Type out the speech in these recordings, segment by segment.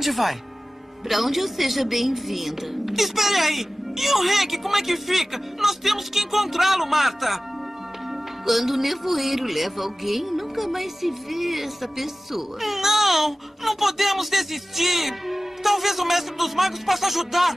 onde vai? Pra onde eu seja bem-vinda. Espere aí! E o Hank, como é que fica? Nós temos que encontrá-lo, Marta! Quando o nevoeiro leva alguém, nunca mais se vê essa pessoa. Não! Não podemos desistir! Talvez o mestre dos magos possa ajudar!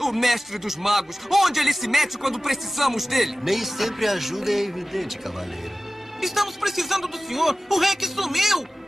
O mestre dos magos, onde ele se mete quando precisamos dele? Nem sempre a ajuda é evidente, cavaleiro. Estamos precisando do senhor! O Hank sumiu!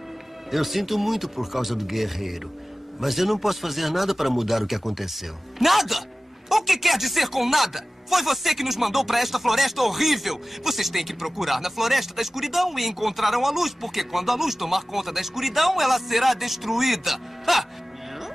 Eu sinto muito por causa do guerreiro, mas eu não posso fazer nada para mudar o que aconteceu. Nada? O que quer dizer com nada? Foi você que nos mandou para esta floresta horrível. Vocês têm que procurar na floresta da escuridão e encontrarão a luz, porque quando a luz tomar conta da escuridão, ela será destruída. Ha!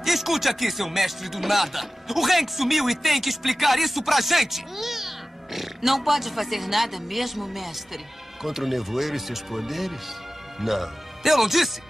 Escute aqui, seu mestre do nada. O Hank sumiu e tem que explicar isso pra gente. Não pode fazer nada mesmo, mestre. Contra o nevoeiro e seus poderes? Não. Eu não disse?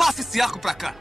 Passe esse arco pra cá.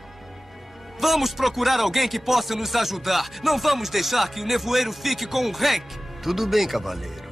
Vamos procurar alguém que possa nos ajudar. Não vamos deixar que o nevoeiro fique com o Hank. Tudo bem, cavaleiro.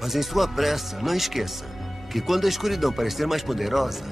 Mas em sua pressa, não esqueça que quando a escuridão parecer mais poderosa,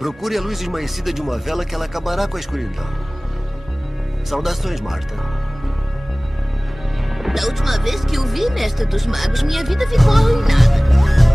procure a luz esmaecida de uma vela que ela acabará com a escuridão. Saudações, Marta. Da última vez que o vi, mestre dos magos, minha vida ficou arruinada.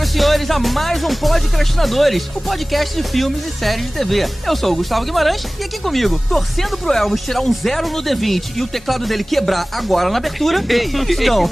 Senhoras e senhores, a mais um Podcastinadores, o podcast de filmes e séries de TV. Eu sou o Gustavo Guimarães e aqui comigo, torcendo pro Elvis tirar um zero no D20 e o teclado dele quebrar agora na abertura, estão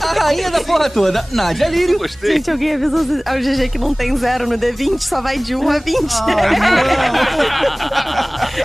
a rainha da porra toda, Nádia Lírio. Gostei. Gente, alguém avisa ao GG que não tem zero no D20, só vai de 1 a 20.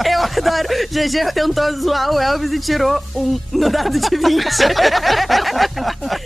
Eu adoro. GG tentou zoar o Elvis e tirou um no dado de 20.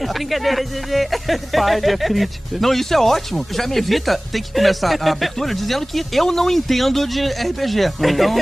Brincadeira, GG. Falha crítica. Não, isso é ótimo. Já me evita ter que começar a abertura dizendo que eu não entendo de RPG. Então,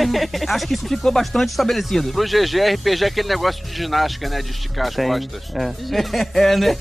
acho que isso ficou bastante estabelecido. Pro GG, RPG é aquele negócio de ginástica, né? De esticar as Tem. costas. É. É, né?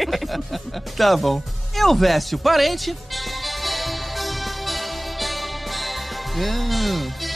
tá bom. Eu, Vécio, parente. Hum.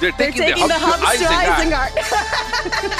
They're They're taking, taking the Hobbs Hobbs to Isengard.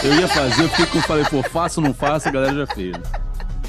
Eu ia fazer, eu fiquei com falei, pô, faço ou não faço, a galera já fez.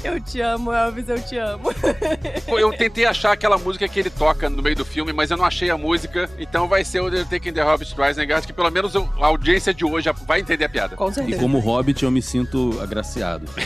Eu te amo, Elvis, eu te amo. Pô, Eu tentei achar aquela música que ele toca no meio do filme, mas eu não achei a música. Então vai ser o The Taking the Hobbit to Isengard, que pelo menos a audiência de hoje vai entender a piada. Com E certeza. como hobbit eu me sinto agraciado.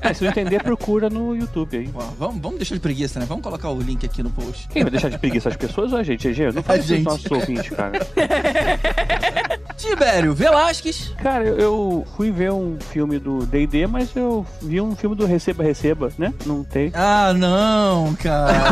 É, se não entender, procura no YouTube aí. Vamos, vamos deixar de preguiça, né? Vamos colocar o link aqui no post. Quem vai deixar de preguiça? As pessoas ou a gente, GG? Não faz isso nossos ouvintes, cara. Tibério Velasquez. Cara, eu, eu fui ver um filme do D&D, mas eu vi um filme do Receba Receba, né? Não tem. Ah, não, cara.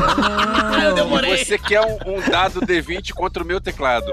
Não. E você quer um, um dado D20 contra o meu teclado.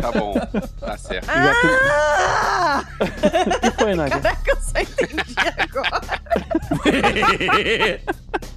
Tá bom, tá certo. E aquele... Ah! O que foi, Nádia? Caraca, eu só entendi agora.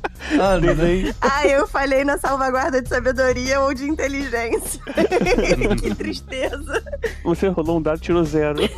Ah, não. Delay. Ah, eu falhei na salvaguarda de sabedoria ou de inteligência. que tristeza. Você rolou um dado e tirou zero.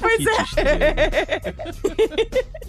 Pois Que é.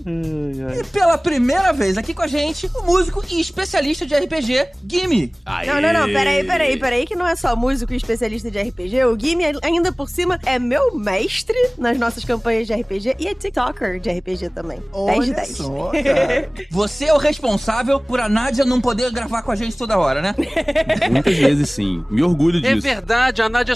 Ai, ai. E pela primeira vez aqui com a gente, o músico e especialista de RPG, Gimme. Não, não, não, peraí, peraí, peraí, que não é só músico e especialista de RPG. O Gimme, ainda por cima, é meu mestre nas nossas campanhas de RPG e é TikToker de RPG também. 10 de 10. só, cara. Você é o responsável por a Nádia não poder gravar com a gente toda hora, né? Muitas vezes sim. Me orgulho É disso. verdade, a Nádia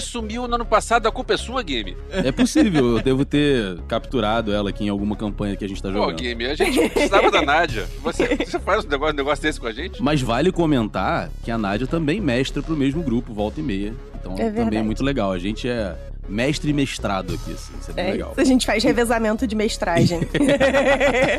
sumiu no ano passado, a culpa é sua, Game. É possível, eu devo ter capturado ela aqui em alguma campanha que a gente tá Pô, jogando. Game, a gente precisava da Nádia. Você, você faz um negócio, um negócio desse com a gente? Mas vale comentar que a Nádia também mestra pro mesmo grupo, volta e meia. Então É também é muito legal. A gente é mestre e mestrado aqui, assim. Isso é bem É, legal. isso, a gente faz revezamento de mestragem.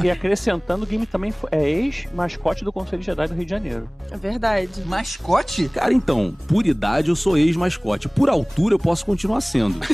E acrescentando, o Game também é ex-mascote do Conselho Jedi do Rio de Janeiro. é verdade. Mascote? Cara, então, por idade eu sou ex-mascote. Por altura eu posso continuar sendo.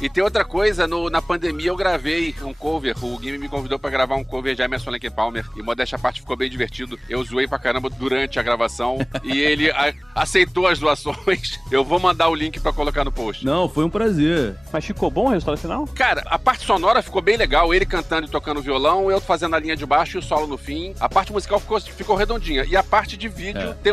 E tem outra coisa, no- na pandemia eu gravei um cover. O Game me convidou pra gravar um cover de Emerson Lake Palmer. E modéstia à parte ficou bem divertido. Eu zoei pra caramba durante a gravação. e ele a- aceitou as doações. Eu vou mandar o link pra colocar no post. Não, foi um prazer. Mas ficou bom o resultado final? Cara, a parte sonora ficou bem legal, ele cantando e tocando violão, eu fazendo a linha de baixo e o solo no fim. A parte musical ficou, ficou redondinha. E a parte de vídeo É. tem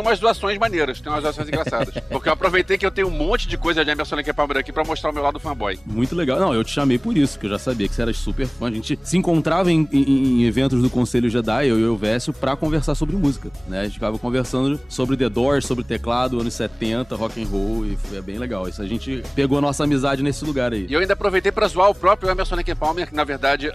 umas doações maneiras, tem umas doações engraçadas. Porque eu aproveitei que eu tenho um monte de coisa de Emerson Lake Palmer aqui pra mostrar o meu lado fanboy. Muito legal. Não, eu te chamei por isso, que eu já sabia que você era super fã. A gente se encontrava em, em- em eventos do Conselho Jedi, eu e o Vécio, pra conversar sobre música, né? A gente ficava conversando sobre The Doors, sobre teclado, anos 70, rock and roll, e foi bem legal. Isso a gente pegou a nossa amizade nesse lugar aí. E eu ainda aproveitei pra zoar o próprio Emerson Lake Palmer, que na verdade,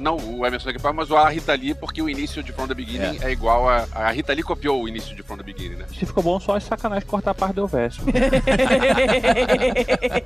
não o Emerson Lake Palmer, mas zoar a Rita Lee, porque o início de From the Beginning é, igual a. A RitaLee copiou o início de From the Beginning, né? Se ficou bom, só é sacanagem cortar a parte do verso.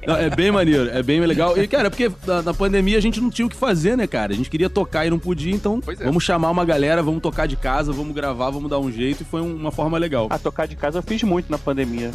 Não, é bem maneiro, é bem legal. E, cara, porque na, na pandemia a gente não tinha o que fazer, né, cara? A gente queria tocar e não podia, então é. vamos chamar uma galera, vamos tocar de casa, vamos gravar, vamos dar um jeito, e foi um- uma forma legal. Ah, tocar de casa eu fiz muito na pandemia.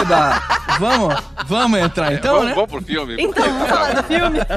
Eba! vamos, vamos entrar então, vamos, né? vamos pro filme. Então, vamos falar do filme?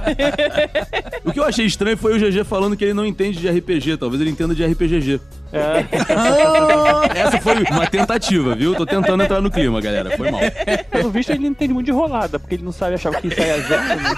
O que eu achei estranho foi o GG falando que ele não entende de RPG, talvez ele entenda de RPGG. É, Essa foi uma tentativa, viu? Tô tentando entrar no clima, galera. Foi mal. pelo visto ele não entende muito de rolada, porque ele não sabe achar o que sai a zero, né?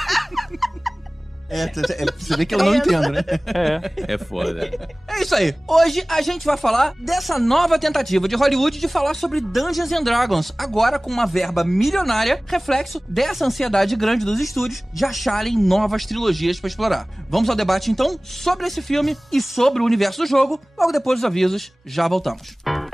É, você vê que eu não entendo, né? É. É foda. É isso aí. Hoje a gente vai falar dessa nova tentativa de Hollywood de falar sobre Dungeons and Dragons, agora com uma verba milionária, reflexo dessa ansiedade grande dos estúdios de acharem novas trilogias pra explorar. Vamos ao debate então sobre esse filme e sobre o universo do jogo. Logo depois dos avisos, já voltamos. Opa,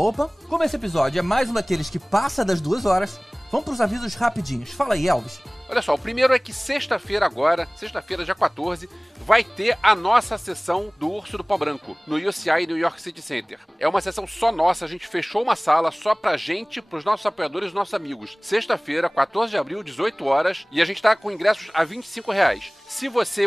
opa. Como esse episódio é mais um daqueles que passa das duas horas, vamos pros avisos rapidinhos. Fala aí, Elvis. Olha só, o primeiro é que sexta-feira agora, sexta-feira, dia 14, vai ter a nossa sessão do Urso do Pó Branco, no UCI New York City Center. É uma sessão só nossa, a gente fechou uma sala só pra gente, pros nossos apoiadores e nossos amigos. Sexta-feira, 14 de abril, 18 horas, e a gente tá com ingressos a 25 reais. Se você,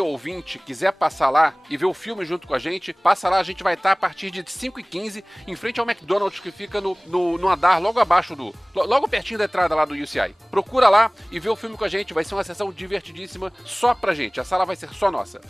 ouvinte, quiser passar lá e ver o filme junto com a gente, passa lá, a gente vai estar a partir de 5h15, em frente ao McDonald's, que fica no, no, no andar logo abaixo do... lo- Logo pertinho da entrada lá do UCI. Procura lá e vê o filme com a gente, vai ser uma sessão divertidíssima só pra gente, a sala vai ser só nossa.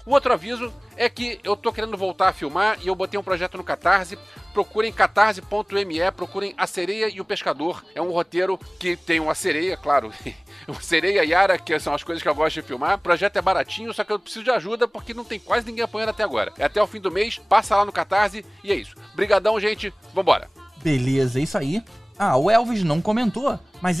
O outro aviso é que eu tô querendo voltar a filmar e eu botei um projeto no Catarse. Procurem catarse.me, procurem A Sereia e o Pescador. É um roteiro que tem uma sereia, claro. uma sereia e Yara, que são as coisas que eu gosto de filmar. O projeto é baratinho, só que eu preciso de ajuda porque não tem quase ninguém apoiando até agora. É até o fim do mês, passa lá no Catarse e é isso. Brigadão, gente. Vambora. Beleza, é isso aí. Ah, o Elvis não comentou, mas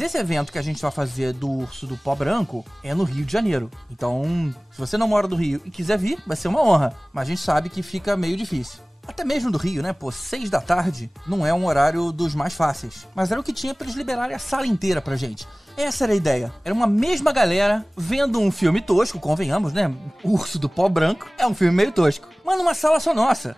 esse evento que a gente vai fazer do Urso do Pó Branco é no Rio de Janeiro. Então, se você não mora no Rio e quiser vir, vai ser uma honra. Mas a gente sabe que fica meio difícil. Até mesmo do Rio, né? Pô, seis da tarde não é um horário dos mais fáceis. Mas era o que tinha pra eles liberarem a sala inteira pra gente. Essa era a ideia. Era uma mesma galera vendo um filme tosco, convenhamos, né? Urso do Pó Branco é um filme meio tosco. Mas numa sala só nossa.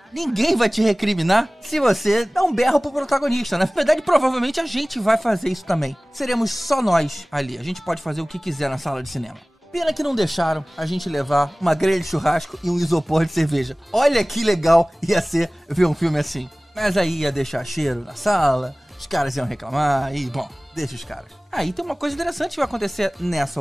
Ninguém vai te recriminar se você dá um berro pro protagonista. né? Na verdade, provavelmente a gente vai fazer isso também. Seremos só nós ali. A gente pode fazer o que quiser na sala de cinema. Pena que não deixaram a gente levar uma grelha de churrasco e um isopor de cerveja. Olha que legal ia ser ver um filme assim. Mas aí ia deixar cheiro na sala, os caras iam reclamar e, bom, deixa os caras. Aí tem uma coisa interessante que vai acontecer nessa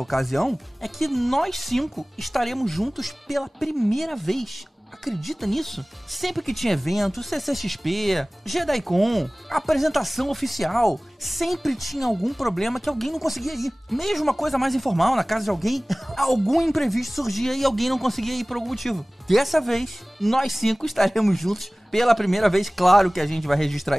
ocasião, é que nós cinco estaremos juntos pela primeira vez. Acredita nisso? Sempre que tinha evento, CCXP, JediCon, apresentação oficial, sempre tinha algum problema que alguém não conseguia ir. Mesmo uma coisa mais informal, na casa de alguém, algum imprevisto surgia e alguém não conseguia ir por algum motivo. Dessa vez, nós cinco estaremos juntos pela primeira vez. Claro que a gente vai registrar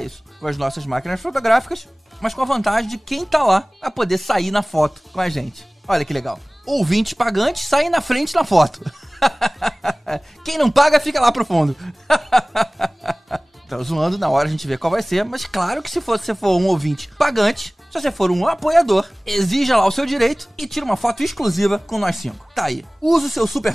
isso com as nossas máquinas fotográficas, mas com a vantagem de quem tá lá a poder sair na foto com a gente. Olha que legal. Ouvintes pagantes saem na frente na foto. Quem não paga fica lá pro fundo. Tô zoando, na hora a gente vê qual vai ser, mas claro que se você for um ouvinte pagante, se você for um apoiador, exija lá o seu direito e tira uma foto exclusiva com nós cinco. Tá aí, usa o seu super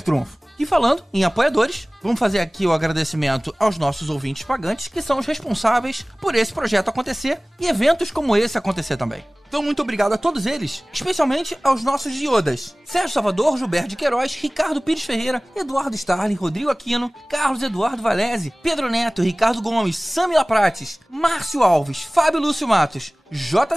trunfo. E falando em apoiadores, vamos fazer aqui o agradecimento aos nossos ouvintes pagantes, que são os responsáveis por esse projeto acontecer e eventos como esse acontecer também. Então, muito obrigado a todos eles, especialmente aos nossos iodas: Sérgio Salvador, Gilberto de Queiroz, Ricardo Pires Ferreira, Eduardo Starling, Rodrigo Aquino, Carlos Eduardo Valese, Pedro Neto, Ricardo Gomes, Samila Prates, Márcio Alves, Fábio Lúcio Matos, J.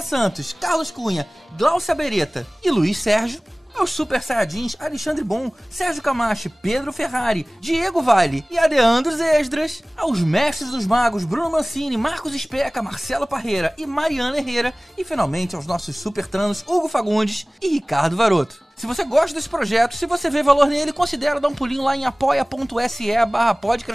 Santos, Carlos Cunha, Glaucia Beretta e Luiz Sérgio. Aos Super Saiyajins Alexandre Bom, Sérgio Camacho, Pedro Ferrari, Diego Vale e Adeandros Esdras, aos Mestres dos Magos Bruno Mancini, Marcos Especa, Marcelo Parreira e Mariana Herrera, e finalmente aos nossos Super Tranos Hugo Fagundes e Ricardo Varoto. Se você gosta desse projeto, se você vê valor nele, considere dar um pulinho lá em apoia.se barra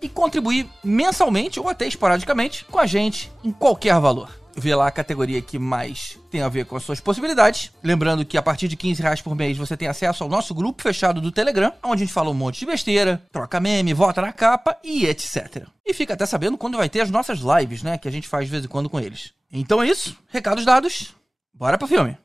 e contribuir mensalmente ou até esporadicamente com a gente em qualquer valor. Vê lá a categoria que mais tem a ver com as suas possibilidades. Lembrando que a partir de 15 reais por mês você tem acesso ao nosso grupo fechado do Telegram, onde a gente fala um monte de besteira, troca meme, vota na capa e etc. E fica até sabendo quando vai ter as nossas lives, né? Que a gente faz de vez em quando com eles. Então é isso, recados dados, bora pro filme.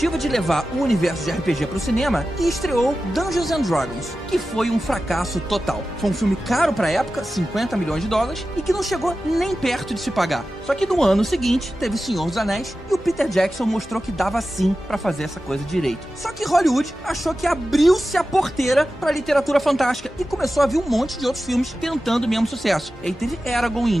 Tentativa de levar o universo de RPG para o cinema e estreou Dungeons and Dragons, que foi um fracasso total. Foi um filme caro para a época, 50 milhões de dólares, e que não chegou nem perto de se pagar. Só que no ano seguinte, teve Senhor dos Anéis e o Peter Jackson mostrou que dava sim para fazer essa coisa direito. Só que Hollywood achou que abriu-se a porteira para a literatura fantástica e começou a vir um monte de outros filmes tentando o mesmo sucesso. E aí teve Aragorn em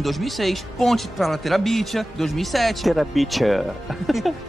2006, Ponte para a Terabithia, 2007, Terabitia.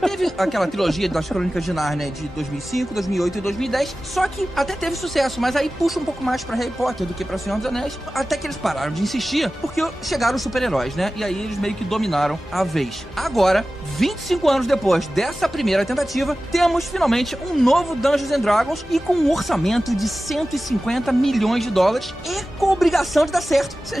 Teve aquela trilogia das De Narnia de 2005, 2008 e 2010, só que até teve sucesso, mas aí puxa um pouco mais pra Harry Potter do que pra Senhor dos Anéis, até que eles pararam de insistir, porque chegaram os super-heróis, né? E aí eles meio que dominaram a vez. Agora, 25 anos depois dessa primeira tentativa, temos finalmente um novo Dungeons and Dragons e com um orçamento de 150 milhões de dólares e com obrigação de dar certo. Se a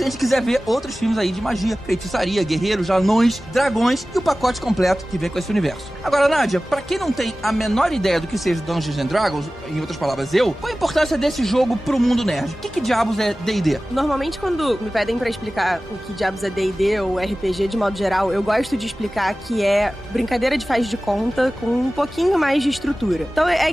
gente quiser ver outros filmes aí de magia, feitiçaria, guerreiros, anões, dragões e o pacote completo que vem com esse universo. Agora, Nádia, pra quem não tem a menor ideia do que seja Dungeons and Dragons, em outras palavras, eu, qual a importância desse jogo pro mundo nerd? O que, que diabos é D&D? Normalmente, quando me pedem pra explicar o que diabos é D&D ou RPG de modo geral, eu gosto de explicar que é brincadeira de faz de conta com um pouquinho mais de estrutura. Então é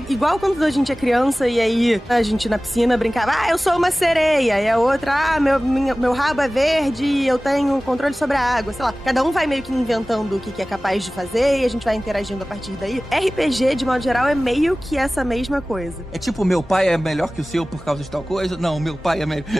igual quando a gente é criança e aí a gente na piscina brincava, ah, eu sou uma sereia, e a outra, ah, meu, minha- meu rabo é verde e eu tenho controle sobre a água, sei lá. Cada um vai meio que inventando o que, que é capaz de fazer e a gente vai interagindo a partir daí. RPG, de modo geral, é meio que essa mesma coisa. É tipo, meu pai é melhor que o seu por causa de tal coisa? Não, meu pai é melhor.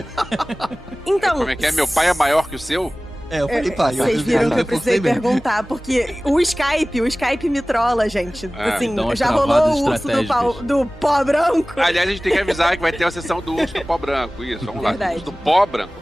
Então. Como é que é? Meu pai é maior que o seu? É, eu falei pai. Vocês viram que eu precisei perguntar, porque o Skype, o Skype me trola, gente. Ah, assim, então as já rolou o urso do, pau, do pó branco. Aliás, a gente tem que avisar que vai ter a sessão do urso do pó branco. Isso, vamos lá. Verdade. Urso do pó branco.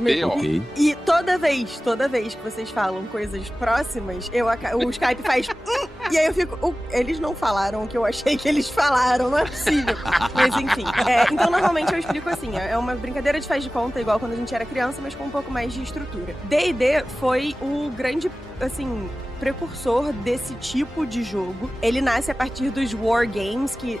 P-O. Ok. E toda vez, toda vez que vocês falam coisas próximas, eu, o Skype faz. "Hum", e aí eu fico. "Uh, eles não falaram o que eu achei que eles falaram, não é possível. Mas enfim. é, então, normalmente eu explico assim: é uma brincadeira de faz de conta, igual quando a gente era criança, mas com um pouco mais de estrutura. DD foi o grande, assim. Precursor desse tipo de jogo. Ele nasce a partir dos War Games, que,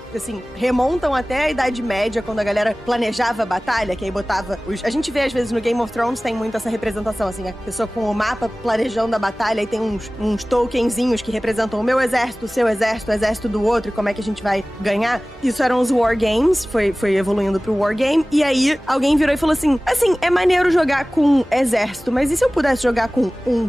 assim, remontam até a Idade Média, quando a galera planejava a batalha, que aí botava. Os... A gente vê, às vezes, no Game of Thrones tem muito essa representação, assim, a pessoa com o mapa planejando a batalha e tem uns, uns tokenzinhos que representam o meu exército, o seu exército, o exército do outro e como é que a gente vai ganhar. Isso eram os War Games, foi, foi evoluindo pro War Game. E aí alguém virou e falou assim: assim, é maneiro jogar com exército, mas e se eu pudesse jogar com um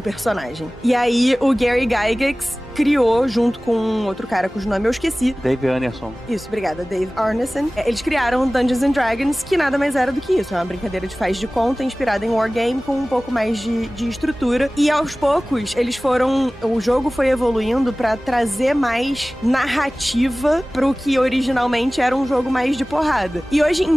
personagem? E aí o Gary Gygax criou, junto com um outro cara cujo nome eu esqueci, Dave Anderson. isso, obrigada, Dave Arneson. É, Eles criaram Dungeons and Dragons, que nada mais era do que isso. É uma brincadeira de faz de conta, inspirada em Wargame, com um pouco mais de, de estrutura. E aos poucos, eles foram. O jogo foi evoluindo pra trazer mais narrativa pro que originalmente era um jogo mais de porrada. E hoje em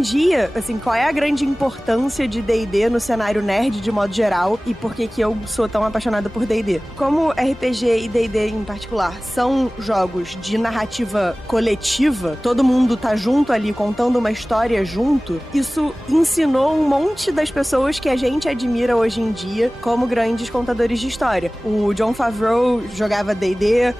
dia, assim, qual é a grande importância de DD no cenário nerd de modo geral? E por que, que eu sou tão apaixonada por DD? Como RPG e DD em particular são jogos de narrativa coletiva, todo mundo tá junto ali contando uma história junto, isso ensinou um monte das pessoas que a gente admira hoje em dia como grandes contadores de história. O John Favreau jogava D&D,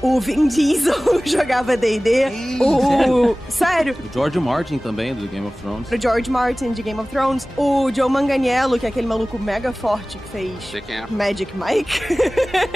o Vin Diesel jogava D&D, o... Sério? O George Martin também, do Game of Thrones. O George Martin de Game of Thrones, o Joe Manganiello, que é aquele maluco mega forte que fez Sei quem é. Magic Mike.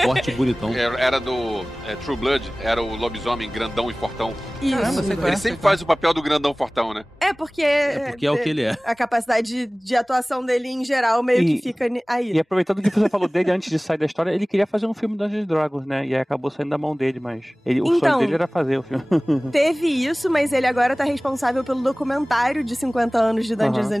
Forte e bonitão. Era, era do é, True Blood, era o lobisomem grandão e fortão. Isso. Caramba, Ele sempre é. faz o papel do grandão fortão, né? É porque... É porque é o que ele é. A capacidade de atuação dele em geral meio E- que fica aí. E aproveitando que você falou dele antes de sair da história, ele queria fazer um filme Dungeons and Dragons, né? E aí acabou saindo da mão dele, mas ele, o Então- sonho dele era fazer o filme. Teve isso, mas ele agora tá responsável pelo documentário de 50 anos de Dungeons Aham. and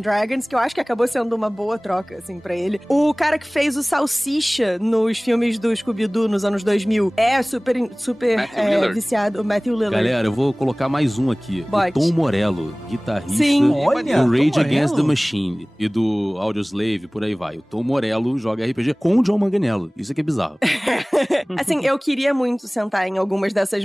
Dragons, que eu acho que acabou sendo uma boa troca, assim, pra ele. O cara que fez o Salsicha nos filmes do Scooby-Doo nos anos 2000 é super, super Matthew é, viciado, o Matthew Lillard. Galera, eu vou colocar mais um aqui. Bote. O Tom Morello, guitarrista Sim. Olha, do Tom Rage Morello. Against the Machine e do Audioslave, por aí vai. O Tom Morello joga RPG com o John Manganiello. Isso aqui é bizarro. Assim, eu queria muito sentar em algumas dessas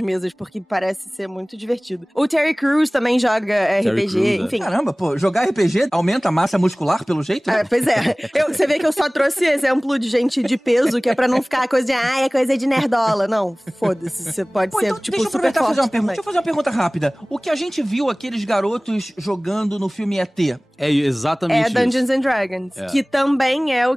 mesas, porque parece ser muito divertido. O Terry Crews também joga RPG, Crews, é. enfim. Caramba, pô, jogar RPG aumenta a massa muscular pelo jeito? É, pois é. Eu- você vê que eu só trouxe exemplo de gente de peso, que é pra não ficar coisa de, ah, é coisa de nerdola. Não, foda-se. Você pode Pô, ser, então, tipo, deixa eu super aproveitar e forte fazer uma pergunta. também. Deixa eu fazer uma pergunta rápida. O que a gente viu aqueles garotos jogando no filme ET? É exatamente É Dungeons isso. and Dragons, É. que também é o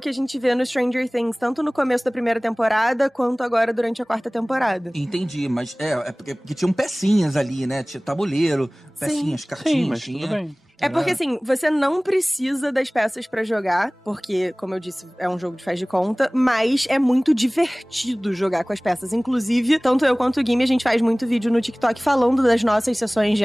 que a gente vê no Stranger Things, tanto no começo da primeira temporada, quanto agora durante a quarta temporada. Entendi, mas é, é porque, porque tinham pecinhas ali, né? Tinha tabuleiro, Sim. pecinhas, Sim, cartinhas, mas tinha. tudo bem. É porque, assim, você não precisa das peças pra jogar, porque, como eu disse, é um jogo de faz de conta, mas é muito divertido jogar com as peças. Inclusive, tanto eu quanto o Gimme, a gente faz muito vídeo no TikTok falando das nossas sessões de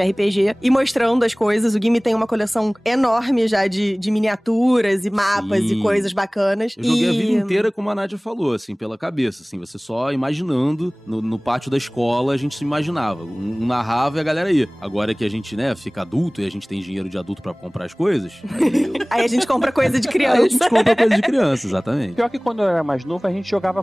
RPG e mostrando as coisas. O Gimme tem uma coleção enorme já de, de miniaturas e mapas Sim. e coisas bacanas. Eu joguei e... a vida inteira, como a Nádia falou, assim, pela cabeça, assim, você só imaginando, no, no pátio da escola, a gente se imaginava, um, um narrava e a galera ia. Agora que a gente, né, fica adulto e a gente tem dinheiro de adulto pra comprar as coisas, aí, eu- Aí a gente compra coisa de aí a gente criança. compra coisa de criança, exatamente. Pior que quando eu era mais novo, a gente jogava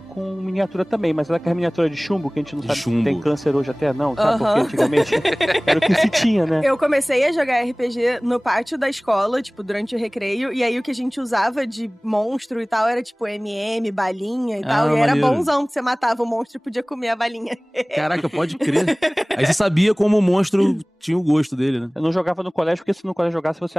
com miniatura também, mas era aquela miniatura de chumbo, que a gente não De sabe chumbo. se tem câncer hoje até, não, sabe? Aham. Porque antigamente era o que se tinha, né? Eu comecei a jogar RPG no pátio da escola, tipo, durante o recreio, e aí o que a gente usava de monstro e tal era tipo MM, balinha e Ah, tal, e era maneiro. bonzão que você matava o monstro e podia comer a balinha. Caraca, pode crer. Aí você sabia como o monstro tinha o gosto dele, né? Eu não jogava no colégio, porque se no colégio jogasse, você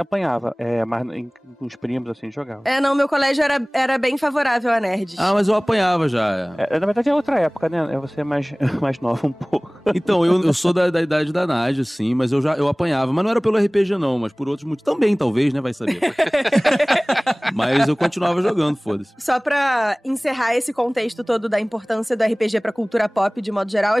apanhava. É, mas em- com os primos, assim, jogava. É, não, meu colégio era, era bem favorável a nerds. Ah, mas eu apanhava já. é. É, na verdade é outra época, né? É você mais, mais nova um pouco. Então, eu, eu sou da, da idade da Nádia, sim, mas eu já eu apanhava. Mas não era pelo RPG, não, mas por outros motivos. Também, talvez, né? Vai saber. mas eu continuava jogando, foda-se. Só pra encerrar esse contexto todo da importância do RPG pra cultura pop de modo geral, a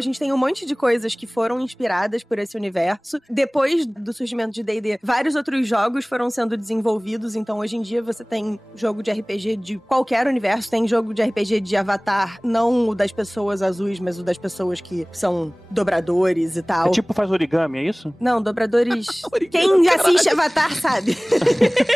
gente tem um monte de coisas que foram inspiradas por esse universo. Depois do surgimento de D&D, vários outros jogos foram sendo desenvolvidos, então hoje em dia você tem jogo de RPG de qualquer universo, tem jogo de RPG de Avatar, não o das pessoas azuis, mas o das pessoas que são dobradores e tal. É tipo faz origami, é isso? Não, dobradores... Quem assiste Avatar sabe.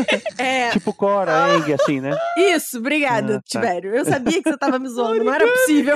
é... Tipo Cora, Assim, né? Isso, obrigada, Ah, tá. Tibério. Eu sabia que você tava me zoando, não era possível.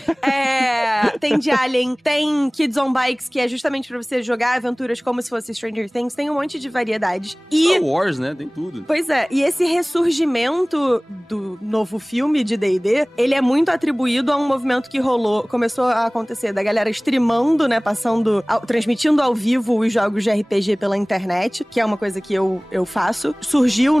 É, tem de Alien, tem Kids on Bikes, que é justamente pra você jogar aventuras como se fosse Stranger Things, tem um monte de variedades. E. Star Wars, né? Tem tudo. Pois é, e esse ressurgimento do novo filme de D&D, ele é muito atribuído a um movimento que rolou, começou a acontecer da galera streamando, né, passando, ao- transmitindo ao vivo os jogos de RPG pela internet, que é uma coisa que eu, eu faço. Surgiu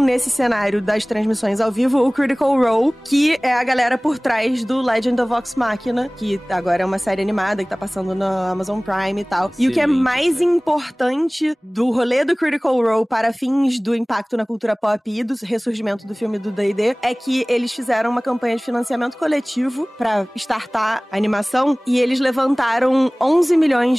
nesse cenário das transmissões ao vivo o Critical Role, que é a galera por trás do Legend of Vox Machina, que agora é uma série animada que tá passando na Amazon Prime e tal. E o que é mais importante do rolê do Critical Role para fins do impacto na cultura pop e do ressurgimento do filme do D&D é que eles fizeram uma campanha de financiamento coletivo pra startar a animação e eles levantaram 11 milhões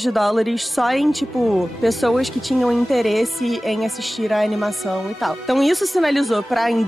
de dólares só em, tipo, pessoas que tinham interesse em assistir a animação e tal. Então isso sinalizou pra indústria,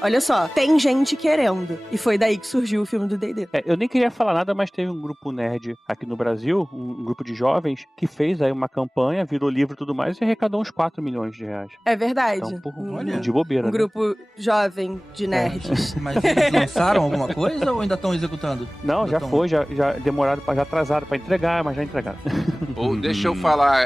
olha só, tem gente querendo. E foi daí que surgiu o filme do D&D. É, eu nem queria falar nada, mas teve um grupo nerd aqui no Brasil, um, grupo de jovens, que fez aí uma campanha, virou livro e tudo mais, e arrecadou uns 4 milhões de reais. É verdade. Então, por, olha, de bobeira. um né? grupo jovem de nerds. Mas eles lançaram alguma coisa ou ainda estão executando? Não, Ainda já tão- foi, já, já demoraram, pra- já atrasaram pra entregar, mas já entregaram. Ou deixa eu falar,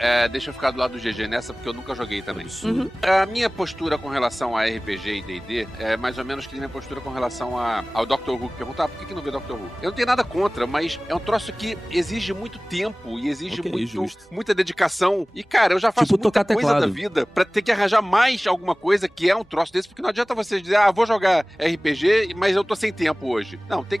é, deixa eu ficar do lado do GG nessa, porque eu nunca joguei também. Absurdo. A minha postura com relação a RPG e D&D é mais ou menos que a minha postura com relação a- ao Dr. Who. que Perguntar ah, por que, que não vê Dr. Who? Eu não tenho nada contra, mas é um troço que exige muito tempo e exige Ok, muito, justo. muita dedicação. E, cara, eu já faço Tipo muita coisa teclado. da vida pra ter que arranjar mais alguma coisa que é um troço desse, porque não adianta você dizer, ah, vou jogar RPG, mas eu tô sem tempo hoje. Não, tem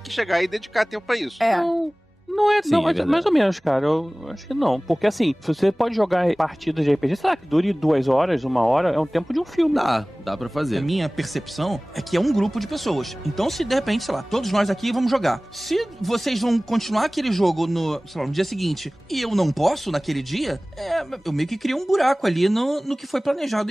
que chegar e dedicar tempo pra isso. É. Não, não é, Sim, não, é mais, ou menos, cara. Eu acho que não. Porque assim, se você pode jogar partidas de RPG, sei lá, que dure duas horas, uma hora, é um tempo de um filme. Dá, dá pra A fazer. minha percepção é que é um grupo de pessoas. Então, se de repente, sei lá, todos nós aqui vamos jogar. Se vocês vão continuar aquele jogo no, sei lá, no dia seguinte e eu não posso naquele dia, é, eu meio que crio um buraco ali no, no que foi planejado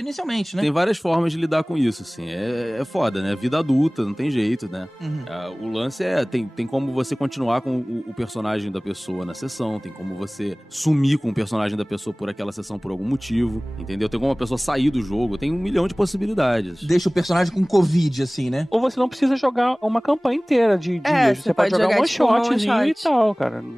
inicialmente, né? Tem várias formas de lidar com isso, assim. É, é foda, né? Vida adulta, não tem jeito, né? Uhum. Ah, o lance é, tem, tem como você continuar com o, o personagem da pessoa na sessão, tem como você sumir com o personagem da pessoa por aquela sessão por algum motivo, entendeu? Tem como a pessoa sair do jogo, tem um milhão de possibilidades. Deixa o personagem com Covid, assim, né? Ou você não precisa jogar uma campanha inteira de dias. É, você, você pode pode jogar jogar, um tipo, uma shotzinho one e shot. tal, cara.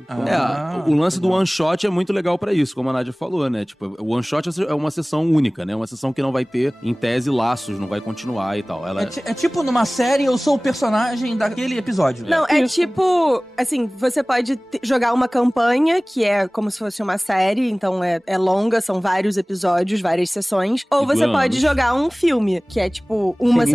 Então, É, Ah, o lance do one shot é muito legal pra isso, como a Nádia falou, né? Tipo, o one shot é uma sessão única, né? Uma sessão que não vai ter, em tese, laços, não vai continuar e tal. Ela É, é tipo numa série, eu sou o personagem daquele episódio. Não, é Isso. tipo, assim, você pode jogar uma campanha, que é como se fosse uma série, então é, é longa, são vários episódios, várias sessões. Ou você planos. pode jogar um filme, que é tipo uma Tem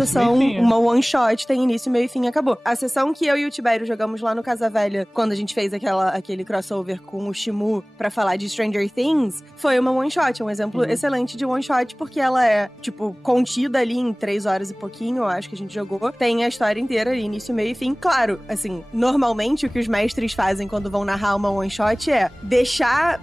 sessão, meio e fim, é. uma one shot, tem início, meio e fim, acabou. A sessão que eu e o Tibério jogamos lá no Casa Velha, quando a gente fez aquela, aquele crossover com o Shimu pra falar de Stranger Things, foi uma one shot, é um exemplo Uhum. excelente de one shot, porque ela é, tipo, contida ali em três horas e pouquinho, eu acho que a gente jogou. Tem a história inteira, início, meio e fim. Claro, assim, normalmente o que os mestres fazem quando vão narrar uma one shot é deixar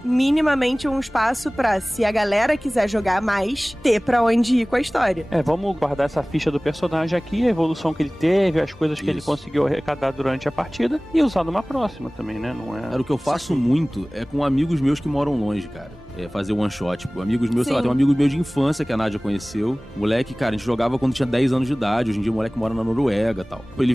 minimamente um espaço pra, se a galera quiser jogar mais, ter pra onde ir com a história. É, vamos guardar essa ficha do personagem aqui, a evolução que ele teve, as coisas que ele Isso. conseguiu arrecadar durante a partida e usar numa próxima também, né? Não é. Cara, o que eu faço muito é com amigos meus que moram longe, cara. É fazer one shot. Tipo, amigos meus, sei lá, tem um amigo meu de infância que a Nádia conheceu. Moleque, cara, a gente jogava quando tinha 10 anos de idade. Hoje em dia o moleque mora na Noruega e tal. Ele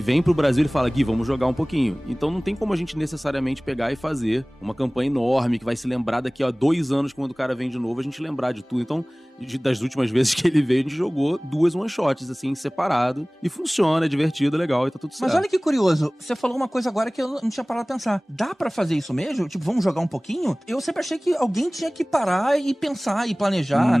vem pro Brasil e fala, Gui, vamos jogar um pouquinho. Então não tem como a gente necessariamente pegar e fazer uma campanha enorme que vai se lembrar daqui a dois anos, quando o cara vem de novo, a gente lembrar de tudo. Então, de- das últimas vezes que ele veio, a gente jogou duas one shots, assim, separado. E funciona, é divertido, é legal e tá tudo certo. Mas olha que curioso, você falou uma coisa agora que eu não tinha parado pra pensar. Dá pra fazer isso mesmo? Tipo, vamos jogar um pouquinho? Eu sempre achei que alguém tinha que parar e pensar e planejar.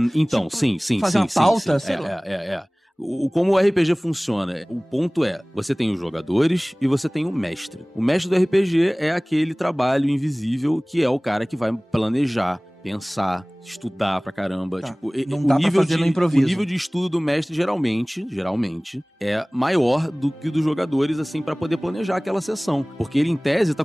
Hum, então, tipo, sim, sim, fazer sim. uma sim, pauta, sim. sei é, lá. É, é, é. O, como o RPG funciona, o ponto é, você tem os jogadores e você tem o mestre. O mestre do RPG é aquele trabalho invisível que é o cara que vai planejar, pensar, estudar pra caramba. Tá. Tipo, Não o dá pra nível fazer de, no improviso. O nível de estudo do mestre geralmente, geralmente, é maior do que o dos jogadores assim pra poder planejar aquela sessão, porque ele em tese tá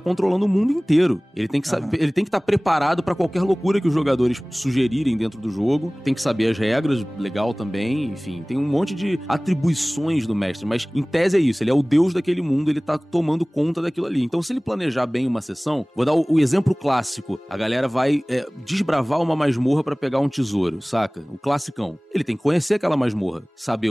controlando o mundo inteiro. Ele tem que Aham. saber, ele tem que estar preparado pra qualquer loucura que os jogadores sugerirem dentro do jogo. Tem que saber as regras, legal também, enfim, tem um monte de atribuições do mestre, mas em tese é isso, ele é o deus daquele mundo, ele tá tomando conta daquilo ali. Então se ele planejar bem uma sessão, vou dar o, o exemplo clássico, a galera vai é, desbravar uma masmorra pra pegar um tesouro, saca? O classicão. Ele tem que conhecer aquela masmorra, saber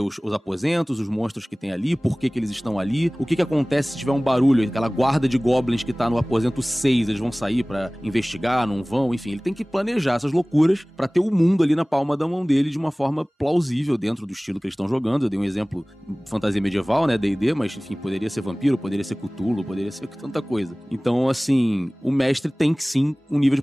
os, os aposentos, os monstros que tem ali, por que que eles estão ali, o que que acontece se tiver um barulho, aquela guarda de goblins que tá no aposento 6, eles vão sair pra investigar, não vão, enfim, ele tem que planejar essas loucuras pra ter o mundo ali na palma da mão dele de uma forma plausível dentro do estilo que eles estão jogando. Eu dei um exemplo fantasia medieval, né, D&D, mas enfim, poderia ser vampiro, poderia ser Cthulhu, poderia ser tanta coisa. Então, assim, o mestre tem que sim um nível de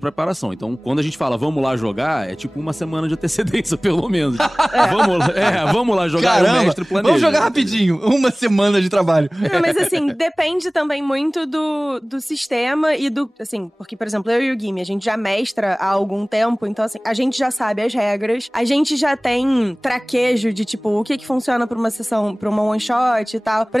preparação. Então, quando a gente fala vamos lá jogar, é tipo uma semana de antecedência, pelo menos. Vamos lá, é, vamos lá jogar, e o Caramba, mestre planeja. vamos jogar rapidinho, uma semana de trabalho. Não, mas assim, depende também muito do, do sistema e do. Assim, porque, por exemplo, eu e o Gimme, a gente já mestra há algum tempo, então, assim, a gente já sabe as regras, a gente já tem traquejo de, tipo, o que que funciona pra uma sessão, pra uma one shot e tal. Por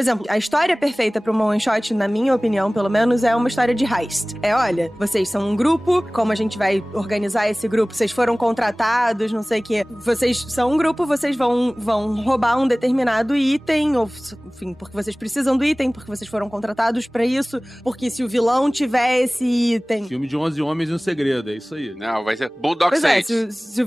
exemplo, a história perfeita pra uma one shot, na minha opinião, pelo menos, é uma história de heist. É, olha, vocês são um grupo, como a gente vai organizar organizar esse grupo? Vocês foram contratados, não sei o quê. Vocês são um grupo, vocês vão, vão roubar um determinado item, ou enfim, porque vocês precisam do item, porque vocês foram contratados pra isso, porque se o vilão tiver esse item. Filme de 11 homens e um segredo, é isso aí. Não, vai ser Bulldog Pois é, se, o- se o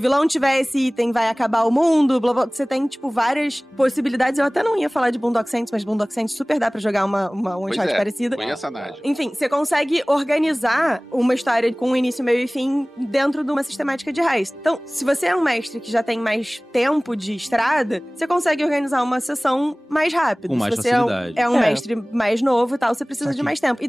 vilão tiver esse item, vai acabar o mundo, blá, blá, você tem, tipo, várias possibilidades. Eu até não ia falar de Boondock Saints, mas Boondock Saints super dá pra jogar uma, uma one Pois shot é, parecida. Conheço a Nádia. Enfim, você consegue organizar uma história com um início, meio e fim dentro de uma sistemática de raiz. Então, se você é um mestre que já tem mais tempo de estrada, você consegue organizar uma sessão mais rápido. Com mais se você é um, facilidade. é um É. mestre mais novo e tal, você precisa de mais tempo. E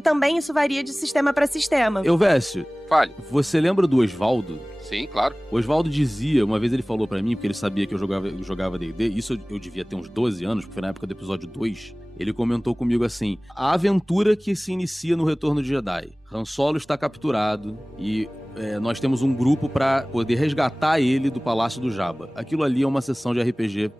também isso varia de sistema pra sistema. Eu, Vécio, Fale. você lembra do Osvaldo? Sim, claro. O Oswaldo dizia, uma vez ele falou pra mim, porque ele sabia que eu jogava eu jogava D&D, isso eu, eu devia ter uns 12 anos, porque foi na época do episódio 2, ele comentou comigo assim, a aventura que se inicia no Retorno de Jedi. Han Solo está capturado e é, nós temos um grupo pra poder resgatar ele do Palácio do Jabba. Aquilo ali é uma sessão de RPG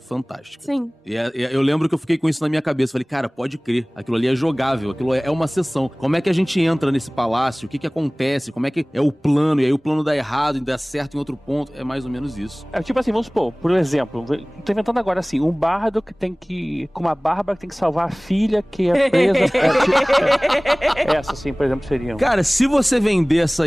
fantástica. Sim. E é- é- eu lembro que eu fiquei com isso na minha cabeça. Falei, cara, pode crer. Aquilo ali é jogável. Aquilo é é uma sessão. Como é que a gente entra nesse palácio? O que que acontece? Como é que é o plano? E aí o plano dá errado e dá certo em outro ponto. É mais ou menos isso. É tipo assim, vamos supor, por exemplo, tô inventando agora assim, um bardo que tem que. com uma bárbara que tem que salvar a filha que é presa. é, tipo- é, essa, assim, por exemplo, seria. um- Cara, se você vender essa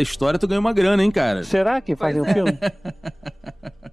história, tu ganha uma grana, hein, cara? Será que fazem um Pois é. filme?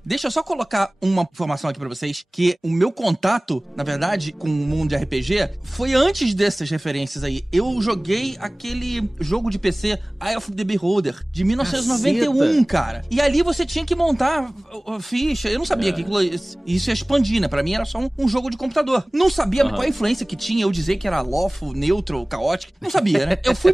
Deixa eu só colocar uma informação aqui pra vocês, que o meu contato, na verdade, com o mundo de RPG foi antes dessas referências aí. Eu joguei aquele jogo de PC Eye of the Beholder de 1991, cara. E ali você tinha que montar a- a ficha. Eu não sabia que aquilo, isso ia expandir, né? Pra mim era só um, um jogo de computador. Não sabia Aham. qual a influência que tinha eu dizer que era lawful, neutral, caótico. Não sabia, né? Eu fui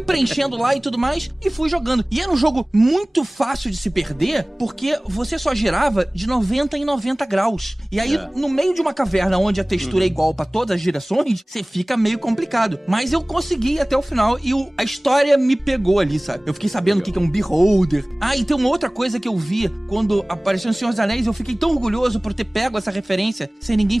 preenchendo lá e tudo mais e fui jogando. E era um jogo muito fácil de se perder, porque você só girava de 90 em 90 graus. E aí, É. no meio de uma caverna onde a textura é igual pra todas as direções, você fica meio complicado. Mas eu consegui até o final e o- a história me pegou ali, sabe? Eu fiquei sabendo o que que é um beholder. Ah, e tem uma outra coisa que eu vi quando apareceu o Senhor dos Anéis, eu fiquei tão orgulhoso por ter pego essa referência sem ninguém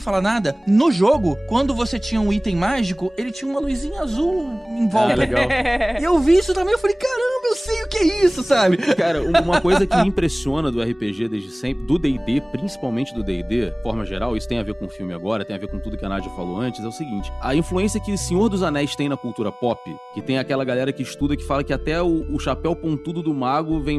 falar nada. No jogo, quando você tinha um item mágico, ele tinha uma luzinha azul em volta. É, legal. E eu vi isso também, eu falei, caramba, eu sei o que é isso, sabe? Cara, um- uma coisa que me impressiona do RPG desde sempre, do D&D, principalmente do D&D, de forma geral, isso tem a ver com o filme agora, tem a ver com tudo que a Nádia falou antes, é o seguinte, a influência que Senhor dos Anéis tem na cultura pop, que tem aquela galera que estuda que fala que até o, o chapéu pontudo do mago vem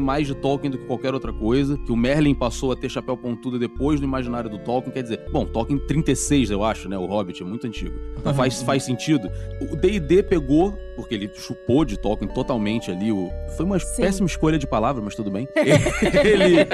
mais de Tolkien do que qualquer outra coisa, que o Merlin passou a ter chapéu pontudo depois do imaginário do Tolkien, quer dizer, bom, Tolkien 36, eu acho, né, o Hobbit, é muito antigo. Então faz, faz sentido. O D&D pegou, porque ele chupou de Tolkien totalmente ali, o... foi uma Sim. péssima escolha de palavra, mas tudo bem. ele,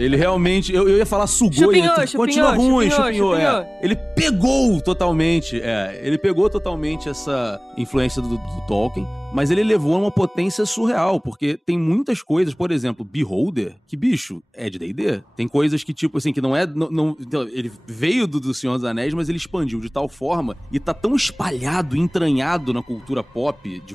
ele realmente, eu, eu ia falar sugou, e Chupinhou, continua chupinhou, ruim, chupinhou, chupinhou, é. chupinhou. Ele pegou totalmente, é, ele pegou totalmente essa influência do, do Tolkien, mas ele levou a uma potência surreal, porque tem muitas coisas, por exemplo, Beholder, que bicho, é de D&D. Tem coisas que tipo assim, que não é, não, não- então, ele veio do, do Senhor dos Anéis, mas ele expandiu de tal forma e tá tão espalhado, entranhado na cultura pop de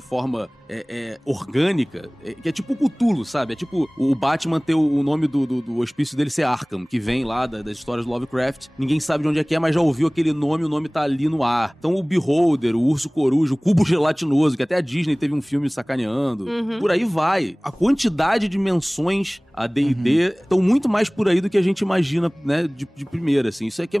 forma é, é, orgânica, é, que é tipo Cthulhu, sabe? É tipo o Batman ter o, o nome do, do, do hospício dele ser Arkham, que vem lá da- das histórias do Lovecraft. Ninguém sabe de onde é que é, mas já ouviu aquele nome, o nome tá ali no ar. Então o Beholder, o Urso Coruja, o Cubo Gelatinoso, que até a Disney teve um filme sacaneando. Uhum. Por aí vai. A quantidade de menções a D&D Uhum. estão muito mais por aí do que a gente imagina, né, de, de primeira, assim. Isso aqui é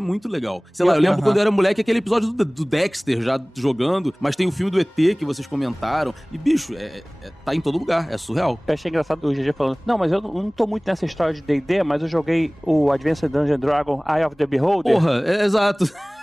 muito legal. Sei lá, eu lembro Aham. quando eu era moleque, aquele episódio do, do Dexter já jogando, mas tem o filme do ET que vocês comentaram. E, bicho, é, é- tá em todo lugar. É surreal. Eu achei engraçado o GG falando, não, mas eu não, eu não tô muito nessa história de D&D, mas eu joguei o Advanced Dungeon Dragon Eye of the Beholder. Porra, é exato.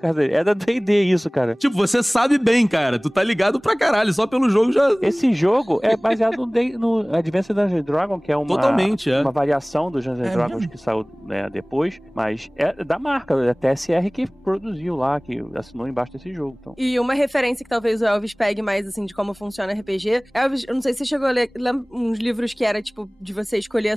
Quer dizer, é da D&D isso, cara. tipo, você sabe bem, cara. Tu tá ligado pra caralho. Só pelo jogo já. Esse jogo é baseado no, D- no Advanced Dungeon Dragon, que é uma, Totalmente, é. uma variação do Dungeons and É Dragons mesmo? que saiu né, depois, mas é da marca, é a TSR que produziu lá, que assinou embaixo desse jogo. Então. E uma referência que talvez o Elvis pegue mais, assim, de como funciona RPG. Elvis, eu não sei se você chegou a ler lembra uns livros que era, tipo, de você escolher a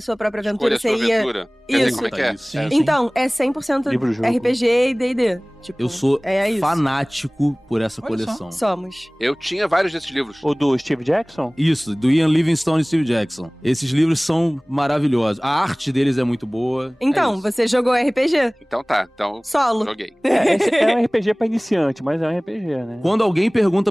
sua própria aventura. Escolha a sua você ia... aventura. Dizer Isso. como é que é? Sim, sim. Então, é 100% Livro-jogo. RPG e D&D. Tipo, Eu sou é isso. fanático por essa Olha só. coleção. Somos. Eu tinha vários desses livros. O do Steve Jackson? Isso, do Ian Livingstone e Steve Jackson. Esses livros são maravilhosos. A arte deles é muito boa. Então, É você jogou RPG? Então tá, então Solo. joguei. É, é um RPG pra iniciante, mas é um RPG, né? Quando alguém pergunta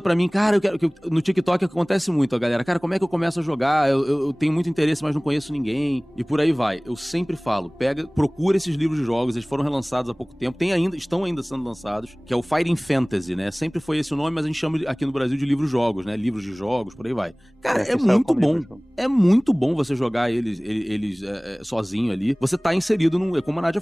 pra mim, cara, eu quero. que No TikTok acontece muito, a galera, cara, como é que eu começo a jogar? Eu, eu- eu tenho muito interesse, mas não conheço ninguém. E por aí vai. Eu sempre falo, pega, procura esses livros de jogos, eles foram relançados há pouco tempo, tem ainda, estão ainda sendo lançados, que é o Fighting Fantasy, né? Sempre foi esse o nome, mas a gente chama aqui no Brasil de livros-jogos, né? Livros de jogos, por aí vai. Cara, é, saiu muito bom. É muito bom você jogar eles, eles, eles, é, é, sozinho ali. Você tá inserido num. é Como a Nádia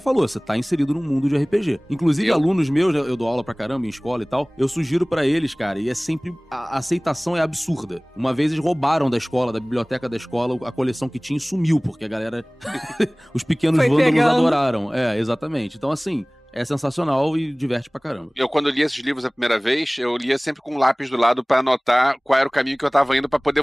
falou, você tá inserido num mundo de RPG. Inclusive, Eu- alunos meus, eu dou aula pra caramba em escola e tal. Eu sugiro pra eles, cara, e é sempre. A aceitação é absurda. Uma vez eles roubaram da escola, da biblioteca da escola, a coleção que tinha e sumiu, porque a galera. Os pequenos Foi vândalos pegando. adoraram. É, exatamente. Então, assim, é sensacional e diverte pra caramba. Eu, quando li esses livros a primeira vez, eu lia sempre com um lápis do lado pra anotar qual era o caminho que eu tava indo pra poder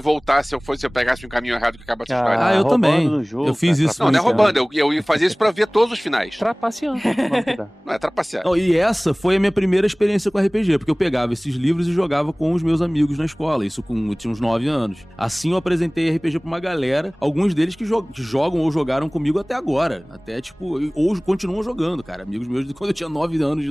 voltar se eu fosse, se eu pegasse um caminho errado que acabasse a história. Ah, eu também. jogo, Eu fiz cara, isso Não, não é roubando, eu, eu fazia isso pra ver todos os finais. Trapaceando. é. Não é trapacear. Não, e essa foi a minha primeira experiência com RPG, porque eu pegava esses livros e jogava com os meus amigos na escola, isso com eu tinha uns 9 anos. Assim eu apresentei RPG pra uma galera, alguns deles que, jo- que jogam ou jogaram comigo até agora. Até, tipo, ou continuam jogando, cara. Amigos meus de quando eu tinha 9 anos de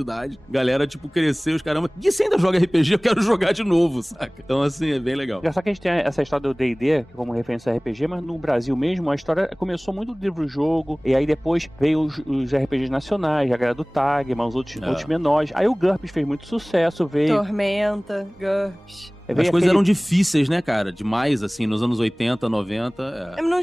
idade. Galera, tipo, cresceu, os caramba. E você ainda joga RPG? Eu quero jogar de novo, saca? Então, assim, é bem legal. Engraçado que a gente tem essa história do D&D como referência a RPG, mas no Brasil mesmo a história começou muito do livro-jogo, e aí depois veio os, os RPGs nacionais, a galera do Tag, mas os outros, É. outros menores. Aí o GURPS fez muito sucesso, veio... Tormenta, GURPS. As veio coisas aquele- eram difíceis, né, cara? Demais, assim, nos anos 80, 90. é. Não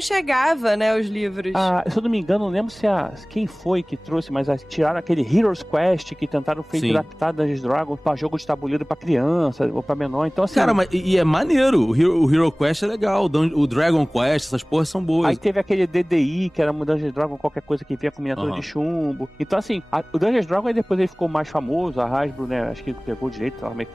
chegava, né, os livros. Ah, se eu não me engano, não lembro se a, quem foi que trouxe, mas a- tiraram aquele Heroes Quest que tentaram feito adaptar Dungeons Dragons pra jogo de tabuleiro pra criança ou pra menor. Então, assim. Cara, mas e e é maneiro. O Hero, o Hero Quest é legal. o Dragon Quest, essas porras são boas. Aí teve aquele DDI, que era um Dungeons Dragon, qualquer coisa que vinha com miniatura Aham. de chumbo. Então, assim, a- o Dungeons Dragon aí depois ele ficou mais famoso, a Hasbro, né? Acho que pegou direito, lá como é que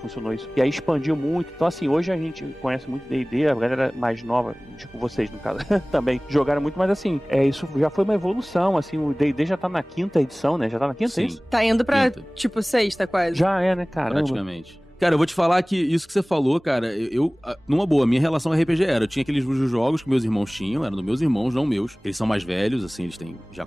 funcionou isso. E aí expandiu muito. Então, assim, hoje a gente conhece muito D&D, a galera mais nova, tipo vocês, no caso, também jogaram muito, mas assim, é, isso já foi uma evolução, assim, o D&D já tá na quinta edição, né? Já tá na quinta, é Sim. isso? Tá indo pra, Quinta. tipo, sexta quase. Já é, né, caramba? praticamente. Cara, eu vou te falar que isso que você falou, cara, eu, numa boa, minha relação com RPG era, eu tinha aqueles jogos que meus irmãos tinham, eram dos meus irmãos, não meus. Eles são mais velhos, assim, eles têm já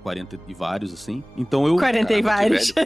40 e vários, assim. Então eu... 40 e Caramba, que vários.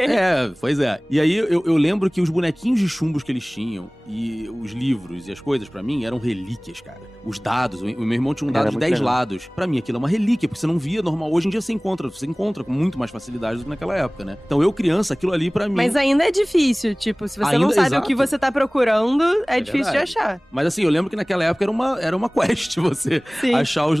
É, pois é. E aí eu, eu lembro que os bonequinhos de chumbos que eles tinham e os livros e as coisas pra mim eram relíquias, cara. Os dados, o o meu irmão tinha um dado de muito 10 legal. lados. Pra mim aquilo é uma relíquia, porque você não via normal. Hoje em dia você encontra, você encontra com muito mais facilidade do que naquela época, né? Então eu criança, aquilo ali pra mim Mas ainda é difícil, tipo, se você não Ainda- sabe o exato. que você tá procurando, é, É difícil verdade. de achar. Mas assim, eu lembro que naquela época era uma, era uma quest você Sim. achar os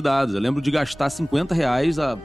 dados. Eu lembro de gastar 50 reais há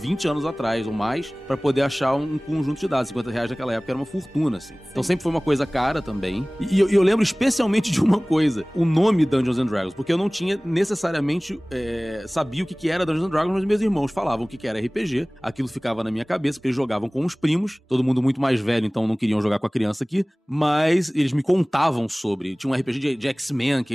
20 anos atrás ou mais pra poder achar um conjunto de dados. 50 reais naquela época era uma fortuna, assim. Então sempre foi uma coisa cara também. E, e eu, e eu lembro especialmente de uma coisa: o nome Dungeons and Dragons. Porque eu não tinha necessariamente é, sabia o que, que era Dungeons and Dragons, mas meus irmãos falavam o que, que era RPG. Aquilo ficava na minha cabeça, porque eles jogavam com os primos, todo mundo muito mais velho, então não queriam jogar com a criança aqui. Mas eles me contavam sobre. Tinha um RPG de, de X-Men, que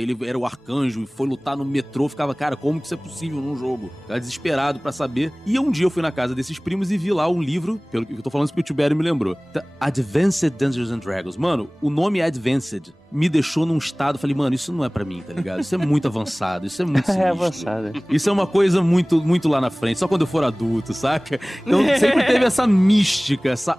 ele era o arcanjo e foi lutar no metrô. Ficava, cara, como que isso é possível num jogo? Ficava desesperado pra saber. E um dia eu fui na casa desses primos e vi lá um livro, pelo que eu tô falando isso que o Tio Barry me lembrou. Advanced Dungeons and Dragons. Mano, o nome Advanced me deixou num estado. Falei, mano, isso não é pra mim, tá ligado? Isso é muito avançado, isso é muito É sinistro. avançada. Isso é uma coisa muito, muito lá na frente, só quando eu for adulto, saca? Então sempre teve essa mística, essa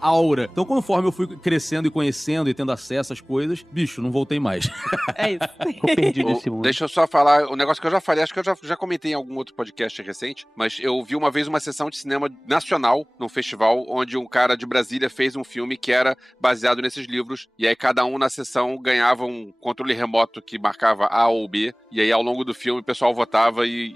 aura. Então, conforme eu fui crescendo e conhecendo e tendo acesso às coisas, bicho, não voltei mais. É isso. Ficou perdido esse mundo. deixa eu só falar o negócio que eu já falei, acho que eu já, já comentei em algum outro podcast recente, mas eu vi uma vez uma sessão de cinema nacional num festival onde um cara de Brasília fez um filme que era baseado nesses livros, e aí cada um na sessão ganhava um controle remoto que marcava A ou B, e aí ao longo do filme o pessoal votava e,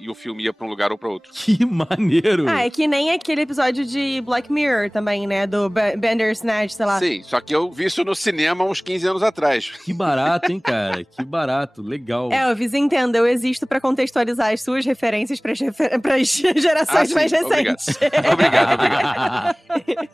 e o filme ia pra um lugar ou pra outro. Que maneiro! Ah, é que nem aquele episódio de Black Mirror também, né? Do Ba- Bandersnatch, sei lá. Sim, só que eu vi isso no cinema uns 15 anos atrás. Que barato, hein, cara? Que barato, legal. É, o Viz entenda, eu existo pra contextualizar as suas referências pras, refer... pras gerações Ah, sim, mais obrigado. recentes. obrigado, obrigado.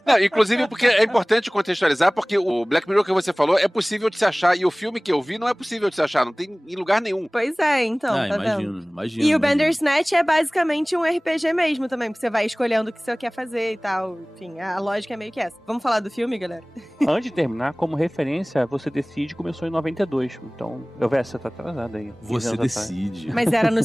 Não, inclusive porque é importante contextualizar, porque o Black Mirror que você falou é possível de se achar, e o filme que eu vi não é possível de se achar, não tem em lugar nenhum. Pois é, então, ah, tá imagino, vendo? imagino. E o. Bandersnatch é basicamente um RPG mesmo também, porque você vai escolhendo o que você quer fazer e tal. Enfim, a lógica é meio que essa. Vamos falar do filme, galera? Antes de terminar, como referência, Você Decide começou em 92. Então, eu vejo, você tá atrasado aí. 15 Você decide. Mas era no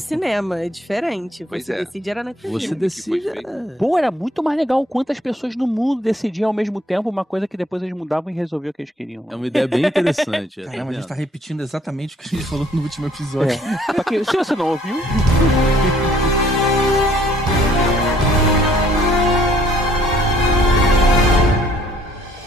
cinema, é diferente. Pois Você é. decide era na TV. Você filme decide. é. Pô, era muito mais legal quantas pessoas no mundo decidiam ao mesmo tempo uma coisa que depois eles mudavam e resolviam o que eles queriam. É uma ideia bem interessante. é, Caramba, a gente vendo? tá repetindo exatamente o que a gente falou no último episódio. É. Pra que- se você não ouviu,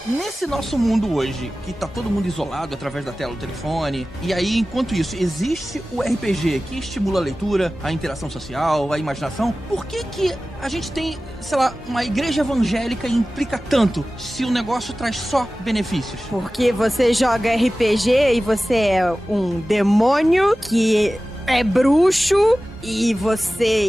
Nesse nosso mundo hoje, que tá todo mundo isolado através da tela do telefone, e aí, enquanto isso, existe o RPG que estimula a leitura, a interação social, a imaginação, por que que a gente tem, sei lá, uma igreja evangélica implica tanto se o negócio traz só benefícios? Porque você joga RPG e você é um demônio que é bruxo e você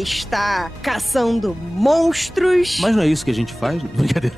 está caçando monstros. Mas não é isso que a gente faz? Brincadeira.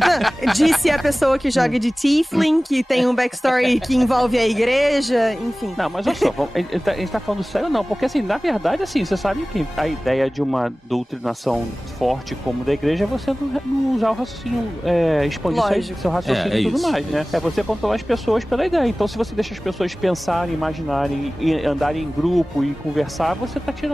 Disse a pessoa que joga de Tiefling, que tem um backstory que envolve a igreja, enfim. Não, mas olha só, vamos- a gente tá- gente tá falando sério não, porque assim, na verdade, assim, você sabe que a ideia de uma doutrinação forte como da igreja é você não, não usar o raciocínio, é, expandir seu, Lógico. seu raciocínio É, é e tudo isso, mais, é né? isso. É você controlar as pessoas pela ideia. Então, se você deixa as pessoas pensarem, imaginarem e andarem em grupo e conversar, você tá tirando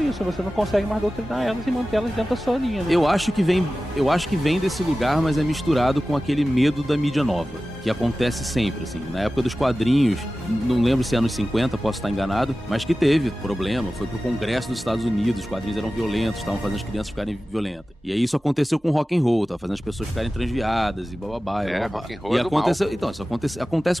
isso. Você não consegue mais doutrinar elas e manter elas dentro da sua linha, né? Eu acho que vem, eu acho que vem desse lugar, mas é misturado com aquele medo da mídia nova, que acontece sempre, assim. Na época dos quadrinhos, não lembro se é anos 50, posso estar enganado, mas que teve problema, foi pro Congresso dos Estados Unidos, os quadrinhos eram violentos, estavam fazendo as crianças ficarem violentas. E aí isso aconteceu com rock and roll, tava fazendo as pessoas ficarem transviadas e bababá, e É, bababá. rock and roll E é aconteceu, então, isso acontece, acontece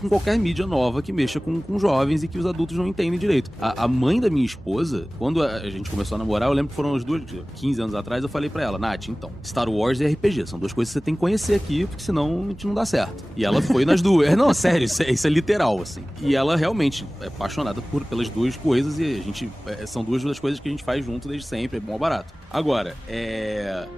com qualquer mídia nova que mexa com, com jovens e que os adultos não entendem direito. A, a mãe da minha esposa, quando a, gente começou a namorar, eu lembro que foram as duas, 15 anos atrás, eu falei pra ela, Nath, então, Star Wars e RPG, são duas coisas que você tem que conhecer aqui, porque senão a gente não dá certo. E ela foi nas duas. Não, sério, isso é, isso é literal, assim. E ela realmente é apaixonada por, pelas duas coisas e a gente. é, são duas das coisas que a gente faz junto desde sempre, é bom ou barato. Agora, é.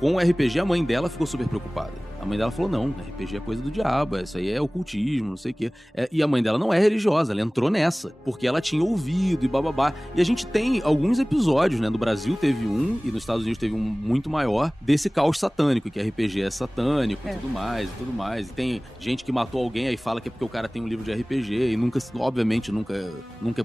Com o RPG, a mãe dela ficou super preocupada. A mãe dela falou: não, RPG é coisa do diabo, isso aí é ocultismo, não sei o quê. É, e a mãe dela não é religiosa, ela entrou nessa, porque ela tinha ouvido e bababá. E a gente tem alguns episódios, né? No Brasil teve um, e nos Estados Unidos teve um muito maior, desse caos satânico, que RPG é satânico É. e tudo mais, e tudo mais. E tem gente que matou alguém aí fala que é porque o cara tem um livro de RPG, e nunca, obviamente, nunca, nunca é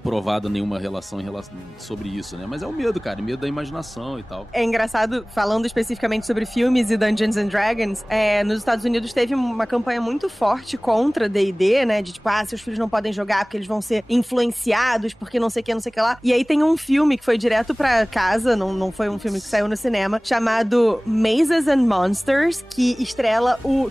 provada nenhuma relação, em relação sobre isso, né? Mas é o medo, cara, medo da imaginação e tal. É engraçado, falando especificamente sobre filmes e Dungeons and Dragons, é, nos Estados Unidos teve uma campanha muito forte contra D&D, né? De tipo, ah, seus filhos não podem jogar porque eles vão ser influenciados, porque não sei o que, não sei o que lá. E aí tem um filme que foi direto pra casa, não, não foi um filme que saiu no cinema, chamado Mazes and Monsters, que estrela o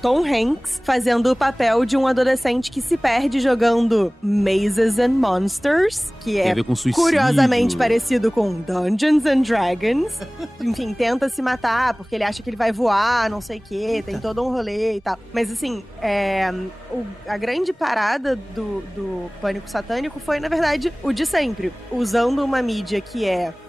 Tom Hanks fazendo o papel de um adolescente que se perde jogando Mazes and Monsters, que é curiosamente parecido com Dungeons and Dragons. Enfim, tenta se matar porque ele acha que ele vai voar, não sei o quê, tem todo um rolê e tal. Mas assim, é, o- a grande parada do, do Pânico Satânico foi, na verdade, o de sempre. Usando uma mídia que é,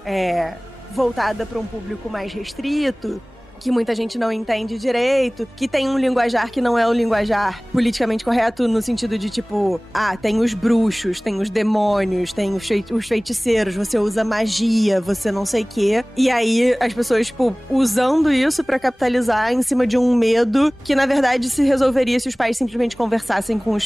é, voltada para um público mais restrito. Que muita gente não entende direito, que tem um linguajar que não é o linguajar politicamente correto, no sentido de tipo, ah, tem os bruxos, tem os demônios, tem os, fei- os feiticeiros, você usa magia, você não sei o quê. E aí as pessoas, tipo, usando isso pra capitalizar em cima de um medo que na verdade se resolveria se os pais simplesmente conversassem com os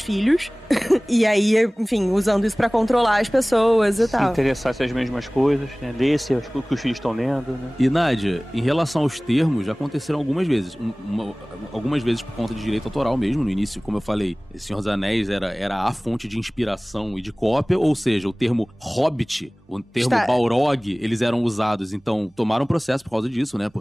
filhos. e aí, enfim, usando isso pra controlar as pessoas e Se tal. interessasse as mesmas coisas, né? Lesse o que os filhos estão lendo, né? E Nádia, em relação aos termos, já aconteceram algumas vezes. Um- uma- algumas vezes por conta de direito autoral mesmo. No início, como eu falei, Senhor dos Anéis era, era a fonte de inspiração e de cópia, ou seja, o termo hobbit, o termo Está- Balrog, eles eram usados. Então, tomaram processo por causa disso, né? Por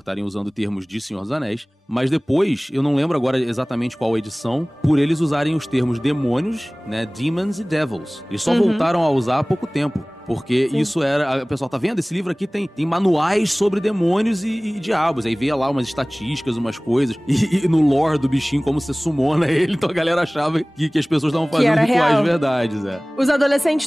estarem usando termos de Senhor dos Anéis. Mas depois, eu não lembro agora exatamente qual edição, por eles usarem os termos demônios, né? Demons e devils. Eles só Uhum. voltaram a usar há pouco tempo. Porque Sim. isso era. O pessoal tá vendo? Esse livro aqui tem, tem manuais sobre demônios e, e diabos. Aí veio lá umas estatísticas, umas coisas. E, e no lore do bichinho, como você sumona ele. Então a galera achava que, que as pessoas estavam fazendo rituais real. verdades, é. Os adolescentes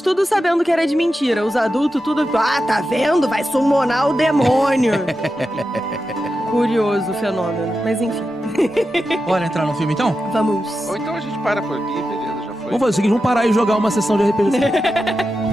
tudo sabendo que era de mentira. Os adultos tudo, ah, tá vendo? Vai summonar o demônio. curioso o fenômeno. Mas enfim, Bora entrar no filme então? vamos. Ou então a gente para por aqui, beleza, já foi. Vamos fazer o seguinte, vamos parar e jogar uma sessão de RPG.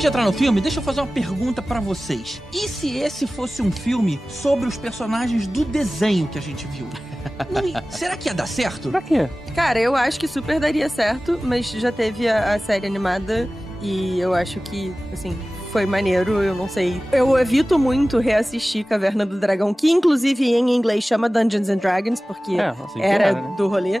Gente entrar no filme, deixa eu fazer uma pergunta pra vocês. E se esse fosse um filme sobre os personagens do desenho que a gente viu? Não será que ia dar certo? Pra quê? Cara, eu acho que super daria certo, mas já teve a, a série animada e eu acho que, assim, foi maneiro, eu não sei. Eu evito muito reassistir Caverna do Dragão, que inclusive em inglês chama Dungeons and Dragons, porque É, assim era era, né? do rolê.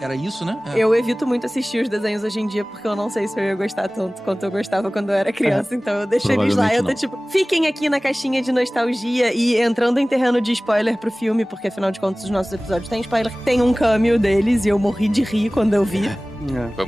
Era isso, né? É. Eu evito muito assistir os desenhos hoje em dia, porque eu não sei se eu ia gostar tanto quanto eu gostava quando eu era criança. Então eu deixo eles lá. Eu tô tipo, fiquem aqui na caixinha de nostalgia e entrando em terreno de spoiler pro filme, porque afinal de contas os nossos episódios têm spoiler. Tem um cameo deles e eu morri de rir quando eu vi. É.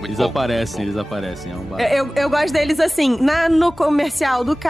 Eles bom. aparecem, eles aparecem. É um. Eu, eu gosto deles assim, na, no comercial do carro,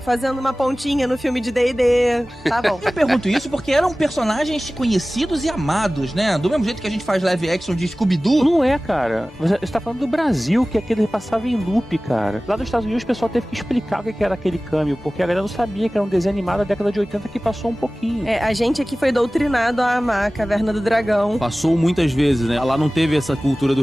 fazendo uma pontinha no filme de D&D. Tá bom. Eu pergunto isso porque eram personagens conhecidos e amados, né? Do mesmo jeito que a gente faz live action de Scooby-Doo. Não é, cara. Você você tá falando do Brasil, que aquele passava em loop, cara. Lá nos Estados Unidos o pessoal teve que explicar o que que era aquele câmbio, porque a galera não sabia que era um desenho animado da década de 80 que passou um pouquinho. É, a gente aqui foi doutrinado a amar a Caverna do Dragão. Passou muitas vezes, né? Lá não teve essa cultura do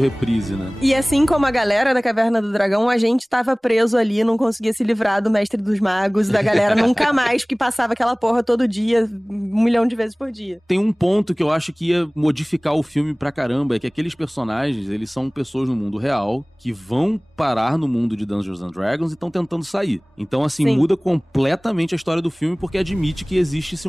reprise, né? E assim como a galera da Caverna do Dragão, a gente tava preso ali, não conseguia se livrar do Mestre dos Magos, da galera nunca mais, porque passava aquela porra todo dia, um milhão de vezes por dia. Tem um ponto que eu acho que ia modificar o filme pra caramba, é que aqueles personagens, eles são pessoas no mundo real que vão parar no mundo de Dungeons and Dragons e estão tentando sair. Então, assim, Sim. muda completamente a história do filme porque admite que existe esse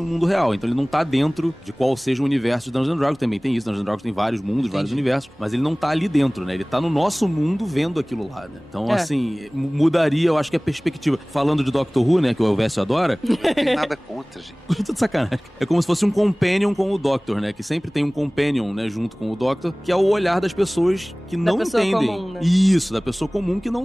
mundo real. Então ele não tá dentro de qual seja o universo de Dungeons and Dragons. Também tem isso, Dungeons and Dragons tem vários mundos, vários Entendi. universos, mas ele não tá ali dentro, né? Ele tá no nosso mundo vendo aquilo lá, né? Então, É. assim, mu- mudaria, eu acho que a perspectiva. Falando de Doctor Who, né, que o Elvésio adora, Não tem nada contra, gente. Tô de sacanagem. É como se fosse um companion com o Doctor, né? Que sempre tem um companion, né, junto com o Doctor, que é o olhar das pessoas que Da não pessoa entendem. comum, né? Isso, da pessoa comum que não,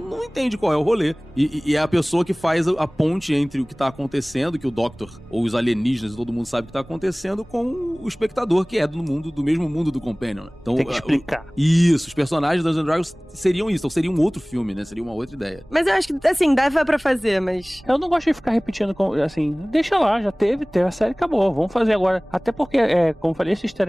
não entende qual é o rolê. E, e- é a pessoa que faz a, ponte entre o que tá acontecendo, que o Doctor ou os alienígenas, todo mundo sabe o que tá acontecendo, com o espectador, que é do mundo, do mesmo mundo do companion. né? Então, Tem que explicar. Isso, os personagens de Dungeons Dragons seriam isso, então seria um outro filme, né? Seria uma outra ideia. Mas eu acho que, assim, dava pra fazer, mas... Eu não gosto de ficar repetindo, com- assim, deixa lá, já teve, teve a série, acabou, vamos fazer agora. Até porque, é, como eu falei, esse easter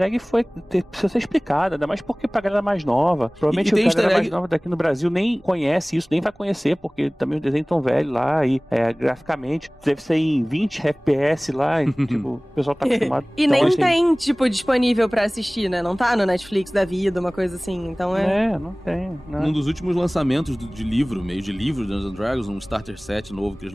egg foi, precisa ser explicado, ainda mais porque pra galera mais nova. Provavelmente E- e a galera easter mais egg- nova daqui no Brasil nem conhece isso, nem vai conhecer, porque também os desenhos tão velhos lá e é, graficamente deve ser em 20 FPS lá, e, tipo, o pessoal tá acostumado. E Então, nem assim, tem, tipo, disponível pra assistir, né? Não tá no Netflix da vida, uma coisa assim. Então é... É, não tem. Né? Um dos últimos lançamentos do- de livro, meio de livro Dungeons and Dragons, um starter set novo que eles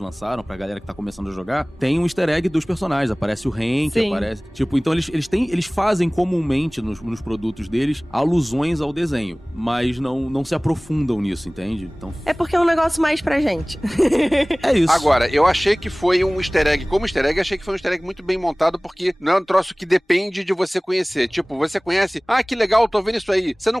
lançaram pra galera que tá começando a jogar, tem um easter egg dos personagens. Aparece o Hank, Sim. aparece. Tipo, então eles, eles têm. Eles fazem comumente nos, nos produtos deles alusões ao desenho. Mas não, não se aprofundam nisso, entende? Então. É porque é um negócio mais pra gente. É isso. Agora, eu achei que foi um easter egg. Como easter egg, achei que foi um easter egg muito bem montado, porque não é um troço que depende de você conhecer. Tipo, você conhece, ah, que legal, tô vendo isso aí. Você não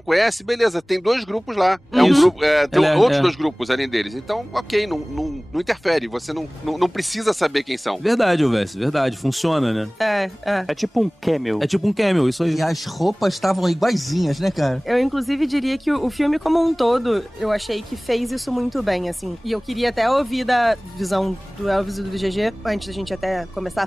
conhece? Beleza, tem dois grupos lá. É um Isso. grupo, é, tem é- outros é. dois grupos além deles. Então, ok, não, não, não interfere. Você não, não, não precisa saber quem são. Verdade, Elvis, verdade. Funciona, né? É, é. É tipo um camel. É tipo um camel, isso aí. E as roupas estavam iguaizinhas, né, cara? Eu, inclusive, diria que o, o filme como um todo, eu achei que fez isso muito bem, assim. E eu queria até ouvir da visão do Elvis e do GG, antes da gente até começar a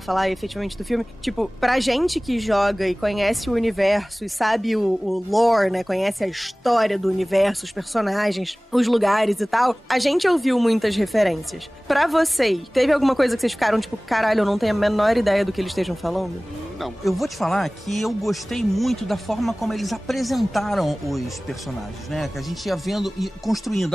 falar efetivamente do filme. Tipo, pra gente que joga e conhece o universo e sabe o, o lore, né? Conhece a história do universo, os personagens, os lugares e tal, a gente ouviu muitas referências. Pra vocês, teve alguma coisa que vocês ficaram, tipo, caralho, eu não tenho a menor ideia do que eles estejam falando? Não. Eu vou te falar que eu gostei muito da forma como eles apresentaram os personagens, né? Que a gente ia vendo e construindo.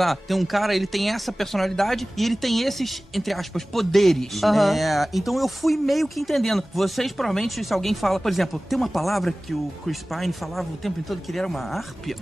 Ah, tem um cara, ele tem essa personalidade e ele tem esses, entre aspas, poderes. Aham. né? Então eu fui meio que entendendo. Vocês, provavelmente, se alguém fala, por exemplo, tem uma palavra que o Chris Pine falava o tempo todo que ele era uma harpia.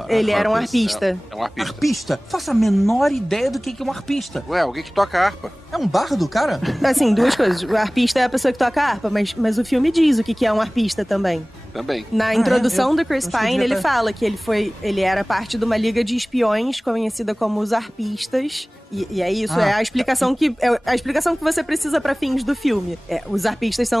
Ele era um Harpista. arpista. É um arpista. Arpista? Faça a menor ideia do que que é um arpista. Ué, alguém que toca harpa. É um bardo, cara? Assim, duas coisas. O arpista é a pessoa que toca harpa, mas, mas o filme diz o que que é um arpista também. Também. Na é? introdução Eu- do Chris Pine, ele tá- fala que ele foi. Ele era parte de uma liga de espiões conhecida como os arpistas. E, e é isso, Ah, é a explicação que é a explicação que você precisa pra fins do filme. É, os arpistas são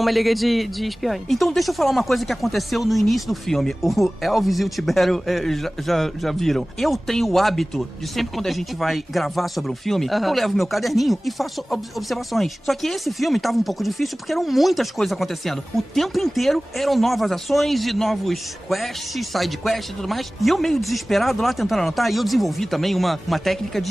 uma liga de, de espiões. Então deixa eu falar uma coisa que aconteceu no início do filme. O Elvis e o Tibério é, já, já, já viram. Eu tenho o hábito de sempre quando a gente vai gravar sobre um filme, eu levo meu caderninho e faço ob- observações. Só que esse filme tava um pouco difícil porque eram muitas coisas acontecendo. O tempo inteiro eram novas ações e novos quests, side quests e tudo mais. E eu meio desesperado lá tentando anotar. E eu desenvolvi também uma, uma técnica de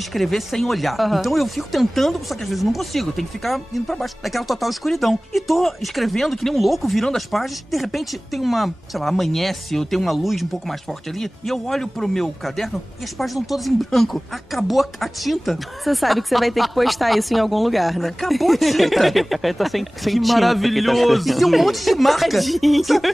escrever sem olhar. Aham. Então eu fico tentando, só que às vezes não consigo. Tem que ficar indo pra baixo daquela total escuridão. E tô escrevendo que nem um louco, virando as páginas. De repente tem uma, sei lá, amanhece, ou tem uma luz um pouco mais forte ali. E eu olho pro meu caderno e as páginas estão todas em branco. Acabou a, a tinta. Você sabe que você vai ter que postar isso em algum lugar, né? Acabou a tinta. A caneta sem, sem Que tinta maravilhoso. que tá E tem um monte de marca.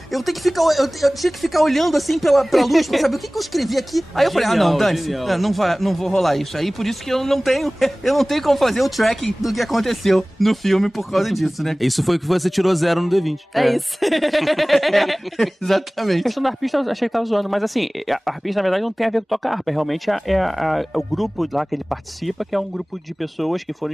Eu tenho que ficar. Eu, eu tinha que ficar olhando assim pela, pela luz pra saber o que, que eu escrevi aqui. Aí eu falei, ah, não, Genial, Dani, genial. não, vai, não vou rolar isso aí. Por isso que eu não tenho. Eu não tenho como fazer o tracking do que aconteceu no filme por causa disso, né? Isso foi o que você tirou zero no D20. É, isso. A Exatamente. questão da arpista eu achei que tava zoando, mas assim, a arpista na verdade não tem a ver com tocar harpa, realmente é, é a- é o grupo lá que ele participa, que é um grupo de pessoas que foram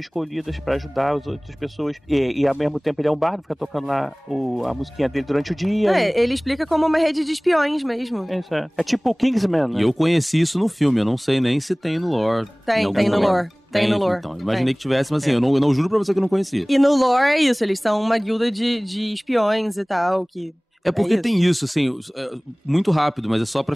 escolhidas pra ajudar as outras pessoas, e, e ao mesmo tempo ele é um bardo, fica tocando lá o- a musiquinha dele durante o dia. É, ele explica como uma rede de espiões mesmo. É isso, é. É tipo o Kingsman, né? E eu conheci isso no filme, eu não sei nem se tem no lore. Tem, tem no lore. Tem no lore. Então, imaginei Tem. que tivesse, mas assim, eu, não, eu não juro pra você que eu não conhecia. E no lore é isso, eles são uma guilda de, de espiões e tal, que... É porque isso. tem isso, assim, é, muito rápido, mas é só pra,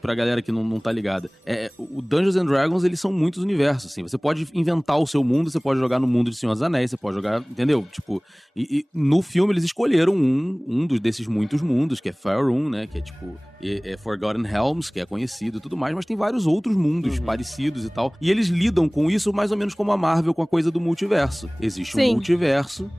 pra galera que não, não tá ligada. É, o Dungeons and Dragons, eles são muitos universos, assim. Você pode inventar o seu mundo, você pode jogar no mundo de Senhor dos Anéis, você pode jogar, entendeu? Tipo, e, e no filme eles escolheram um, um dos, desses muitos mundos, que é Faerun, né? Que é tipo, é, é Forgotten Realms, que é conhecido e tudo mais, mas tem vários outros mundos parecidos e tal. E eles lidam com isso mais ou menos como a Marvel com a coisa do multiverso. Existe um Sim. multiverso,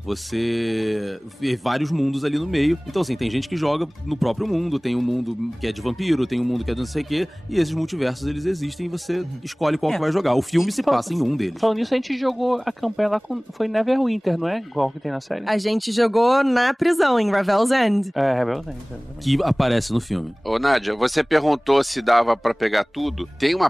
você vê vários mundos ali no meio. Então, assim, tem gente que joga no próprio mundo, tem um mundo que é de vampiro, tem um mundo que é de não sei o quê, e esses multiversos eles existem e você escolhe qual É. que vai jogar. O filme se passa em um deles. Falando nisso, a gente jogou a campanha lá com. Foi Neverwinter, não é? Igual que tem na série. A gente jogou na prisão, em Ravel's End. É, Rebel End, exatamente. Que aparece no filme. Ô, Nádia, você perguntou se dava pra pegar tudo. Tem uma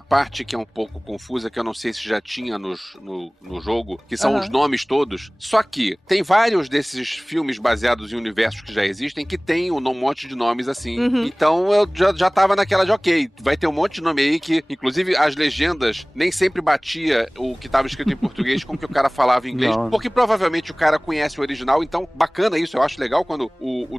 parte que é um pouco confusa, que eu não sei se já tinha nos- no, no jogo, que são Aham. os nomes todos. Só que tem vários desses filmes baseados em universos que já existem que tem um monte de nomes assim. Uhum. Então eu já, já tava naquela de, ok, vai ter um monte de nome aí que, inclusive, as legendas nem sempre batia o que tava escrito em português com o que o cara falava em inglês. Não. Porque provavelmente o cara conhece o original, então bacana isso, eu acho legal quando o, o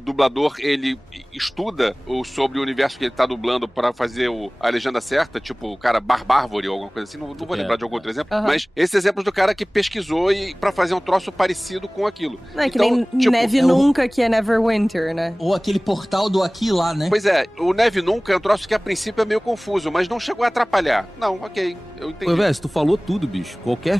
dublador ele estuda o, sobre o universo que ele tá dublando pra fazer o- a legenda certa, tipo o cara Barbárvore ou alguma coisa assim, não, não vou É. lembrar de algum outro exemplo, Aham. mas esses exemplos do cara que pesquisou e para fazer um troço parecido com aquilo. Não é que Então, nem tipo, Neve é o- Nunca, que é Neverwinter, né? Ou aquele portal do aqui lá, né? Pois é, o Neve Nunca é um troço que a princípio é meio confuso, mas não chegou a atrapalhar. Não, ok, eu entendi. Ô, Vés, tu falou tudo, bicho. Qualquer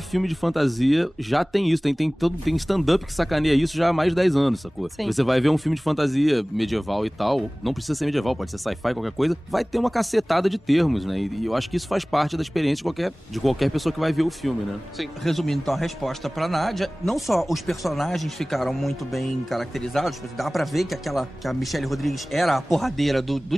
filme de fantasia já tem isso. Tem, tem, todo- tem stand-up que sacaneia isso já há mais de 10 anos, sacou? Sim. Você vai ver um filme de fantasia medieval e tal, não precisa ser medieval, pode ser sci-fi, qualquer coisa, vai ter uma cacetada de termos, né? E, e eu acho que isso faz parte da experiência de qualquer, de qualquer pessoa que vai ver o filme, né? Resumindo então a resposta pra Nádia, não só os personagens ficaram muito bem caracterizados, dá pra ver que aquela que a Michelle Rodrigues era a porradeira do, do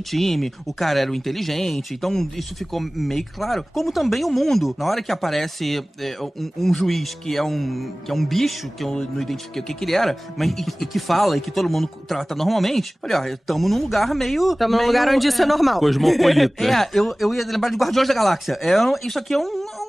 time, o cara era o inteligente, então isso ficou meio que claro. Como também o mundo, na hora que aparece é, um, um juiz que é um que é um bicho, que eu não identifiquei o que, que ele era, mas e, e que fala e que todo mundo trata normalmente, falei, ó, estamos num lugar meio. Estamos num meio, lugar onde isso é normal. Cosmopolita. é, eu, eu ia lembrar de Guardiões da Galáxia. É, isso aqui é, um,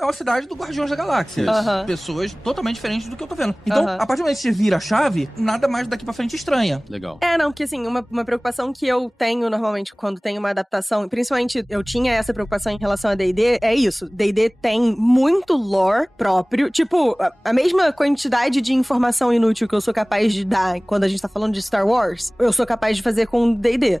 é uma cidade do Guardiões da Galáxia. Pessoas totalmente diferentes do que eu tô vendo. Então, Aham. a partir do momento que você vira a chave, nada mais daqui pra frente estranha. Legal. É, não, porque assim, uma, uma preocupação que eu tenho normalmente quando tem uma adaptação, principalmente eu tinha essa preocupação em relação a D&D, é isso. D&D tem muito lore próprio, tipo, a, a mesma quantidade de informação inútil que eu sou capaz de dar quando a gente tá falando de Star Wars, eu sou capaz de fazer com D&D.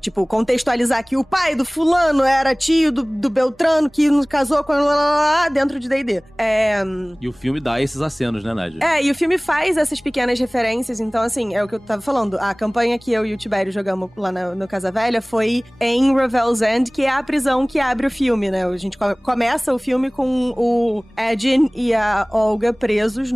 Tipo, contextualizar que o pai do fulano era tio do, do Beltrano que nos casou com lá, lá, lá, dentro de D&D. É... E o filme dá esses acenos, né, Nádia? É, e o filme faz essas pequenas referências, então, assim, é o que eu tava falando. A campanha que eu e o Tibério jogamos lá no, no Casa Velha foi em Ravel's End, que é a prisão que abre o filme, né? A gente co- começa o filme com o Edin e a Olga presos,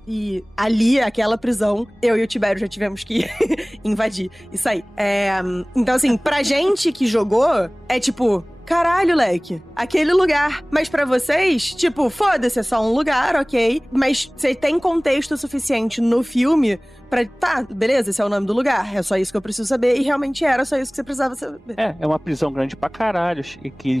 e ali, aquela prisão, eu e o Tibério já tivemos que invadir. Isso aí. É, então, assim, pra gente que jogou, é tipo. Caralho, leque, aquele lugar. Mas pra vocês, tipo, foda-se, é só um lugar, ok. Mas você tem contexto suficiente no filme pra. Tá, beleza, esse é o nome do lugar. É só isso que eu preciso saber. E realmente era só isso que você precisava saber. É, é uma prisão grande pra caralho, que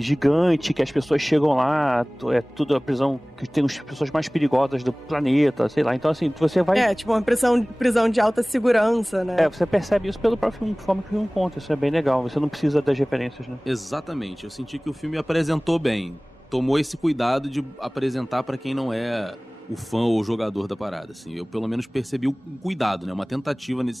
gigante, que as pessoas chegam lá, é tudo a prisão que tem as pessoas mais perigosas do planeta, sei lá. Então, assim, você vai. É, tipo uma prisão, prisão de alta segurança, né? É, você percebe isso pelo próprio filme, forma que o filme conta. Isso é bem legal. Você não precisa das referências, né? Exatamente. Eu senti que o filme apresentou bem. Tomou esse cuidado de apresentar pra quem não é o fã ou o jogador da parada, assim. Eu pelo menos percebi um cuidado, né? Uma tentativa nesse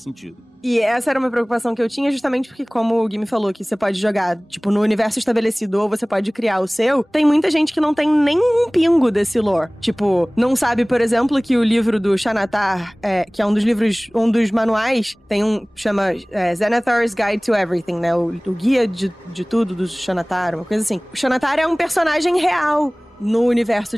sentido. E essa era uma preocupação que eu tinha, justamente porque, como o Gui me falou, que você pode jogar, tipo, no universo estabelecido ou você pode criar o seu, tem muita gente que não tem nem um pingo desse lore. Tipo, não sabe, por exemplo, que o livro do Xanatar, é, que é um dos livros, um dos manuais, tem um, chama é, Xanathar's Guide to Everything, né? O, o guia de, de tudo do Xanatar, uma coisa assim. O Xanatar é um personagem real no universo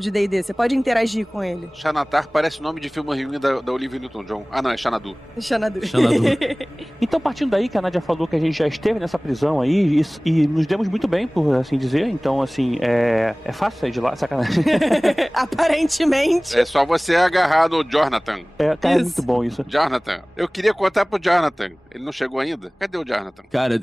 de D&D, você pode interagir com ele. Xanatar parece nome de filme ruim da, da Olivia Newton-John. Ah, não, é Xanadu. Xanadu. Xanadu. Então, partindo daí, que a Nadia falou que a gente já esteve nessa prisão aí e, e nos demos muito bem, por assim dizer. Então, assim, é, é fácil sair de lá, sacanagem. Aparentemente. É só você agarrar no Jonathan. É, cara, é Isso. muito bom isso. Jonathan. Eu queria contar pro Jonathan. Ele não chegou ainda? Cadê o Jonathan? Cara,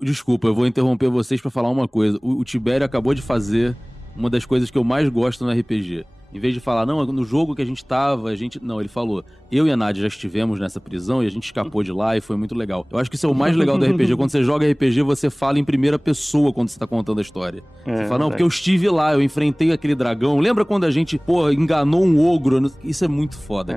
desculpa, eu vou interromper vocês pra falar uma coisa. O, o Tibério acabou de fazer uma das coisas que eu mais gosto no RPG. Em vez de falar, não, no jogo que a gente tava, a gente. Não, ele falou, eu e a Nádia já estivemos nessa prisão e a gente escapou de lá e foi muito legal. Eu acho que isso é o mais legal do RPG. Quando você joga RPG, você fala em primeira pessoa quando você tá contando a história. É, Você fala, não, porque eu estive lá, eu enfrentei aquele dragão. Lembra quando a gente, pô, enganou um ogro? Isso é muito foda, É.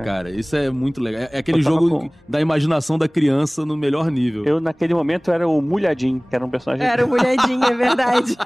cara. Isso é muito legal. É é aquele jogo com- da imaginação da criança no melhor nível. Eu, naquele momento, era o Mulhadinho, que era um personagem. Era uma olhadinha, é verdade.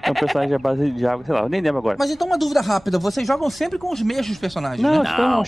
É um personagem à base de água, sei lá, eu nem lembro agora. Mas então uma dúvida rápida, vocês jogam sempre com os mesmos personagens, Não, né? isso foi um Não.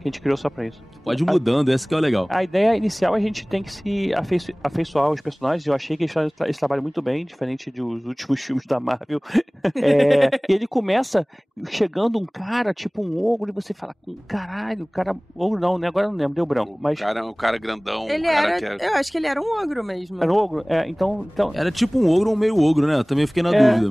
Que a gente criou só pra isso. Pode ir mudando, esse que é o legal. A ideia inicial é a gente tem que se afeiço- afeiçoar aos personagens. Eu achei que eles fizeram esse trabalho muito bem, diferente dos últimos filmes da Marvel. É, e ele começa chegando um cara, tipo um ogro, e você fala, caralho, o cara. Ogro não, né? Agora eu não lembro, deu branco. O Mas. cara, o cara grandão. Ele o cara era. que é... Eu acho que ele era um ogro mesmo. Era um ogro? É, então. então Era tipo um ogro ou um meio ogro, né? Eu também fiquei na É, dúvida,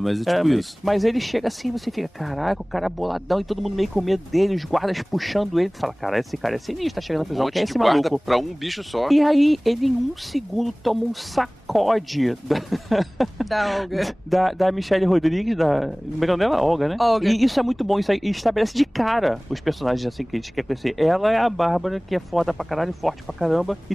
mas é é, tipo isso. mas ele chega assim e você fica, caraca, o cara boladão e todo mundo meio com medo dele, os guardas puxando ele. Tu fala, cara, esse cara é sinistro, tá chegando na Um prisão. monte Quem é esse maluco? pra um bicho só. E aí, ele em um segundo toma um sacode da, Da Olga. da, da Michelle Rodrigues, da. Como é que é o nome dela? Olga, né? Olga. E isso é muito bom, isso aí estabelece de cara os personagens assim que a gente quer conhecer. Ela é a Bárbara, que é foda pra caralho, forte pra caramba, e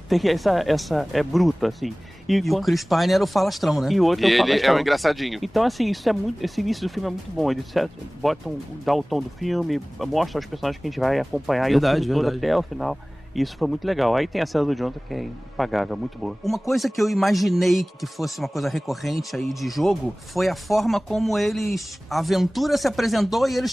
tem essa. essa é bruta, assim. E, E o Chris Pine era o falastrão, né? e o outro E é o ele é falastrão. um engraçadinho. Então, assim, isso é muito. Esse início do filme é muito bom. Ele certo, bota um, dá o tom do filme, mostra os personagens que a gente vai acompanhar Verdade, e o filme todo até o final. Isso foi muito legal. Aí tem a cena do Jonathan que é impagável, muito boa. Uma coisa que eu imaginei que fosse uma coisa recorrente aí de jogo foi a forma como eles. A aventura se apresentou e eles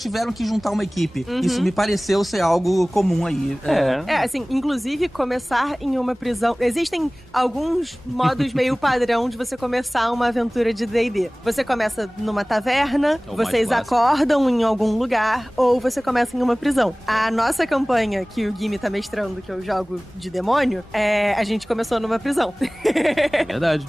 tiveram que juntar uma equipe. Uhum. Isso me pareceu ser algo comum aí. É. É, assim, inclusive começar em uma prisão. Existem alguns modos meio padrão de você começar uma aventura de DD. Você começa numa taverna, É vocês acordam em algum lugar, ou você começa em uma prisão. A nossa campanha, que o Gimme tá mestrando, que eu jogo de demônio, é, a gente começou numa prisão. É verdade.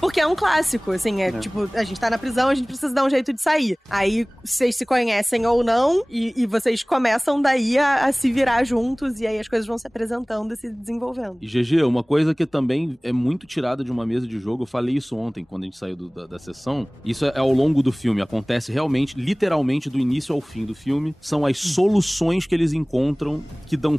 Porque é um clássico, assim, é, É. tipo, a gente tá na prisão, a gente precisa dar um jeito de sair. Aí vocês se conhecem ou não, e, e vocês começam daí a, a se virar juntos, e aí as coisas vão se apresentando e se desenvolvendo. E GG, uma coisa que também é muito tirada de uma mesa de jogo, eu falei isso ontem quando a gente saiu do- da, da sessão. Isso é ao longo do filme, acontece realmente, literalmente, do início ao fim do filme. São as soluções que eles encontram que dão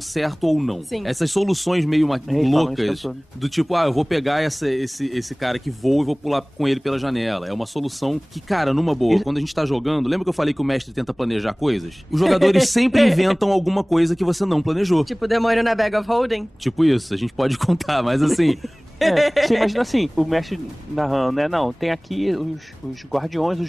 certo ou não. Sim. Essas soluções meio ma- Eles falam isso o loucas, do tipo, ah, eu vou pegar essa- esse, esse cara que voa e vou pular com ele pela janela. É uma solução que, cara, numa boa, Isso- quando a gente tá jogando, lembra que eu falei que o mestre tenta planejar coisas? Os jogadores sempre inventam alguma coisa que você não planejou. Tipo, demônio na bag of holding. Tipo isso, a gente pode contar, mas assim, É, você imagina assim, o mestre narrando, né? Não, tem aqui os, os guardiões, os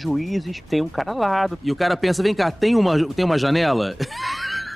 juízes, tem um cara lá do E o cara pensa, vem cá, tem uma, tem uma janela?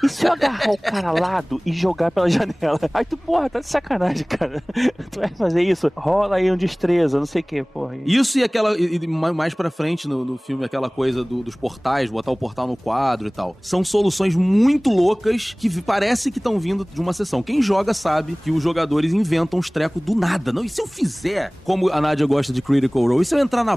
E se eu agarrar o cara lado e jogar pela janela? Aí tu, porra, tá de sacanagem, cara. Tu vai fazer isso? Rola aí um destreza, não sei o que, porra. Isso e aquela. E, ma- mais pra frente no, no filme, aquela coisa do- dos portais, botar o portal no quadro e tal. São soluções muito loucas que parece que estão vindo de uma sessão. Quem joga sabe que os jogadores inventam uns trecos do nada. Não, e se eu fizer, como a Nádia gosta de Critical Role, e se eu entrar na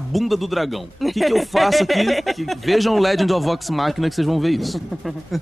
bunda do dragão? O que, que eu faço aqui? Que- vejam Legend of Vox Machina que vocês vão ver isso.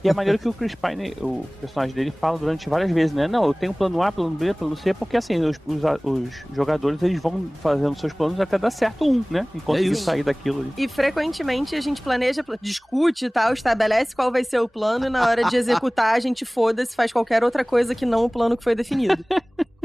E é maneiro que o Chris Pine, o personagem dele, fala durante várias vezes, né? Não, eu tenho plano A, plano B, plano C, porque assim, os, os, os jogadores eles vão fazendo seus planos até dar certo um, né? E conseguir isso. sair daquilo ali. E frequentemente a gente planeja, pla- discute e tal, estabelece qual vai ser o plano e na hora de executar a gente foda-se, faz qualquer outra coisa que não o plano que foi definido.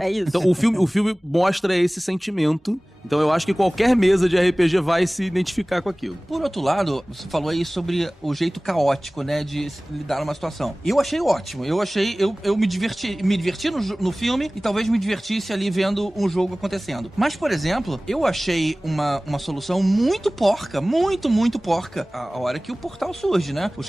É isso. Então o filme, o filme mostra esse sentimento. Então eu acho que qualquer mesa de RPG vai se identificar com aquilo. Por outro lado, você falou aí sobre o jeito caótico, né, de lidar numa situação. Eu achei ótimo. Eu achei, eu, eu me diverti, me diverti no, no filme e talvez me divertisse ali vendo um jogo acontecendo. Mas, por exemplo, eu achei uma, uma solução muito porca, muito, muito porca, a, a hora que o portal surge, né? Os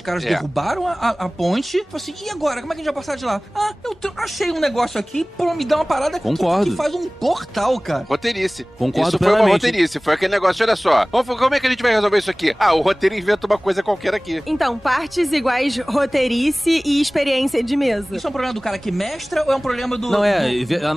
caras É. derrubaram a, a, a ponte, assim, e agora? Como é que a gente vai passar de lá? Ah, eu achei um negócio aqui, pô, me dá uma parada que- Concordo. que faz um portal, cara. Roteirice. Concordo isso foi uma roteirice. Foi aquele negócio, olha só. Vamos- Como é que a gente vai resolver isso aqui? Ah, o roteiro inventa uma coisa qualquer aqui. Então, partes iguais roteirice e experiência de mesa. Isso é um problema do cara que mestra ou é um problema do... Não, é,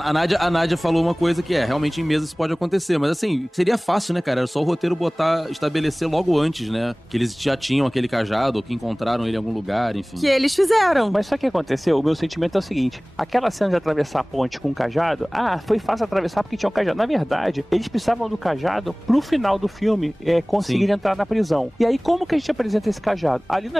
a, Nádia, a Nádia falou uma coisa que é, realmente em mesa isso pode acontecer, mas assim, seria fácil, né, cara? Era só o roteiro botar, estabelecer logo antes, né? Que eles já tinham aquele cajado, ou que encontraram ele em algum lugar, enfim. Que eles fizeram. Mas o que aconteceu? O meu sentimento é o seguinte: aquela cena de atravessar a ponte com um cajado, ah, foi fácil atravessar porque tinha um cajado. Na verdade, eles precisavam do cajado pro final do filme é, conseguir Sim. entrar na prisão. E aí, como que a gente apresenta esse cajado? Ali, na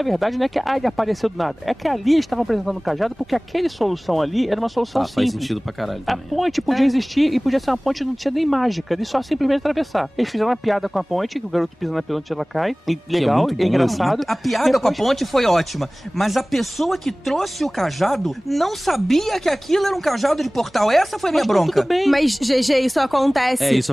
verdade, não é que ah, ele apareceu do nada. É que ali eles estavam apresentando o cajado porque aquele solução ali era uma solução Ah, faz simples. sentido pra caralho A também. ponte podia É. existir e podia ser uma ponte que não tinha nem mágica, eles só simplesmente atravessar. Eles fizeram uma piada com a ponte, que o garoto pisa na ponte e ela cai. E legal, muito bom, é engraçado. né? A piada Depois- com a ponte foi ótima, mas a pessoa que trouxe o cajado não sabia que aquilo era um cajado de portal. Essa foi a minha Mas tá bronca. Tudo bem. Mas, GG, isso acontece, É, isso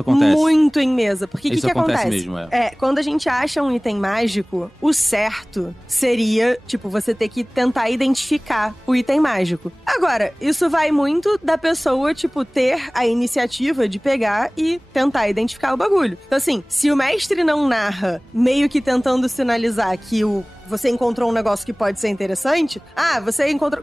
acontece. Muito em mesa. Porque o que, que acontece acontece? mesmo, é. É, quando a gente acha um item mágico, o certo seria, tipo, você ter que tentar identificar o item mágico. Agora, isso vai muito da pessoa, tipo, ter a iniciativa de pegar e tentar identificar o bagulho. Então, assim, se o mestre não narra, meio que tentando sinalizar que o você encontrou um negócio que pode ser interessante. Ah, você encontrou.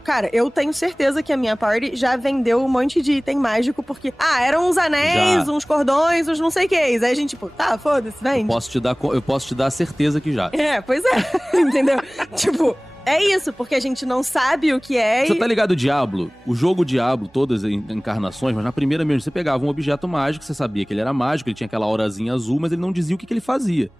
Cara, eu tenho certeza que a minha party já vendeu um monte de item mágico, porque, ah, eram uns anéis, Já. uns cordões, uns não sei o que. Aí a gente, tipo, tá, foda-se, Eu vende. posso te dar, eu posso te dar certeza que já. É, pois é. Entendeu? tipo, é isso, porque a gente não sabe o que é. Você e- tá ligado, Diablo? O jogo Diablo, todas as en- encarnações, mas na primeira mesmo, você pegava um objeto mágico, você sabia que ele era mágico, ele tinha aquela aurazinha azul, mas ele não dizia o que, que ele fazia.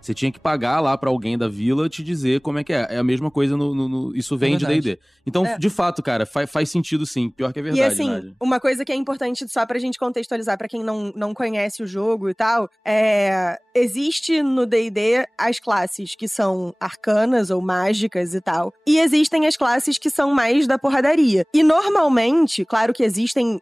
Você tinha que pagar lá pra alguém da vila te dizer como é que é. É a mesma coisa no. no- no- isso vem de verdade. DD. Então, É. de fato, cara, fa- faz sentido sim. Pior que é E verdade, assim, Nádia. uma coisa que é importante só pra gente contextualizar pra quem não, não conhece o jogo e tal, é existe no D&D as classes que são arcanas ou mágicas e tal, e existem as classes que são mais da porradaria. E normalmente, claro que existem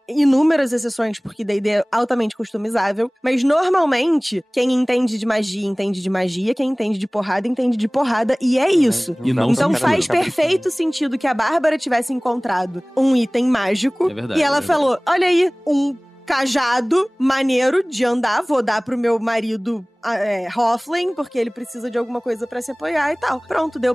inúmeras exceções porque D&D é altamente customizável, mas normalmente quem entende de magia entende de magia, quem entende de porrada entende de porrada e é isso. E não Então faz perfeito sentido que a Bárbara tivesse encontrado um item mágico É verdade, e ela é falou: Olha aí, um cajado maneiro de andar, vou dar pro meu marido é, Hoffling, porque ele precisa de alguma coisa pra se apoiar e tal. Pronto, deu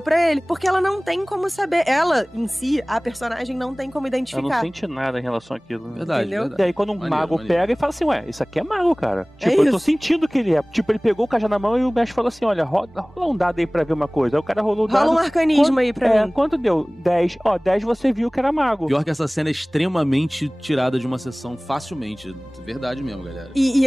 pra ele. Porque ela não tem como saber. Ela, em si, a personagem, não tem como Ela não identificar. sente nada em relação àquilo. né? Verdade, entendeu? verdade. E aí, quando um Maneiro, mago maneiro. pega e fala assim, ué, isso aqui é mago, cara. É Tipo, eu tô isso. sentindo que ele é. Tipo, ele pegou o cajado na mão e o mestre falou assim: olha, rola, rola um dado aí pra ver uma coisa. Aí o cara rolou o dado. Rola um arcanismo Quanto- aí pra é, mim. quanto deu? 10. Ó, 10 você viu que era mago. Pior que essa cena é extremamente tirada de uma sessão facilmente. Verdade mesmo, galera. E, e,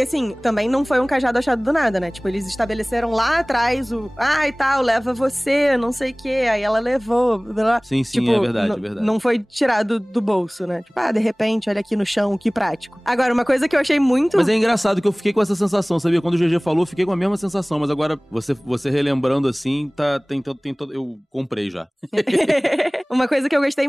assim, também não foi um cajado achado do nada, né? Tipo, eles estabeleceram lá atrás o. Ah, e tal, leva você, não sei o quê. Aí ela levou. blá. Sim, sim, tipo, é verdade, é verdade. Não foi tirado do bolso, né? Tipo, ah, de repente, olha aqui no chão, que prático. Agora, uma coisa que eu achei muito. Mas é engraçado que eu fiquei com essa sensação, sabia? Quando o GG falou, eu fiquei com a mesma sensação, mas agora você, você relembrando assim, tá, tem, todo- tem todo. Eu comprei já. Uma coisa que eu gostei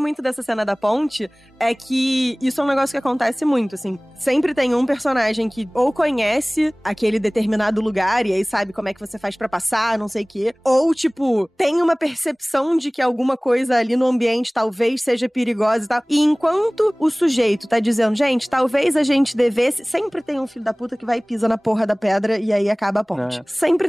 muito dessa cena da ponte é que isso é um negócio que acontece muito, assim. Sempre tem um personagem que ou conhece aquele determinado lugar lugar e aí sabe como é que você faz pra passar, não sei o quê. Ou, tipo, tem uma percepção de que alguma coisa ali no ambiente talvez seja perigosa e tal. E enquanto o sujeito tá dizendo, gente, talvez a gente devesse. Sempre tem um filho da puta que vai e pisa na porra da pedra e aí acaba a ponte. É. Sempre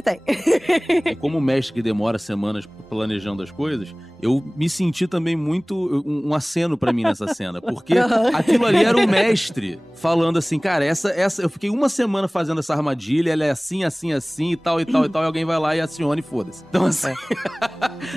tem. E como mestre que demora semanas planejando as coisas, eu me senti também muito um, um aceno pra mim nessa cena, porque Aham. aquilo ali era o mestre falando assim, cara, essa essa eu fiquei uma semana fazendo essa armadilha, ela é assim, assim, assim e tal e tal e tal, e alguém vai lá e aciona e foda-se. Então assim,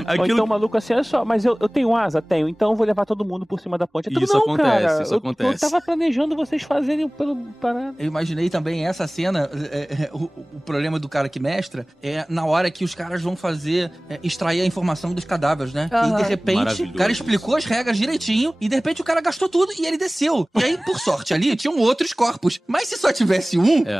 Ou aquilo então o maluco assim, olha só, mas eu, eu tenho asa? Tenho, então eu vou levar todo mundo por cima da ponte. Isso não, acontece, cara, isso eu, acontece. Eu tava planejando vocês fazerem pelo parada. Eu imaginei também essa cena, é, é, o, o problema do cara que mestra é na hora que os caras vão fazer, é, extrair a informação dos cadáveres, né? Aham. E de repente, o cara explicou as regras direitinho e de repente o cara gastou tudo e ele desceu. E aí, por sorte, ali tinham outros corpos. Mas se só tivesse um, o É.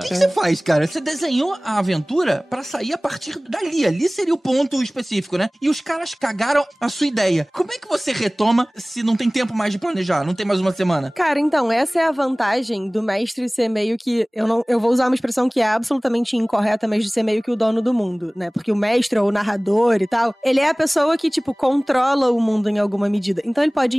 que, que você faz, cara? Você desenhou a aventura pra sair a partir dali. Ali seria o ponto específico, né? E os caras cagaram a sua ideia. Como é que você retoma se não tem tempo mais de planejar? Não tem mais uma semana? Cara, então, essa é a vantagem do mestre ser meio que. Eu não eu vou usar uma expressão que é absolutamente incorreta, mas de ser meio que o dono do mundo, né? Porque o mestre ou o narrador e tal, ele é a pessoa que, tipo, controla o mundo em alguma medida. Então ele pode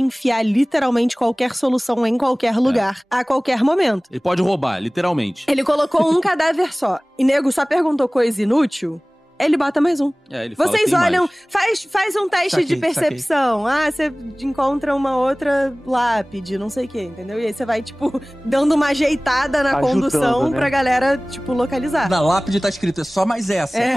enfiar literalmente qualquer solução em qualquer lugar, a qualquer momento. ele pode roubar, literalmente. Ele colocou um cadáver só. E nego só perguntou coisa inútil. Ele bota mais um. É, Vocês "Tem olham, mais". faz, faz um teste Saquei, de percepção. Ah, você encontra uma outra lápide, não sei o quê, entendeu? E aí você vai, tipo, dando uma ajeitada na Ajudando, condução né? pra galera, tipo, localizar. Na lápide tá escrito, é só mais essa. É,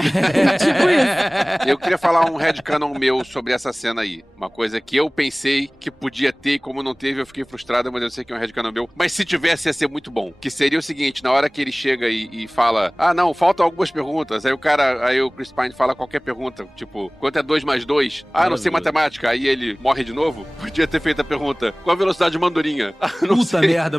tipo isso. Eu queria falar um headcanon meu sobre essa cena aí. Uma coisa que eu pensei que podia ter e como não teve, eu fiquei frustrado, mas eu sei que é um headcanon meu. Mas se tivesse, ia ser muito bom. Que seria o seguinte, na hora que ele chega e, e fala, ah, não, faltam algumas perguntas. Aí o cara, aí o Chris Pine fala qualquer pergunta, tipo, quanto é 2 mais 2? Ah, não sei Maravilhoso. matemática. Aí ele morre de novo. Podia ter feito a pergunta, qual a velocidade de mandurinha? Ah, Puta sei. merda,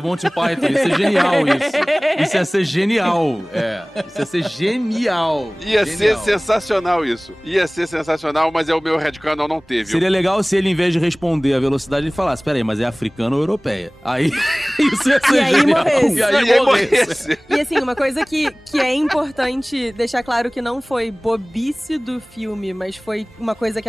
Monty Python, isso é genial isso. Isso ia ser genial. É, isso ia ser genial. Ia Genial. ser sensacional isso. Ia ser sensacional, mas é o meu headcanon não teve. Seria legal se ele, em vez de responder a velocidade, ele falasse: Peraí, mas é africana ou europeia? Aí isso ia ser E aí genial. morresse. E E aí aí morresse. morresse. E assim, uma coisa que, que é importante deixar claro que não foi bobice do filme, mas foi uma coisa que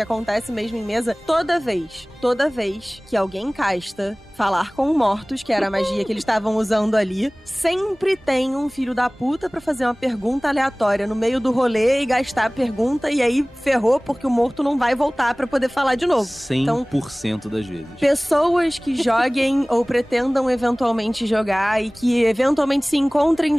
acontece mesmo em mesa. Toda vez, toda vez que alguém casta falar com mortos, que era a magia que eles estavam usando ali, sempre tem um filho da puta pra fazer uma pergunta aleatória no meio do rolê e gastar a pergunta e aí ferrou porque o morto não vai voltar pra poder falar de novo. 100% das vezes. Pessoas que joguem ou pretendam eventualmente jogar e que eventualmente se encontrem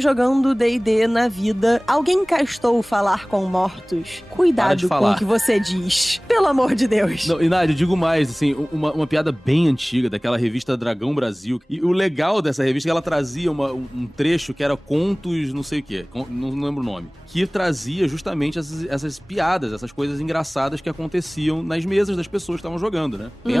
jogando D&D na vida, alguém castou falar com mortos? De Cuidado com o que você diz. Pelo amor de Deus. Não, e Nádia, eu digo mais, assim, uma, uma piada bem antiga daquela revista Dragão Brasil. E o legal dessa revista é que ela trazia uma- um, trecho que era contos, não sei o quê, não lembro o nome, que trazia justamente essas, essas piadas, essas coisas engraçadas que aconteciam nas mesas das pessoas que estavam jogando, né? Bem Uhum.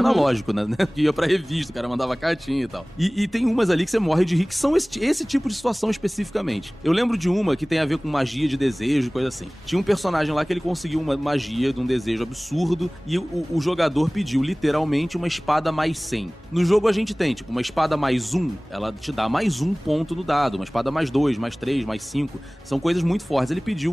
analógico, né? Que ia pra revista, o cara mandava cartinha e tal. E, e tem umas ali que você morre de rir, que são esse, esse tipo de situação especificamente. Eu lembro de uma que tem a ver com magia de desejo, coisa assim. Tinha um personagem lá que ele conseguiu uma magia de um desejo absurdo e o, o jogador pediu literalmente uma espada mais 100. No jogo a gente tem, tipo, uma espada mais um, ela te dá mais um ponto no dado. Uma espada mais dois, mais três, mais cinco. São coisas muito fortes. Ele pediu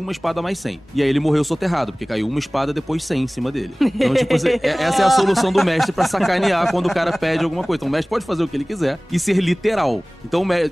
uma espada mais 100. E aí ele morreu soterrado, porque caiu uma espada depois 100 em cima dele. Então, tipo, é- essa é a solução do mestre pra sacanear quando o cara pede alguma coisa. Então o mestre pode fazer o que ele quiser e ser literal. Então, é,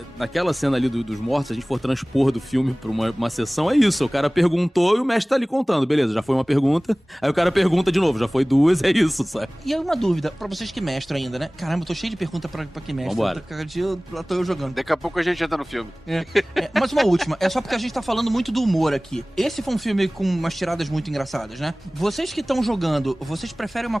naquela cena ali do- dos mortos, se a gente for transpor do filme pra uma, uma sessão, é isso. O cara perguntou e o mestre tá ali contando. Beleza, já foi uma pergunta. Aí o cara pergunta de novo, já foi duas, é isso, sabe? E aí uma dúvida, pra vocês que mestram ainda, né? Caramba, eu tô cheio de pergunta pra, pra quem mestra. Vambora. Cada dia eu- lá tô eu jogando. Daqui a pouco a gente entra no filme. É, mas uma última, é só porque a gente tá falando muito do humor aqui. Esse foi um filme com umas tiradas muito engraçadas, né? Vocês que estão jogando, vocês preferem uma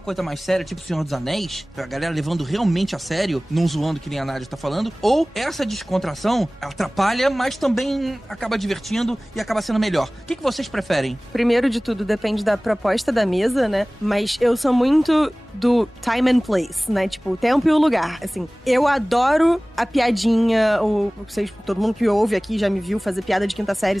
coisa mais séria, tipo Senhor dos Anéis? A galera levando realmente a sério, não zoando que nem a Nádia tá falando? Ou essa descontração atrapalha, mas também acaba divertindo e acaba sendo melhor? O que, que vocês preferem? Primeiro de tudo, depende da proposta da mesa, né? Mas eu sou muito do time and place, né? Tipo, o tempo e o lugar. Assim, eu adoro a piadinha, ou vocês, todo mundo que ouve aqui já me viu fazer piada de quinta série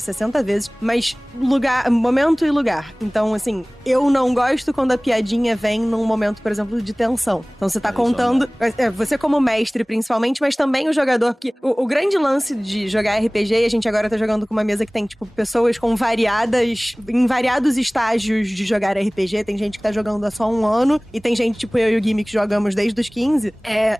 60 vezes, mas lugar, momento e lugar. Então, assim, eu não gosto quando a piadinha vem num momento, por exemplo, de tensão. Então você tá É, contando, é, você como mestre, sexualmente, mas também o jogador, porque o, o grande lance de jogar RPG, e a gente agora tá jogando com uma mesa que tem, tipo, pessoas com variadas, em variados estágios de jogar RPG, tem gente que tá jogando há só um ano, e tem gente, tipo eu e o Gimmick, que jogamos desde os 15, é,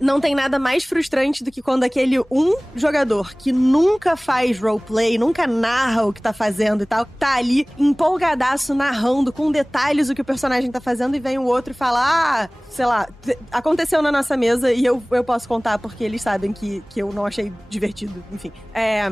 não tem nada mais frustrante do que quando aquele um jogador que nunca faz roleplay, nunca narra o que tá fazendo e tal, tá ali empolgadaço narrando com detalhes o que o personagem tá fazendo e vem o outro e fala: Ah, sei lá, aconteceu na nossa mesa e eu, eu posso contar porque eles sabem que, que eu não achei divertido. Enfim, é,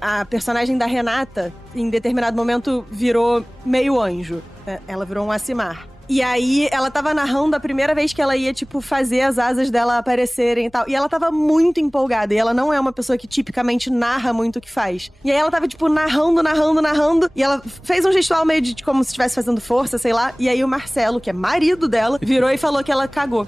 a personagem da Renata, em determinado momento, virou meio anjo. né? Ela virou um Acimar. E aí, ela tava narrando a primeira vez que ela ia, tipo, fazer as asas dela aparecerem e tal. E ela tava muito empolgada. E ela não é uma pessoa que tipicamente narra muito o que faz. E aí ela tava, tipo, narrando, narrando, narrando. E ela fez um gestual meio de como se estivesse fazendo força, sei lá. E aí o Marcelo, que é marido dela, virou e falou que ela cagou.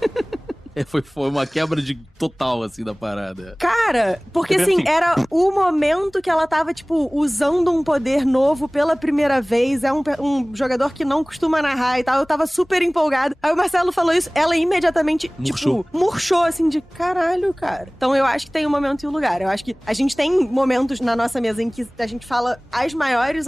É, foi, foi uma quebra de total, assim, da parada. Cara, porque assim, Assim. era o momento que ela tava, tipo, usando um poder novo pela primeira vez. É um, um jogador que não costuma narrar e tal. Eu tava super empolgada. Aí o Marcelo falou isso, ela imediatamente, Murchou. tipo, murchou, assim, de caralho, cara. Então eu acho que tem um momento e um lugar. Eu acho que a gente tem momentos na nossa mesa em que a gente fala as maiores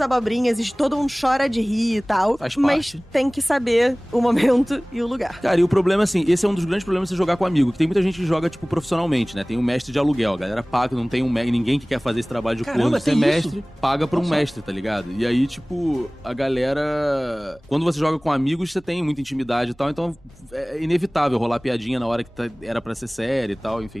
abobrinhas e todo mundo chora de rir e tal. Faz mas parte. tem que saber o momento e o lugar. Cara, e o problema, assim, esse é um dos grandes problemas de você jogar com amigo, que tem muita gente que joga, tipo, profissionalmente, né? Tem um mestre de aluguel, a galera paga, não tem um ninguém que quer fazer esse trabalho de Caramba, corno ser tem mestre, isso? paga pra um Nossa. mestre, tá ligado? E aí, tipo, a galera... Quando você joga com amigos, você tem muita intimidade e tal, então é inevitável rolar piadinha na hora que tá- era pra ser série e tal, enfim,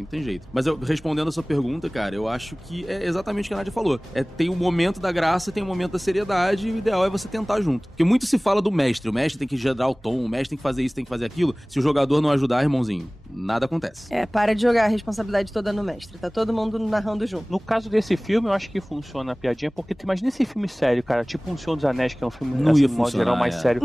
não tem jeito. Mas eu, respondendo a sua pergunta, cara, eu acho que é exatamente o que a Nadia falou. É, tem o momento da graça, tem o momento da seriedade, e o ideal é você tentar junto. Porque muito se fala do mestre, o mestre tem que gerar o tom, o mestre tem que fazer isso, tem que fazer aquilo. Se o jogador não ajudar, irmãozinho, nada acontece. É, para de jogar a responsabilidade toda no mestre. Tá todo mundo narrando junto. No caso desse filme, eu acho que funciona a piadinha, porque tu imagina esse filme sério, cara, tipo um Senhor dos Anéis, que é um filme, Não assim, ia modo geral, mais é. sério.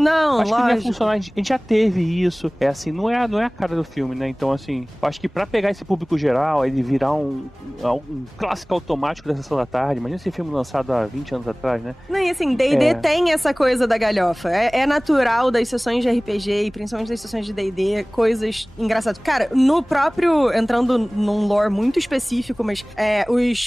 Não, acho que não ia lógico. funcionar. A gente já teve isso. É assim, não é, não é a cara do filme, né? Então, assim, eu acho que pra pegar esse público geral, ele virar um, um clássico automático da sessão da tarde. Imagina esse filme lançado há 20 anos atrás, né? Não, e assim, D&D É. tem essa coisa da galhofa. É, é natural das sessões de RPG e principalmente das sessões de D&D, coisas engraçadas. Cara, no próprio, entrando num lore muito específico, mas é, os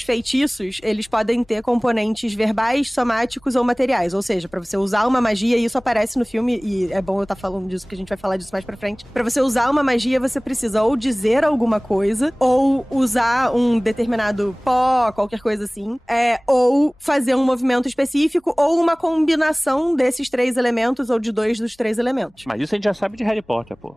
feitiços, eles podem ter componentes verbais, somáticos ou materiais. Ou seja, pra você usar uma magia, e isso aparece no filme, e é bom eu estar falando disso, que a gente vai falar disso mais pra frente. Pra você usar uma magia, você precisa ou dizer alguma coisa, ou usar um determinado pó, qualquer coisa assim, é, ou fazer um movimento específico, ou uma combinação desses três elementos, ou de dois dos três elementos. Mas isso a gente já sabe de Harry Potter, pô.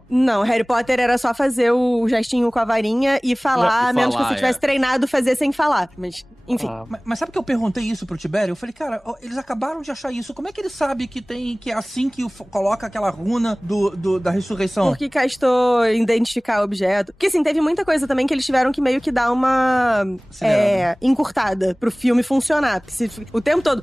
Não, Harry Potter era só fazer o gestinho com a varinha e falar, a menos que falar, você tivesse é. treinado fazer sem falar. Mas, enfim. Ah, Mas, mas sabe que eu perguntei isso pro Tibério? Eu falei, cara, eles acabaram de achar isso. Como é que ele sabe que tem que é assim que coloca aquela runa do, do- da ressurreição? Porque castou identificar objeto. Porque, assim, teve muita coisa também que eles tiveram que meio que dar uma é, encurtada pro filme funcionar. O tempo todo,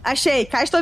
achei, castou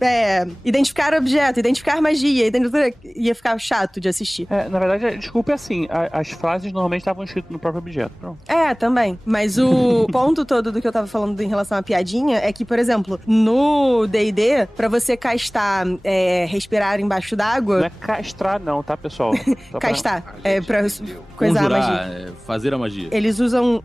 é, identificar objeto, identificar magia, identificar... ia ficar chato de assistir. É, na verdade, desculpa, é assim, a- as frases normalmente estavam escritas no próprio objeto. Pronto. É, também. Mas o ponto todo do que eu tava falando em relação à piadinha é que, por exemplo, no D&D, pra você castar é, respirar embaixo Não d'água, é castrar, não, tá, pessoal? Pra- castar, A é pra entendeu. coisar a Conjurar, magia. é, fazer a magia. Eles usam.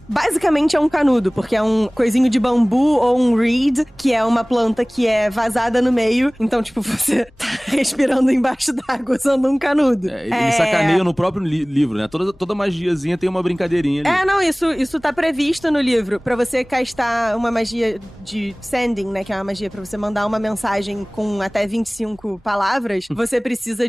Basicamente é um canudo, porque é um coisinho de bambu ou um reed, que é uma planta que é vazada no meio. Então, tipo, você tá respirando embaixo d'água usando um canudo. É, ele sacaneia no próprio li- livro, né? Toda, toda magiazinha tem uma brincadeirinha ali. É, não, isso, isso tá previsto no livro. Pra você castar uma magia de sending, né? Que é uma magia pra você mandar uma mensagem com até 25 palavras, você precisa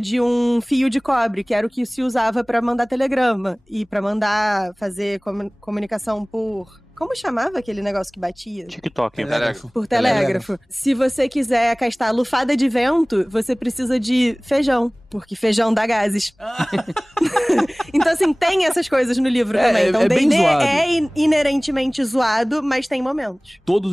de um fio de cobre, que era o que se usava pra mandar telegrama. E pra mandar fazer comu- comunicação por. Como chamava aquele negócio que batia? TikTok. Telégrafo. Por telégrafo. Se você quiser castar lufada de vento, você precisa de feijão, porque feijão dá gases. então, assim, tem essas coisas no livro É, também. é- Então, é bem D&D zoado. é in- inerentemente zoado, mas tem momentos. Todos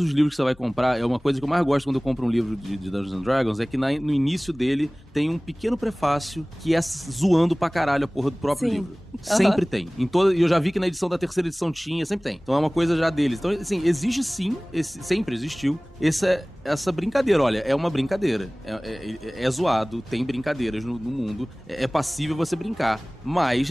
os livros que você vai comprar, é uma coisa que eu mais gosto quando eu compro um livro de, de Dungeons and Dragons, é que na- no início dele tem um pequeno prefácio que é zoando pra caralho a porra do próprio Sim. livro. Sempre tem. Em toda, e eu já vi que na edição da terceira edição tinha, sempre tem. Então é uma coisa já deles. Então, assim, existe sim, esse- sempre existiu, essa, essa brincadeira. Olha, é uma brincadeira. É, é- é zoado, tem brincadeiras no, no mundo. É, é passível você brincar. Mas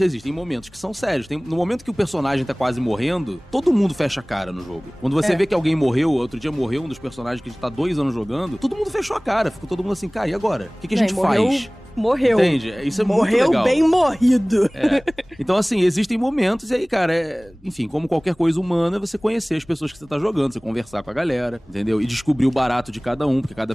existem momentos que são sérios. Tem- no momento que o personagem tá quase morrendo, todo mundo fecha a cara no jogo. Quando você É. vê que alguém morreu, outro dia morreu um dos personagens que a gente tá dois anos jogando, todo mundo fechou a cara. Ficou todo mundo assim, cara, e agora? O que, que a gente faz? Morreu. Entende? Isso é muito Morreu legal. bem morrido. É. Então, assim, existem momentos, e aí, cara, é- enfim, como qualquer coisa humana, é você conhecer as pessoas que você tá jogando, você conversar com a galera, entendeu? E descobrir o barato de cada um, porque cada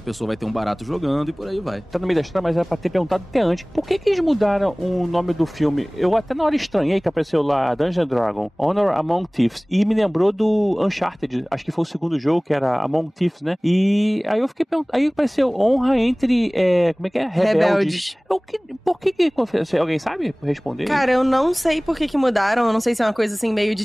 pessoa vai ter um barato jogando e por aí vai. Tá no meio da história, mas era pra ter perguntado até antes. Por que que eles mudaram o nome do filme? Eu até na hora estranhei que apareceu lá Dungeon Dragon, Honor Among Thieves. E me lembrou do Uncharted, acho que foi o segundo jogo, que era Among Thieves, né? E aí eu fiquei perguntando, aí apareceu honra entre, é, como é que é? Rebeldes. Rebeldes. Eu que- por que que, se alguém sabe responder? Cara, eu não sei por que, que mudaram. Eu não sei se é uma coisa assim, meio de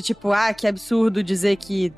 tipo, ah, que absurdo dizer que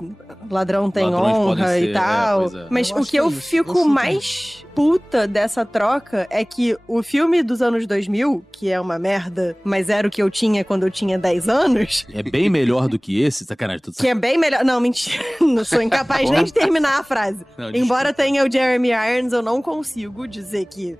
ladrão tem Ladrões honra ser, e tal. é, é. Mas Eu o que que é eu fico mais puta dessa troca é que o filme dos anos 2000, que é uma merda, mas era o que eu tinha quando eu tinha 10 anos, É bem melhor do que esse, sacanagem, tudo que é bem melhor. Não, mentira. Não sou incapaz nem de terminar a frase. Não, Embora tenha o Jeremy Irons, eu não consigo dizer que.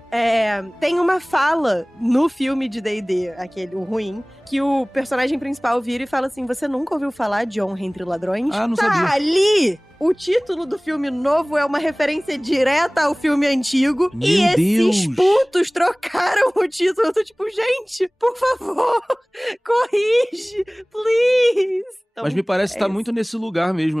É, tem uma fala no filme de DD, aquele, o ruim, que o personagem principal vira e fala assim: Você nunca ouviu falar de honra entre ladrões? Ah, não tá sabia. ali! O título do filme novo é uma referência direta ao filme antigo. Meu e esses Deus. putos trocaram o título. Eu tô tipo, gente, por favor, corrige, please. Então, Mas me parece que é tá isso. muito nesse lugar mesmo,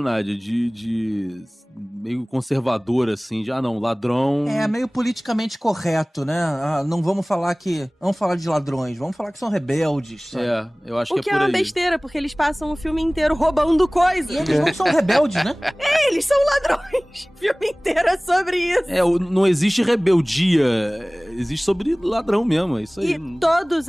Nádia, de, de meio conservador, assim, de, ah, não, ladrão... É meio politicamente correto, né? Ah, não vamos falar que. Vamos falar de ladrões, vamos falar que são rebeldes. sabe? É, eu acho O que, que é é por uma aí. besteira, porque eles passam o filme inteiro roubando coisas. E eles não são rebeldes, né? Eles são ladrões. O filme inteiro é sobre isso. É, não existe rebeldia, é, existe sobre ladrão mesmo, é isso aí. E todos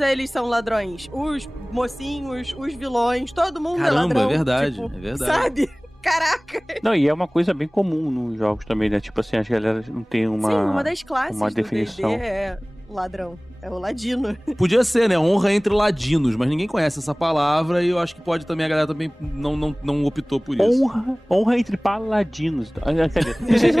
eles são ladrões. Os mocinhos, os vilões, todo mundo é Caramba, ladrão. é verdade, tipo, é verdade. Sabe? Caraca. Não, e é uma coisa bem comum nos jogos também, né? Tipo assim, as galera não tem uma... Sim, uma das classes uma definição. é ladrão. É o ladino. Podia ser, né? Honra entre ladinos, mas ninguém conhece essa palavra e eu acho que pode também, a galera também não, não, não optou por isso. Honra, honra entre paladinos. Ah, Não sei se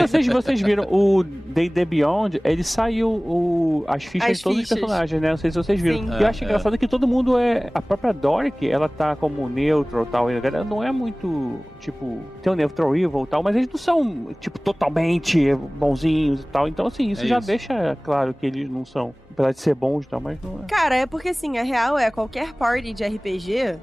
vocês, vocês viram, o D&D Beyond, ele saiu o, as fichas As de todos fichas. os personagens, né? Não sei se vocês viram. Sim. E eu É, acho é. engraçado que todo mundo é... A própria Doric, ela tá como neutral e tal, e a galera não é muito, tipo... Tem o neutral evil e tal, mas eles não são, tipo, totalmente bonzinhos e tal. Então, assim, isso É já isso. deixa claro que eles não são, apesar de ser bons e tal, mas não é. Cara, é porque assim, a real é qualquer party de RPG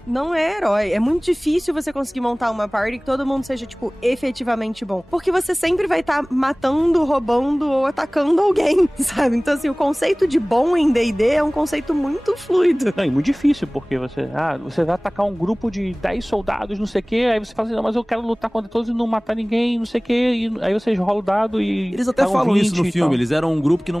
não é herói. É muito difícil você conseguir montar uma party que todo mundo seja, tipo, efetivamente bom. Porque você sempre vai estar matando, roubando ou atacando alguém, sabe? Então, assim, o conceito de bom em DD é um conceito muito fluido. Não, e muito difícil, porque você, ah, você vai atacar um grupo de 10 soldados, não sei o que, aí você fala assim, não, mas eu quero lutar contra todos e não matar ninguém, não sei o que, e aí vocês rolam o dado e. Eles até pegam falam isso 20 no filme, eles eram um grupo que não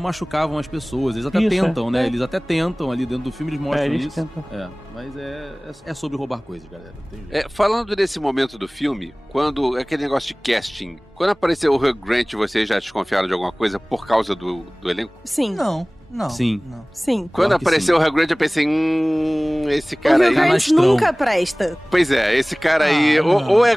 machucavam as pessoas, eles até Isso, tentam, é. né? É. Eles até tentam ali dentro do filme, eles mostram É, eles isso. tentam. É, mas é, é, é sobre roubar coisas, galera. não tem jeito. É, falando desse momento do filme, quando aquele negócio de casting, quando apareceu o Hugh Grant, vocês já desconfiaram de alguma coisa por causa do, do elenco? Sim, Não, não. Sim. Não. sim. Quando Claro apareceu o Hugh Grant, eu pensei, hum, esse O cara Hugh aí. Grant Canastrão. nunca presta. Pois é, esse cara Ah, aí, ou, ou é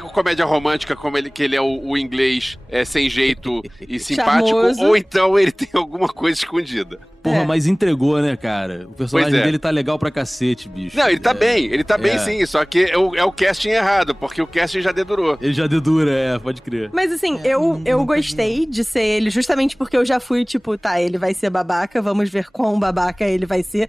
comédia romântica, como ele que ele é o, o inglês é, sem jeito e simpático, Charmoso. ou então ele tem alguma coisa escondida. Porra, É. mas entregou, né, cara? O personagem é. dele tá legal pra cacete, bicho. Não, ele tá É. bem, ele tá bem É. sim, só que é o, é o casting errado, porque o casting já dedurou. Ele já dedura, é, pode crer. Mas assim, É, eu, não- eu não gostei de ser ele, justamente porque eu já fui, tipo, tá, ele vai ser babaca, vamos ver quão babaca ele vai ser.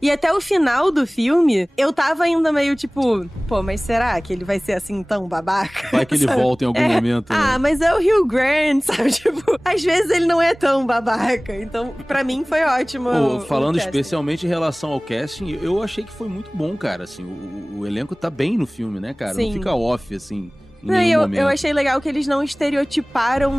E até o final do filme, eu tava ainda meio tipo, pô, mas será que ele vai ser assim tão babaca? Vai que ele Sabe? volta em algum É. momento. né? Ah, mas é o Hugh Grant, sabe? Tipo, às vezes ele não é tão babaca. Então, pra mim foi ótimo. O- o falando casting. especialmente em relação ao casting, eu achei que foi muito bom, cara. Assim, o, o elenco tá bem no filme, né, cara? Sim. Não fica off, assim, Não, eu, eu achei legal que eles não estereotiparam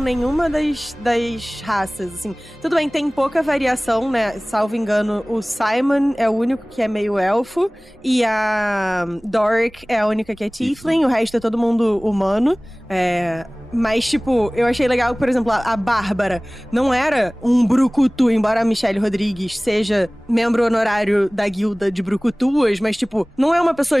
nenhuma das, das raças, assim. Tudo bem, tem pouca variação, né? Salvo engano, o Simon é o único que é meio elfo e a Doric é a única que é tiefling, o resto é todo mundo humano. É, mas, tipo, eu achei legal, por exemplo, a, a Bárbara não era um brucutu, embora a Michelle Rodrigues seja membro honorário da guilda de brucutuas, mas, tipo, não é uma pessoa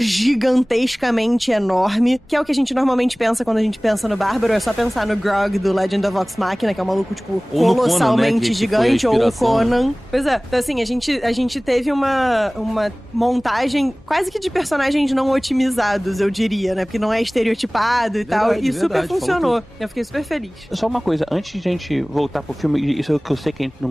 gigantescamente enorme, que é o que a gente normalmente pensa quando a gente pensa no Bárbaro, é só pensar no Grog do Legend of Vox Machina, que é um maluco, tipo, Ou no Conan, colossalmente né, que- que gigante, ou o inspiração, Conan. Pois é, então assim, a gente, a gente teve uma, uma montagem quase que de personagens não otimizados, eu diria, né? Porque não é estereotipado e tal, Verdade, e super verdade, funcionou. Eu fiquei super feliz. Só uma coisa, antes de a gente voltar pro filme, isso é o que eu sei que a gente não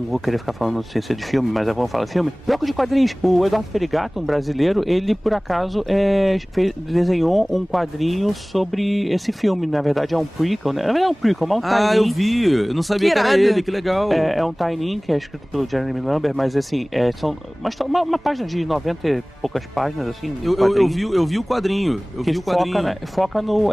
vou querer ficar falando sem ser de filme, mas vamos falar de filme. Bloco de quadrinhos. O Eduardo Ferigato, um brasileiro, ele por acaso é, fez- desenhou um quadrinho sobre esse filme. Na verdade é um prequel, né? Na verdade é um prequel, mas é um Ah, eu vi. Eu não sabia Que que, era ele, que legal. É, é um tie-in que é escrito pelo Jeremy Lambert, mas assim, é, são uma, uma, uma página de 90 e poucas páginas, assim. Eu, eu, eu vi, eu vi o quadrinho. Eu que vi o quadrinho. foca, né, foca no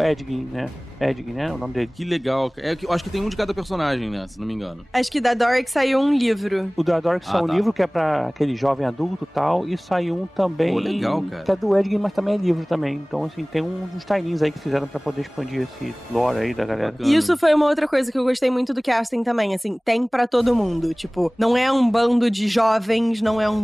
Edgin, né? Edgin, né? O nome dele. Que legal. É, eu acho que tem um de cada personagem, né? Se não me engano. Acho que da Doric saiu um livro. O da Dork Ah, saiu um tá. livro que é pra aquele jovem adulto e tal, e saiu um também. Pô, legal, cara. Que é do Edgin, mas também é livro também. Então, assim, tem uns tie aí que fizeram pra poder expandir esse lore aí da galera. Bacana. E isso foi uma outra coisa que eu gostei muito do casting também, assim, tem pra todo mundo, tipo, não é um bando de jovens, não é um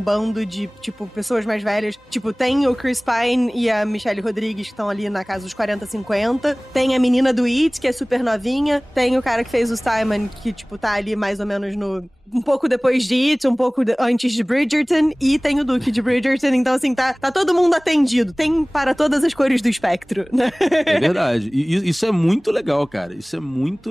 bando de, tipo, pessoas mais velhas, tipo, tem o Chris Pine e a Michelle Rodrigues que estão ali na casa dos 40, 50, tem a menina do It, que é super novinha, tem o cara que fez o Simon, que, tipo, tá ali mais ou menos no... Um pouco depois de It, um pouco de- antes de Bridgerton, e tem o Duque de Bridgerton, então, assim, tá, tá todo mundo atendido. Tem para todas as cores do espectro, né? É verdade. E isso é muito legal, cara. Isso é muito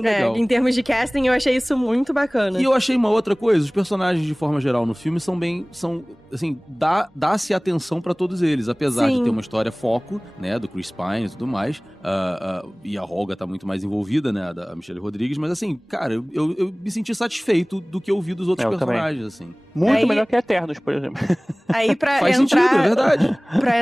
legal. É, em termos de casting, eu achei isso muito bacana. E eu achei uma outra coisa, os personagens de forma geral no filme são bem, são, assim, dá- dá-se atenção pra todos eles, apesar Sim. de ter uma história foco, né, do Chris Pine e tudo mais, ah, ah, e a Olga tá muito mais envolvida, né, da Michelle Rodrigues, mas assim, cara, eu, eu, eu me senti satisfeito do que eu vi dos outros Eu também. personagens, assim. Muito Aí- melhor que Eternos, por exemplo. Aí pra Faz entrar, sentido, é verdade. pra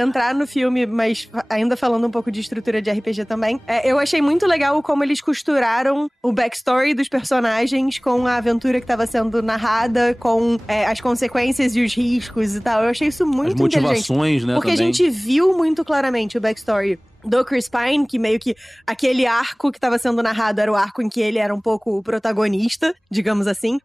entrar no filme, mas ainda falando um pouco de estrutura de RPG também, é, eu achei muito legal como eles costuraram o backstory dos personagens com a aventura que estava sendo narrada, com é, as consequências e os riscos e tal. Eu achei isso muito As inteligente. motivações, né, Porque também. a gente viu muito claramente o backstory do Chris Pine, que meio que aquele arco que estava sendo narrado era o arco em que ele era um pouco o protagonista, digamos assim.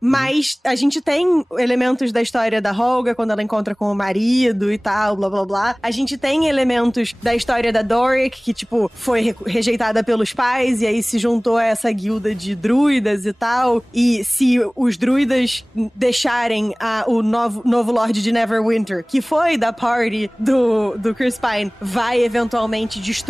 Mas a gente tem elementos da história da Holga quando ela encontra com o marido e tal, blá blá blá. A gente tem elementos da história da Doric, que, tipo, foi re- rejeitada pelos pais e aí se juntou a essa guilda de druidas e tal. E se os druidas deixarem a- o novo, novo Lorde de Neverwinter, que foi da party do, do Chris Pine, vai eventualmente destruir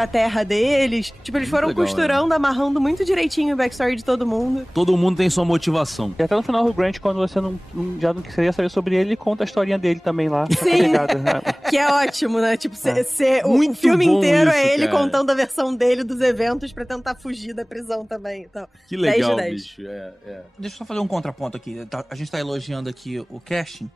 a terra deles. Tipo, eles foram legal, costurando, amarrando muito direitinho o backstory de todo mundo. Todo mundo tem sua motivação. E até no final, o Grant, quando você não, não- já não queria saber sobre ele, ele conta a historinha dele também lá. tá Sim. ligado, né? Que é ótimo, né? Tipo, ser, ser- o- o Muito filme inteiro isso, é ele cara. contando a versão dele dos eventos pra tentar fugir da prisão também. Então, Que 10 de legal, 10. bicho. É, é. Deixa eu só fazer um contraponto aqui. Tá- A gente tá elogiando aqui o casting,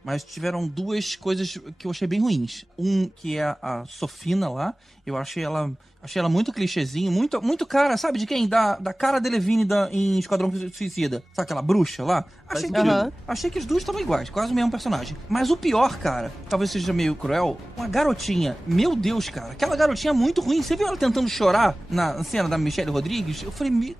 mas tiveram duas coisas que eu achei bem ruins. Um, que é a Sofina lá. Eu achei ela. Achei ela muito clichêzinho, muito, muito cara, sabe de quem? Da, da cara Delevingne da, em Esquadrão Suicida. Sabe aquela bruxa lá? Achei que, sentido. achei que os dois estavam iguais, quase o mesmo personagem. Mas o pior, cara, talvez seja meio cruel, uma garotinha. Meu Deus, cara, aquela garotinha muito ruim. Você viu ela tentando chorar na cena da Michelle Rodrigues? Eu falei, "Me-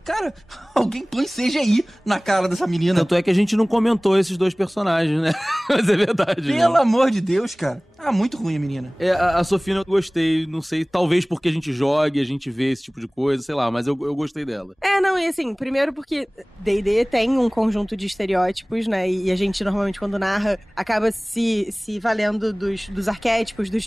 cara, alguém põe CGI na cara dessa menina. Tanto é que a gente não comentou esses dois personagens, né? Mas é verdade. né? Pelo amor de Deus, cara. Ah, muito ruim a menina. É, a, a Sofina eu gostei, não sei, talvez porque a gente jogue, a gente vê esse tipo de coisa, sei lá, mas eu, eu gostei dela. É, não, e assim, primeiro porque D&D tem um conjunto de estereótipos, né, e a gente normalmente quando narra acaba se, se valendo dos, dos arquétipos, dos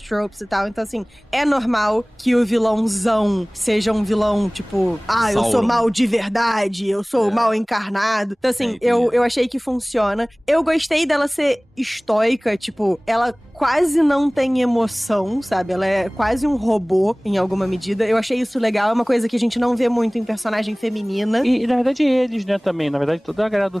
tropes e tal, então assim, é normal que o vilãozão seja um vilão, tipo, ah, eu sou mal de verdade, eu sou É. mal encarnado. Então assim, É, eu, eu achei que funciona. Eu gostei dela ser estoica, tipo, ela quase não tem emoção, sabe? Ela é quase um robô em alguma medida. Eu achei isso legal, é uma coisa que a gente não vê muito em personagem feminina. E, e, na verdade eles, né, também. Na verdade, toda a galera do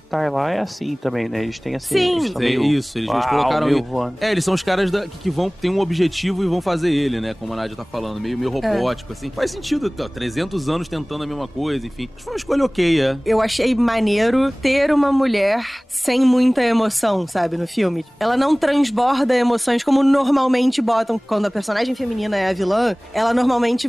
Tai lá é assim também, né? Eles têm assim. Sim. eles É meio- isso, eles, eles Uau, colocaram. meio voando. É, eles são os caras da- que, que vão ter um objetivo e vão fazer ele, né? Como a Nádia tá falando, meio, meio robótico, assim. Faz sentido, ó, 300 anos tentando a mesma coisa, enfim. Acho que foi uma escolha ok, é. Eu achei maneiro ter uma mulher sem muita emoção, sabe, no filme. Ela não transborda emoção versões, como normalmente botam quando a personagem feminina é a vilã, ela normalmente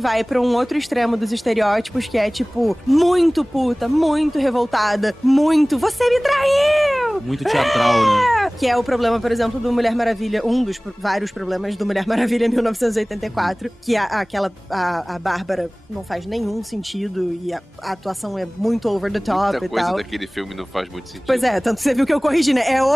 vai pra um outro extremo dos estereótipos, que é tipo, muito puta, muito revoltada, muito, você me traiu! Muito teatral, né? Que é o problema, por exemplo, do Mulher Maravilha, um dos vários problemas do Mulher Maravilha 1984, que a, aquela, a, a Bárbara não faz nenhum sentido e a, a atuação é muito over the top Muita e coisa tal. daquele filme não faz muito sentido. Pois é, tanto que você viu que eu corrigi, né? É o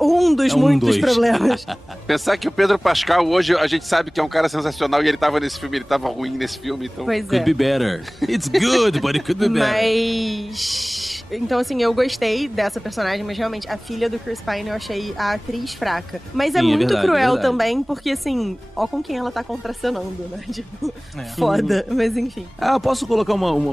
um dos É um muitos dois. problemas. Pensar que o Pedro Pascal hoje a gente sabe que é um cara sensacional e ele tava nesse filme, ele tava ruim nesse filme, então. Pois Could é. be better. It's good, but it could be better. Mas. Então, assim, eu gostei dessa personagem, mas realmente a filha do Chris Pine eu achei a atriz fraca. Mas é Sim, é muito verdade, é cruel verdade. também, porque assim, ó com quem ela tá contracenando, né? Tipo, É. foda. Mas enfim. Ah, posso colocar uma, uma,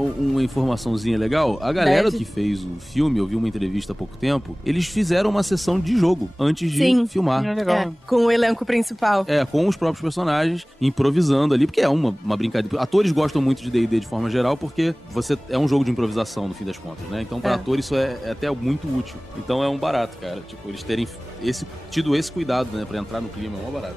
uma informaçãozinha legal? A galera Deve. que fez o filme, eu vi uma entrevista há pouco tempo, eles fizeram uma sessão de jogo antes de Sim. filmar. É legal. É, com o elenco principal. É, com os próprios personagens, improvisando ali, porque é uma, uma brincadeira. Atores gostam muito de D&D de forma geral, porque você é um jogo de improvisação, no fim das contas, né? Então, pra É. ator, isso é, é até muito útil. Então, é um barato, cara. Tipo, eles terem esse, tido esse cuidado, né? Pra entrar no clima, é um barato.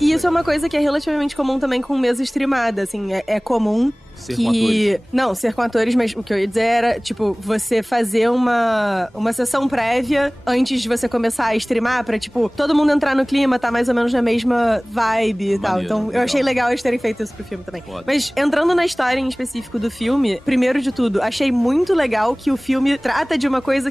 E isso é uma coisa que é relativamente comum também com mesa streamada, assim, é, é comum Ser que... com atores. Não, ser com atores, mas o que eu ia dizer era, tipo, você fazer uma, uma sessão prévia antes de você começar a streamar, pra, tipo, todo mundo entrar no clima, tá mais ou menos na mesma vibe e tal. Então, eu legal. achei legal eles terem feito isso pro filme também. Foda. Mas, entrando na história em específico do filme, primeiro de tudo, achei muito legal que o filme trata de uma coisa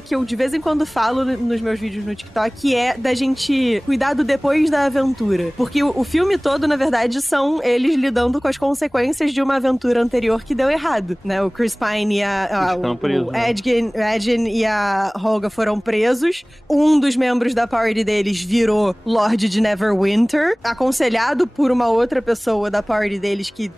que eu de vez em quando falo no- nos meus vídeos no TikTok, que é da gente cuidar do depois da aventura. Porque o, o filme todo, na verdade, são eles lidando com as consequências de uma aventura anterior que deu errado, né? O Chris Pine e a, a- o, presos, o né? Edgin, Edgin e a Holga foram presos. Um dos membros da party deles virou Lorde de Neverwinter, aconselhado por uma outra pessoa da party deles que,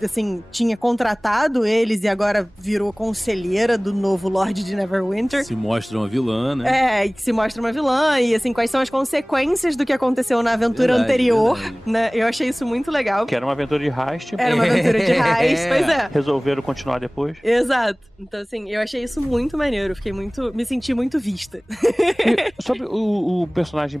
assim, tinha contratado eles e agora virou conselheira do novo Lorde de Neverwinter. Se mostra uma vilã, né? É, e que se mostra uma vilã, e assim, quais são as consequências do que aconteceu na aventura Verdade, anterior, verdade. né? Eu achei isso muito legal. Que era uma aventura de heist. Era uma aventura de raiz, pois é. Resolveram continuar depois. Exato. Então, assim, eu achei isso muito maneiro. Fiquei muito. Me senti muito vista. E sobre o, o personagem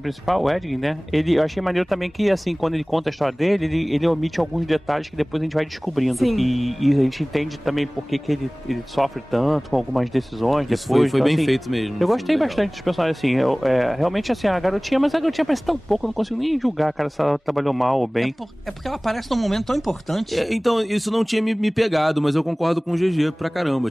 principal, o Edgin, né? Ele, eu achei maneiro também que, assim, quando ele conta a história dele, ele, ele omite alguns detalhes que depois a gente vai descobrindo. Sim. E, e a gente entende também por que, que ele, ele sofre tanto com algumas decisões Isso depois. foi, foi Então, bem assim, feito mesmo. Eu gostei legal. bastante dos personagens, assim. Eu, é, realmente, assim, a garotinha, mas a garotinha parece tão pouco, eu não consigo nem julgar, cara, se ela trabalhou mal ou É, bem. por- é porque ela aparece num momento tão importante. É, então, isso não tinha me, me pegado, mas eu concordo com o GG pra caramba.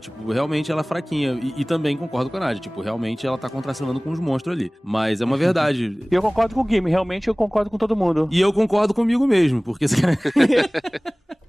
Tipo, realmente ela é fraquinha. E, e também concordo com a Nádia. Tipo, realmente ela tá contracenando com os monstros ali. Mas é uma verdade. E eu concordo com o Game, realmente eu concordo com todo mundo. E eu concordo comigo mesmo, porque A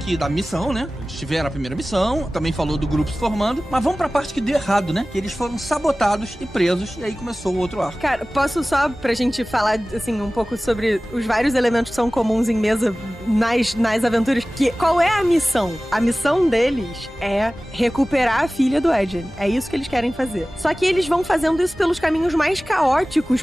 aqui da missão, né? Eles tiveram a primeira missão, também falou do grupo se formando, mas vamos pra parte que deu errado, né? Que eles foram sabotados e presos, e aí começou o outro arco. Cara, posso só pra gente falar, assim, um pouco sobre os vários elementos que são comuns em mesa nas, nas aventuras? Que, qual é a missão? A missão deles é recuperar a filha do Edgen. É isso que eles querem fazer. Só que eles vão fazendo isso pelos caminhos mais caóticos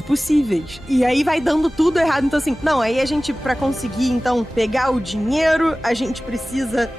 possíveis. E aí vai dando tudo errado. Então, assim, não, aí a gente, pra conseguir, então, pegar o dinheiro, a gente precisa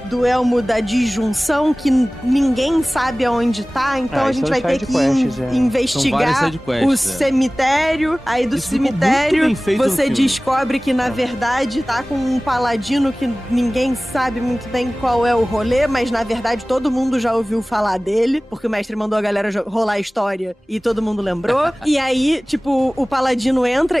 do elmo da disjunção, que ninguém sabe aonde tá. Então Ah, a gente são vai ter que in- é. Investigar sidequests, o é. cemitério, aí do Isso cemitério você descobre que na verdade tá com um paladino que ninguém sabe muito bem qual é o rolê, mas na verdade todo mundo já ouviu falar dele, porque o mestre mandou a galera rolar a história e todo mundo lembrou. e aí, tipo, o paladino entra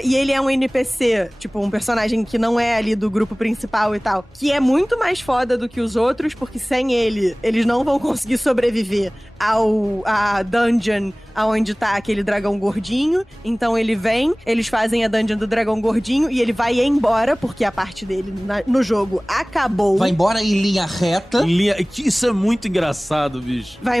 e ele é um NPC, tipo, um personagem que não é ali do grupo principal e tal, que é muito mais foda do que os outros, porque sem ele, eles não vão conseguir sobreviver ao a dungeon aonde tá aquele dragão gordinho. Então ele vem, eles fazem a dungeon do dragão gordinho e ele vai embora, porque a parte dele na- no jogo acabou. Vai embora em linha reta. Em linha- Isso é muito engraçado, bicho. Vai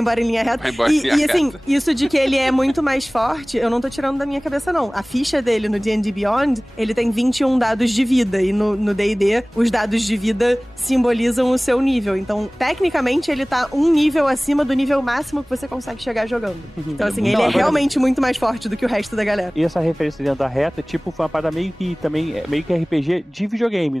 embora em linha reta. Vai embora e, em linha e, assim, reta. isso de que ele é muito mais forte, eu não tô tirando da minha cabeça, não. A ficha dele no D&D Beyond, ele tem 21 dados de vida. E no no D&D, os dados de vida simbolizam o seu nível. Então, tecnicamente, ele tá um nível acima do nível máximo que você consegue chegar jogando. Então, assim, ele Não, é agora- realmente muito mais forte do que o resto da galera. E essa referência dentro da reta, tipo, foi uma parada meio que também, é meio que RPG de videogame,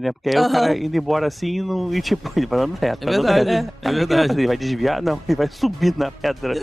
né? Porque aí o Aham. cara indo embora assim no- e tipo, ele vai dando reta. É verdade, reta. é verdade. Ele vai desviar? Não, ele vai subir na pedra.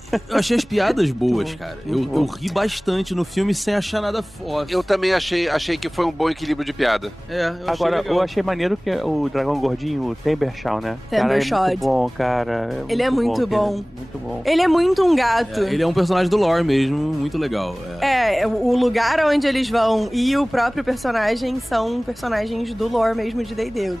Eu achei as piadas boas, cara. Eu, eu ri bastante no filme sem achar nada forte. Eu também achei, achei que foi um bom equilíbrio de piada. É, eu achei Agora, legal. eu achei maneiro que o dragão gordinho, o Timbershaw, né? Cara, é muito bom, cara. Ele é muito cara. bom. Muito bom. Ele é muito um gato. É, ele é um personagem do lore mesmo, muito legal. É. É, o lugar onde eles vão e o próprio personagem são personagens do lore mesmo de D&D. O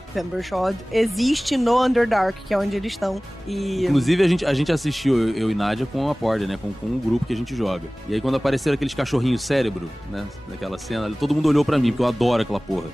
Timbershawd existe no Underdark, que é onde eles estão. E Inclusive, a gente, a gente assistiu, eu, eu e Nádia, com a Porter, né? Com, com um grupo que a gente joga. E aí, quando apareceram aqueles cachorrinhos cérebro, né? Naquela cena, todo mundo olhou pra mim, porque eu adoro aquela porra.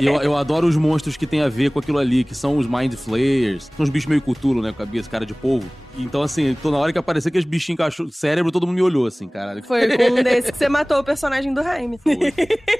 E eu, eu adoro os monstros que tem a ver com aquilo ali, que são os Mind Flayers. São os bichos meio cutulo, né? Com a cabeça, cara de polvo. Então, assim, tô na hora que apareceu aqueles bichinhos cachorro, cérebro, todo mundo me olhou, assim, caralho. foi com um desse que você matou o personagem do Jaime.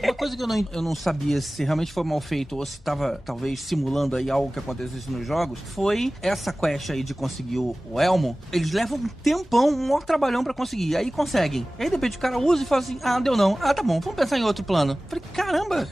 Uma coisa que eu não, eu não sabia se realmente foi mal feito ou se tava, talvez, simulando aí algo que acontecesse nos jogos, foi essa quest aí de conseguir o, o Elmo. Eles levam um tempão, um maior trabalhão pra conseguir. Aí conseguem. Aí, de repente, o cara usa e fala assim, ah, deu não. Ah, tá bom, vamos pensar em outro plano. Falei, caramba,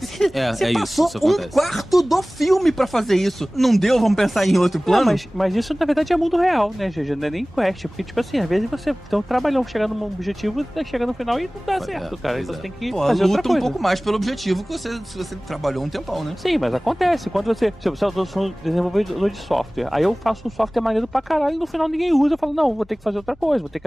você É, você é isso, passou isso um acontece. quarto do filme pra fazer isso. Não deu, vamos pensar em outro plano? Não, mas, mas isso na verdade é mundo real, né, GG? Não é nem quest. Porque, tipo assim, às vezes você tem um trabalhão chegar num objetivo, daí chega no final e não dá É, certo, cara. Então é. você tem que Pô, fazer outra luta um coisa. pouco mais pelo objetivo que você, se você trabalhou um tempão, né? Sim, mas acontece. Quando você. Se eu se eu sou um desenvolvedor de software, aí eu faço um software maneiro pra caralho e no final ninguém usa. Eu falo, não, vou ter que fazer outra coisa, vou ter que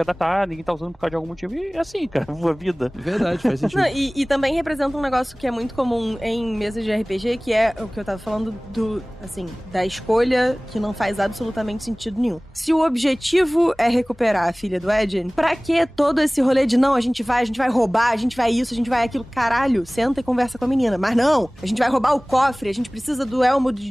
adaptar, ninguém tá usando por causa de algum motivo. E é assim, cara, a vida. Verdade, faz sentido. Não, e, e também representa um negócio que é muito comum em mesas de RPG, que é o que eu tava falando do, assim, da escolha que não faz absolutamente sentido nenhum. Se o objetivo é recuperar a filha do Edgen, pra que todo esse rolê de não, a gente vai, a gente vai roubar, a gente vai isso, a gente vai aquilo? Caralho, senta e conversa com a menina. Mas não, a gente vai roubar o cofre, a gente precisa do elmo de,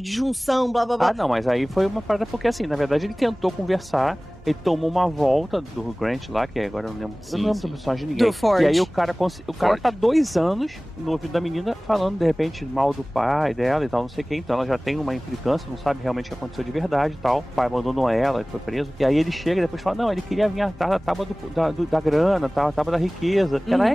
de junção, blá blá blá. Ah, não, mas aí foi uma parada porque assim, na verdade ele tentou conversar. Ele tomou uma volta do Grant lá, que agora eu não lembro. eu Sim, não lembro sim. do personagem de ninguém. Do Ford. E aí o cara, o cara Ford. tá dois anos no ouvido da menina falando, de repente, mal do pai dela e tal, não sei quem. Então ela já tem uma implicância, não sabe realmente o que aconteceu de verdade e tal. O pai abandonou ela, ele foi preso. E aí ele chega e depois fala, não, ele queria vir atrás da tábua do- da, do- da grana, tal, a tábua da riqueza. E Ela,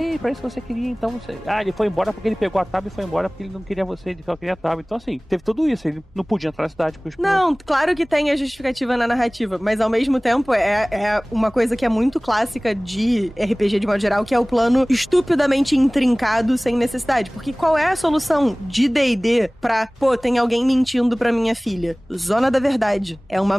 ei, pra isso que você queria, então você... Ah, ele foi embora porque ele pegou a tábua e foi embora porque ele não queria você, ele só queria a tábua. Então assim, teve tudo isso. Ele não podia entrar na cidade porque os Não, claro que tem a justificativa na narrativa, mas ao mesmo tempo é, é uma coisa que é muito clássica de RPG de modo geral, que é o plano estupidamente intrincado sem necessidade. Porque qual é a solução de D&D pra, pô, tem alguém mentindo pra minha filha? Zona da Verdade. É uma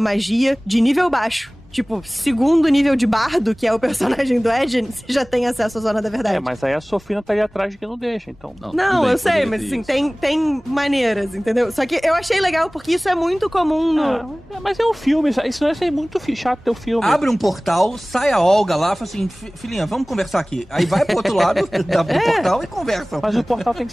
magia de nível baixo. Tipo, segundo nível de bardo, que é o personagem do Edgen, você já tem acesso à Zona da Verdade. É, mas aí a Sofina tá ali atrás que não deixa, então. Não, Não, bem, eu sei, mas assim, isso. tem, tem maneiras, entendeu? Só que eu achei legal porque isso é muito comum no. Ah, mas é um filme, isso- isso não é ser muito chato teu filme. Abre um portal, sai a Olga lá, fala assim, "Fi- filhinha, vamos conversar aqui. Aí vai pro outro lado da- do portal e conversa. Mas o portal tem que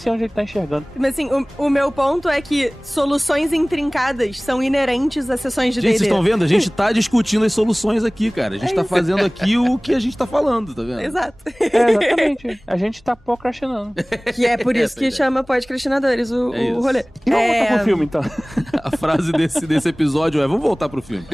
ser onde ele tá enxergando. Mas assim, o, o meu ponto é que soluções intrincadas são inerentes às sessões de Gente, vocês estão vendo? A gente tá discutindo as soluções aqui, cara. A gente É tá isso. fazendo aqui o que a gente tá falando, tá vendo? Exato. É, exatamente. A gente tá procrastinando. Que é por isso que Essa chama podcastinadores o, É o rolê. E vamos É, voltar pro filme, então. A frase desse, desse episódio é: vamos voltar pro filme.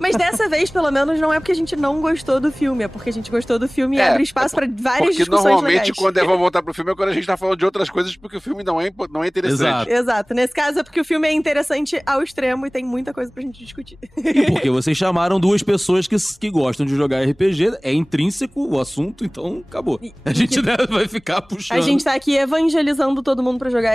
Mas dessa vez, pelo menos, não é porque a gente não gostou do filme, é porque a gente gostou do filme e É, abre espaço pra várias Porque discussões normalmente legais. quando é vamos voltar pro filme é quando a gente tá falando de outras coisas porque o filme não é, não é interessante. Exato. Exato. Nesse caso é porque o filme é interessante ao extremo e tem muita coisa pra gente discutir. E porque vocês chamaram duas pessoas que, que gostam de jogar RPG, é intrínseco o assunto, então acabou. E- A gente né, vai ficar puxando. A gente tá aqui evangelizando todo mundo pra jogar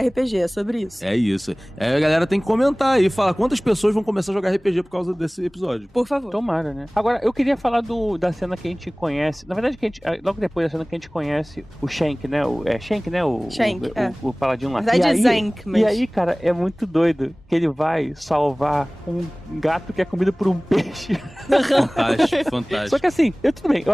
RPG, é sobre isso. É isso. É, a galera tem que comentar aí, falar quantas pessoas vão começar a jogar RPG por causa desse episódio. Por favor. Tomara, né? Agora, eu queria falar do, da cena que a gente conhece. Na verdade, que a gente, ah, logo depois da cena que a gente conhece o Shank, né? O, é Shank, né? O, Shank, o, é. o, o paladino lá. Na verdade e é aí, Zank, mas- E aí, cara, é muito doido que ele vai salvar um gato que é comido por um peixe. Fantástico, fantástico. Só que assim, eu tudo bem, eu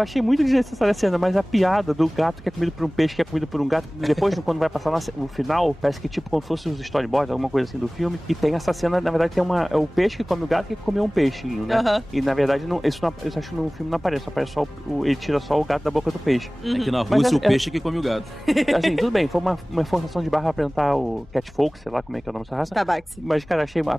achei muito desnecessária a cena, mas a piada do gato que é comido por um peixe, que é comido por um gato, depois, quando vai passar no final, parece que tipo como fosse os storyboards, alguma coisa assim do filme, e tem essa cena, na verdade, tem uma. É o peixe que come o gato que comeu um peixinho, né? E na verdade, não, isso, não, isso acho que no filme não aparece, só aparece só o, ele tira só o gato da boca do peixe. É que na Mas Rússia é- o peixe é que come o gato. Assim, tudo bem, foi uma, uma forçação de barra pra apresentar o Catfolk, sei lá como é que é o nome dessa raça. Tabaxi. Mas, cara, achei uma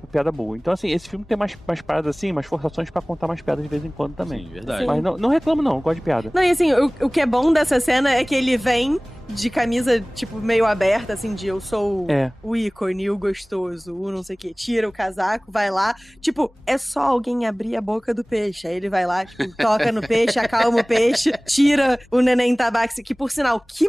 piada boa. Então, assim, esse filme tem mais, mais paradas assim, mais forçações pra contar mais piadas de vez em quando também. Sim, verdade. Mas não, não reclamo, não, eu gosto de piada. Não, e assim, o, o que é bom dessa cena é que ele vem de camisa, tipo, meio aberta, assim, de eu sou É. o ícone, o gostoso, o não sei o quê. Tira o casaco, vai lá. Tipo, é só alguém abrir a boca do peixe. Aí ele vai lá, tipo, toca no peixe, acalma o peixe, tira o neném tabaxi, que por sinal, que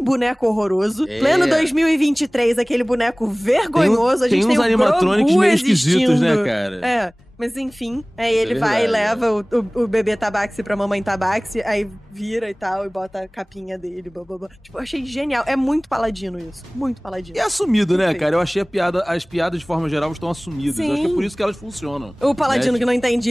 boneco horroroso. É. Pleno 2023, aquele boneco vergonhoso. a tem gente uns tem, um animatrônicos meio esquisitos, né, cara? É. Mas enfim, aí Isso ele é vai e verdade, leva o, o, o bebê tabaxi pra mamãe tabaxi, aí vira e tal, e bota a capinha dele, blá, blá, blá. Tipo, eu achei genial. É muito paladino isso. Muito paladino. E é assumido, né, Sim. cara? Eu achei a piada, as piadas de forma geral estão assumidas. Eu acho que é Sim. por isso que elas funcionam. O paladino Né? que não entende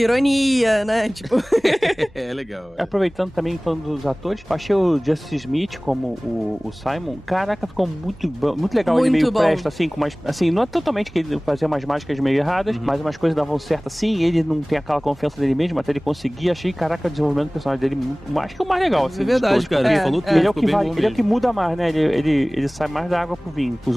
ironia, né? Tipo, É legal. é. Aproveitando também falando dos atores, eu achei o Justice Smith como o, o Simon. Caraca, ficou muito, bom- muito legal. ele Muito meio bom. presta, assim, com umas. Assim, não é totalmente que ele fazia umas mágicas meio erradas, Uhum. mas umas coisas davam certo assim. Ele não tem aquela confiança dele mesmo, até ele conseguir. Achei, caraca, o desenvolvimento do personagem dele muito. Acho que é o mais legal, assim. É de verdade, todos, cara. porque Ele falou tudo. Ele é, o que ele é o que muda mais, né? Ele, ele, ele sai mais da água pro vinho. Os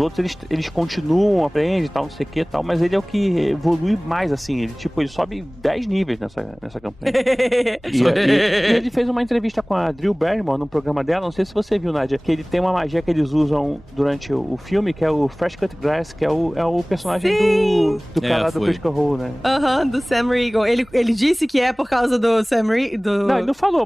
outros, eles, eles continuam, aprendem e tal, não sei o que e tal, mas ele é o que evolui mais, assim. Ele, tipo, ele sobe 10 níveis nessa, nessa campanha. E, Isso aí. e- e ele fez uma entrevista com a Drew Barrymore no programa dela, não sei se você viu, Nadia, que ele tem uma magia que eles usam durante o, o filme, que é o Fresh Cut Grass, que é o, é o personagem do, do É, cara do. Critical Role, né? aham, do Sam Riegel. Ele, ele disse que é por causa do Sam Riegel. Do... Não, ele não falou,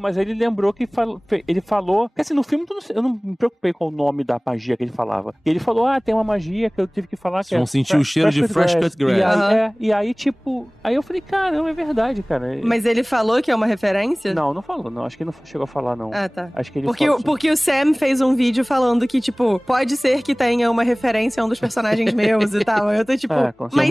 mas ele lembrou que fal- ele falou. Porque assim, no filme eu não me preocupei com o nome da magia que ele falava. E ele falou: ah, tem uma magia que eu tive que falar. Vocês que é vão sentir o cheiro de Fresh Cut Grass. E aí, Aham. é, e aí, tipo. Aí eu falei: caramba, é verdade, cara. Mas ele falou que é uma referência? Não, não falou, não. Acho que ele não chegou a falar, não. Ah, tá. Acho que ele Porque, falou o- porque o Sam fez um vídeo falando que, tipo, pode ser que tenha uma referência a um dos personagens meus e tal. Eu tô tipo, É, mas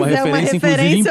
é uma referência,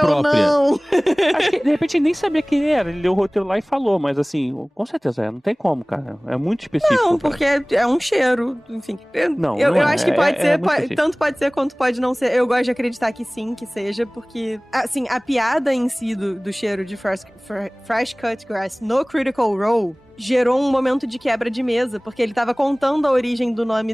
referência ou não? Acho que de repente ele nem sabia quem era. Ele leu o roteiro lá e falou, mas assim, com certeza é. Não tem como, cara. É muito específico. Não, porque é, é um cheiro, enfim. Eu, Não, eu, não eu é. acho que É- pode é ser, muito po- específico. tanto pode ser quanto pode não ser. Eu gosto de acreditar que sim, que seja, porque, assim, a piada em si do, do cheiro de fresh, fre- fresh cut grass no Critical Role gerou um momento de quebra de mesa, porque ele tava contando a origem do nome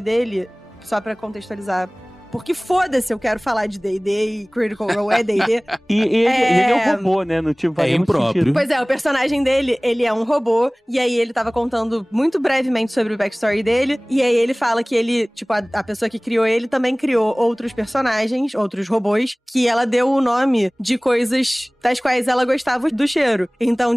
dele, só pra contextualizar. Porque foda-se, eu quero falar de D&D e Critical Role é D&D. E, e ele, É. ele é um robô, né? No tipo, É impróprio. sentido. Pois é, o personagem dele, ele é um robô, e aí ele tava contando muito brevemente sobre o backstory dele, e aí ele fala que ele, tipo, a, a pessoa que criou ele também criou outros personagens, outros robôs, que ela deu o nome de coisas das quais ela gostava do cheiro. Então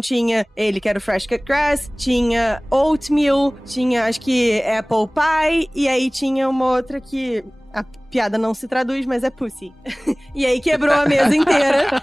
tinha ele, que era o Fresh Cut Grass, tinha Oatmeal, tinha acho que Apple Pie, e aí tinha uma outra que. Piada não se traduz, mas é pussy. e aí quebrou a mesa inteira.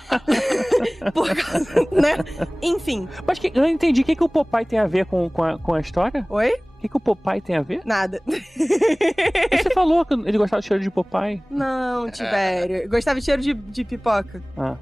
Por causa, né? Enfim. Mas que, eu não entendi. O que, que o Popeye tem a ver com, com, a, com a história? Oi? O que, que o Popeye tem a ver? Nada. Você falou que ele gostava do cheiro de Popeye. Não, Tibério. Gostava de cheiro de, de pipoca. Ah.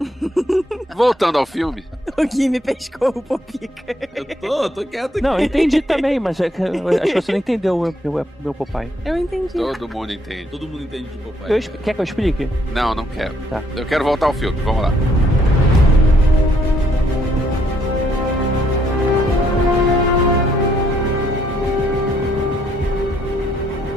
Voltando ao filme, O Gui me pescou o popica. Eu tô, tô quieto aqui. Não, eu entendi também, mas é que acho que você não entendeu o meu, meu Popeye. Eu entendi. todo mundo entende. Todo mundo entende de papai. Eu expli- quer que eu explique? Não, não quero. Tá. Eu quero voltar ao filme, vamos lá.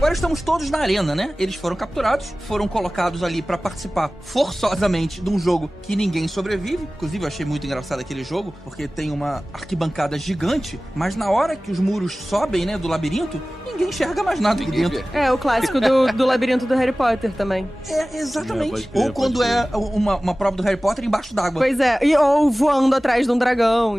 Agora estamos todos na arena, né? Eles foram capturados, foram colocados ali pra participar forçosamente de um jogo que ninguém sobrevive. Inclusive, eu achei muito engraçado aquele jogo, porque tem uma arquibancada gigante, mas na hora que os muros sobem, né, do labirinto, ninguém enxerga mais nada aqui dentro. É, o clássico do, do labirinto do Harry Potter também. É, exatamente. crer, Ou quando é uma, uma prova do Harry Potter embaixo d'água. Pois é, e, ou voando atrás de um dragão,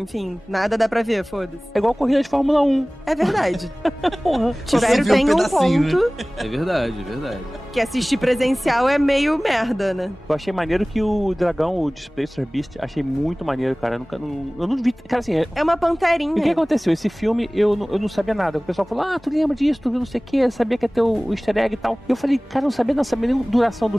enfim, nada dá pra ver, foda-se. É igual corrida de Fórmula 1. É verdade. Porra. Tibério vê um tem um pedacinho, ponto. É verdade, é verdade. Que assistir presencial é meio merda, né? Eu achei maneiro que o dragão, o Displacer Beast, achei muito maneiro, cara. Eu, nunca, não, eu não vi. Cara, assim, é- É uma e o que panterinha. aconteceu? Esse filme eu não, eu não sabia nada. O pessoal falou: Ah, tu lembra disso, tu viu não sei o que, sabia que ia ter o, easter egg e tal. E eu falei, cara, não sabia, não sabia nem a duração do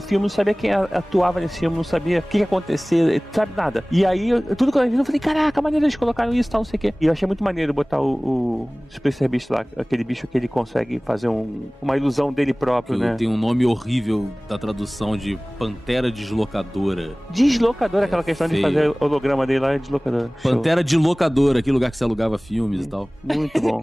filme, não sabia quem atuava nesse filme, não sabia o que ia acontecer, sabe nada. E aí, eu- tudo que eu vi, eu falei, caraca, maneiro eles colocaram isso e tal, não sei o que. E eu achei muito maneiro botar o, o Displacer Beast lá, aquele bicho que ele consegue fazer um- uma ilusão dele próprio, né? Tem um nome horrível da tradução de Pantera Deslocadora. Deslocador, aquela questão de feio. fazer o holograma dele lá é deslocador. Show. Pantera de locadora, aquele lugar que você alugava filmes e tal. Muito bom.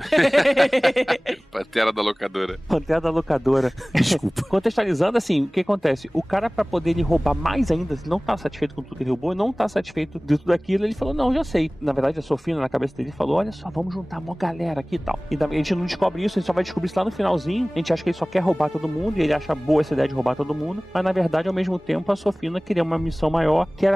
Pantera da locadora. Pantera da locadora. Desculpa. Contextualizando, assim, o que acontece? O cara, pra poder ele roubar mais ainda, não tá satisfeito com tudo que ele roubou, não tá satisfeito de tudo aquilo, ele falou, não, já sei. Na verdade, a Sofina, na cabeça dele, falou, olha só, vamos juntar uma galera aqui e tal. E a gente não descobre isso, a gente só vai descobrir isso lá no finalzinho. A gente acha que ele só quer roubar todo mundo, e ele acha boa essa ideia de roubar todo mundo. Mas, na verdade, ao mesmo tempo, a Sofina queria uma missão maior, que era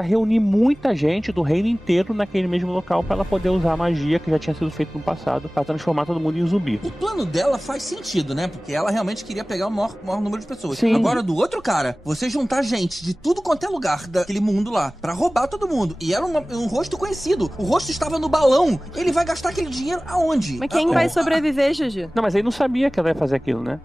reunir muita gente do reino inteiro naquele mesmo local pra ela poder usar a magia que já tinha sido feita no passado, pra transformar todo mundo em zumbi. O plano dela faz sentido, né? Porque ela realmente queria pegar o maior, maior número de pessoas. Sim. Agora, do outro cara, você juntar gente de tudo quanto é lugar daquele mundo lá pra roubar todo mundo. E era uma- um rosto conhecido. O rosto estava no balão. Ele vai gastar aquele dinheiro aonde? Mas quem Ah, vai ah, sobreviver, Gigi? Não, mas ele não sabia que ela ia fazer aquilo, né?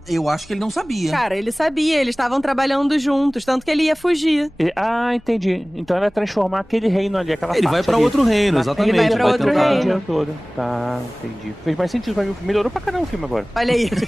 Eu acho que ele não sabia. Cara, ele sabia, eles estavam trabalhando juntos, tanto que ele ia fugir. Ele- ah, entendi. Então ela vai transformar aquele reino ali, aquela Ele vai ali. outro reino, exatamente. ele vai pra outro tentar- reino. todo. Tá, entendi. Fez mais sentido pra mim. Melhorou pra caramba o filme agora. Olha aí.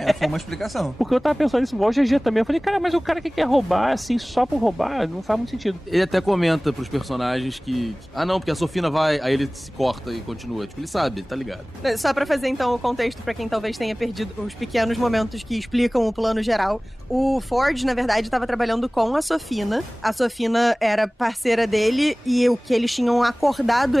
É, foi uma explicação. Porque eu tava pensando nisso igual o GG também. Eu falei, cara, mas o cara que quer roubar, assim, só por roubar, não faz muito sentido. Ele até comenta pros personagens que. Ah, não, porque a Sofina vai. Aí ele se corta e continua. Tipo, ele sabe, ele tá ligado. Só pra fazer então o contexto pra quem talvez tenha perdido os pequenos momentos que explicam o plano geral. O Ford, na verdade, estava trabalhando com a Sofina. A Sofina era parceira dele e o que eles tinham acordado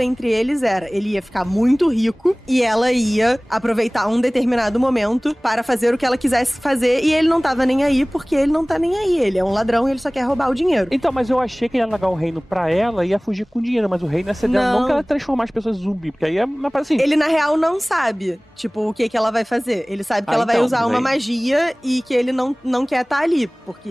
entre eles era ele ia ficar muito rico e ela ia aproveitar um determinado momento para fazer o que ela quisesse fazer e ele não tava nem aí porque ele não tá nem aí. Ele é um ladrão e ele só quer roubar o dinheiro. Então, mas eu achei que ele ia largar o reino pra ela e ia fugir com dinheiro, mas o reino ia ser dela, Não. não que ela transformar as pessoas em zumbi, porque aí é mas assim. Ele, na real, não sabe, tipo, o que que ela vai fazer. Ele sabe que Ah, ela vai então, usar uma magia e que ele não, não quer estar ali. Porque,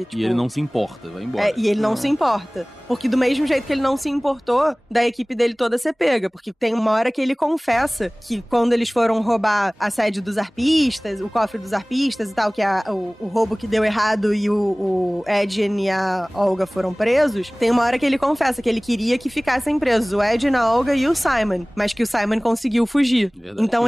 tipo. E ele não se importa, vai embora. é, e ele não se importa. Porque do mesmo jeito que ele não se importou da equipe dele toda ser pega. Porque tem uma hora que ele confessa que quando eles foram roubar a sede dos arpistas, o cofre dos arpistas e tal, que é o, o roubo que deu errado e o, o Edgen e a Olga foram presos, tem uma hora que ele confessa que ele queria que ficassem presos o Edgen, a Olga e o Simon. Mas que o Simon conseguiu fugir. Verdade. Então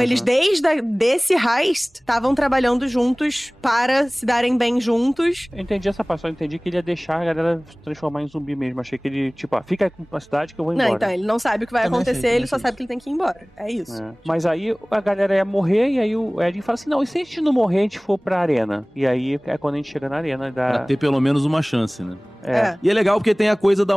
eles, Uhum. desde a, desse heist, estavam trabalhando juntos para se darem bem juntos. Eu entendi essa parte, só entendi que ele ia deixar a galera se transformar em zumbi mesmo. Achei que ele, tipo, ah, fica com a cidade que eu vou embora. Não, então ele não sabe o que vai Também acontecer, também ele só sabe que ele tem que ir embora. É isso. É. Mas aí a galera ia morrer e aí o Ed fala assim: não, e se a gente não morrer, a gente for pra arena? E aí é quando a gente chega na arena. Pra Da... ter pelo menos uma chance, né? É. E é legal porque tem a coisa da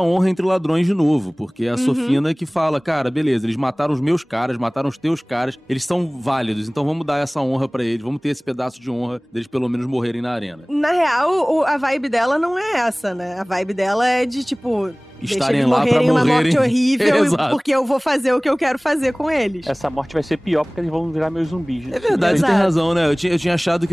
honra entre ladrões de novo, porque é a Uhum. Sofina que fala, cara, beleza, eles mataram os meus caras, mataram os teus caras, eles são válidos, então vamos dar essa honra pra eles, vamos ter esse pedaço de honra deles pelo menos morrerem na arena. Na real, a vibe dela não é essa, né? A vibe dela é de, tipo, Estarem lá pra morrerem uma morte horrível, Exato. porque eu vou fazer o que eu quero fazer com eles. Essa morte vai ser pior porque eles vão virar meus zumbis. É verdade, você tem razão, né? Eu tinha, eu tinha achado que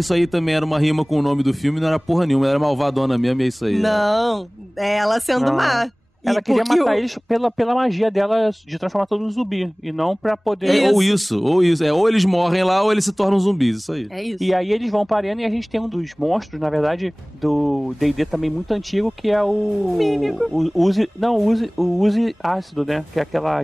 isso aí também era uma rima com o nome do filme, não era porra nenhuma, era malvadona mesmo, é isso aí. né? Não, é ela sendo Não. má. Ela queria matar o- eles pela, pela magia dela de transformar todos em zumbi. E não pra poder. É, ou isso, ou isso. É, ou eles morrem lá, ou eles se tornam zumbis, isso aí. É isso. E aí eles vão pra arena e a gente tem um dos monstros, na verdade, do D&D também muito antigo, que é o... Mímico. O Uzi... Não, o Uzi, o Uzi ácido, né? Que é aquela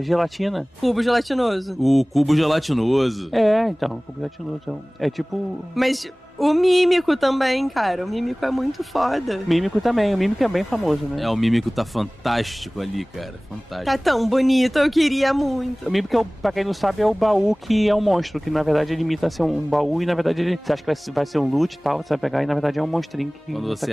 gelatina. Cubo gelatinoso. O cubo gelatinoso. É, então, o gelatinoso. Então, é tipo... Mas o mímico também, cara. O mímico é muito foda. Mímico também. O Mímico é bem famoso, né? É, o mímico tá fantástico ali, cara. Fantástico. Tá tão bonito, eu queria muito. O Mímico, é o, pra quem não sabe, é o baú que é um monstro, que na verdade ele imita ser um, um baú e na verdade ele... Você acha que vai, ser- vai ser um loot e tal, você vai pegar e na verdade é um monstrinho que... Quando você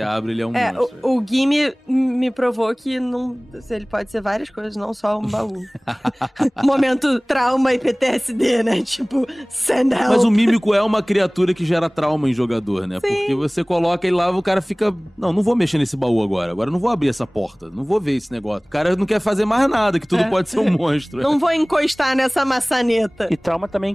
tá- abre, ele é um É, monstro. o, o Gimme me provou que não, ele pode ser várias coisas, não só um baú. Momento trauma e PTSD, né? Tipo, send help. Mas o mímico é uma criatura que gera trauma em jogador, né? Porque você coloca ele lá, o cara fica. Não, não vou mexer nesse baú agora. Agora eu não vou abrir essa porta. Não vou ver esse negócio. O cara não quer fazer mais nada, que tudo É. pode ser um monstro. Não vou encostar nessa maçaneta. E trauma também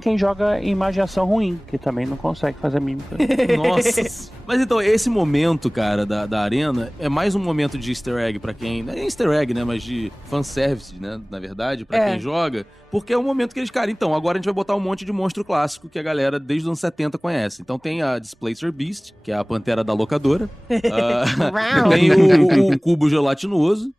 quem joga em imaginação ruim, que também não consegue fazer mímica. Nossa. Mas então, esse momento, cara, da, da arena é mais um momento de easter egg pra quem. Não é easter egg, né? Mas de fanservice, né? Na verdade, pra É. quem joga. Porque é o momento que eles, cara, então, agora a gente vai botar um monte de monstro clássico que a galera desde os anos 70 conhece. Então tem a Displacer Beast, que é a pantera da locadora. Ah, tem o, o- cubo gelatinoso.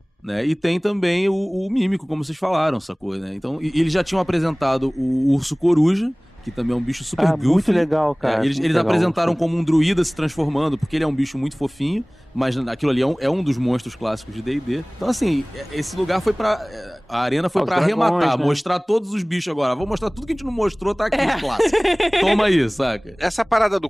Né? E tem também o, o mímico, como vocês falaram, sacou? Né? Então, e eles já tinham apresentado o urso coruja, que também é um bicho super Ah, goofy. muito legal, cara. É, eles eles legal. apresentaram como um druida se transformando, porque ele é um bicho muito fofinho, mas aquilo ali é um, é um dos monstros clássicos de D&D. Então, assim, é- esse lugar foi pra... é, A arena foi Ah, dragões, arrematar, né? mostrar todos os bichos agora. Vou mostrar tudo que a gente não mostrou, tá aqui, É. os clássicos. Toma aí, saca? Essa parada do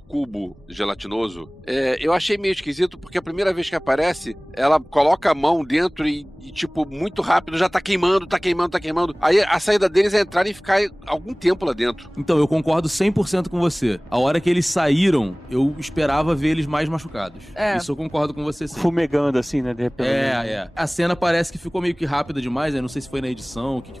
cubo gelatinoso, é, eu achei meio esquisito, porque a primeira vez que aparece, ela coloca a mão dentro e, e, tipo, muito rápido, já tá queimando, tá queimando, tá queimando. Aí a saída deles é entrar e ficar algum tempo lá dentro. Então, eu concordo 100% com você. A hora que eles saíram, eu esperava ver eles mais machucados. É. Isso eu concordo com você sim. Fumegando assim, né? De repente. É, é. A cena parece que ficou meio que rápida demais, né? Não sei se foi na edição, o que, que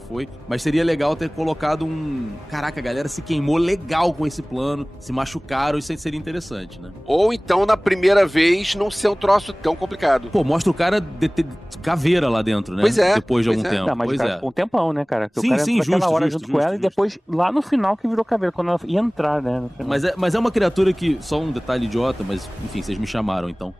foi. Mas seria legal ter colocado um. Caraca, a galera se queimou legal com esse plano, se machucaram, isso aí seria interessante, né? Ou então, na primeira vez, não ser um troço tão complicado. Pô, mostra o cara de, de- caveira lá dentro, né? Pois é, Depois de algum é. tempo. Não, mas pois o cara é. um tempão, né, cara? Porque Sim, o cara sim, ficou aquela justo, hora justo, junto com justo, ela e justo. depois, lá no final, que virou caveira, quando ela ia entrar, né? No final. Mas é, mas é uma criatura que. Só um detalhe idiota, mas enfim, vocês me chamaram então.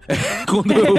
quando, eu,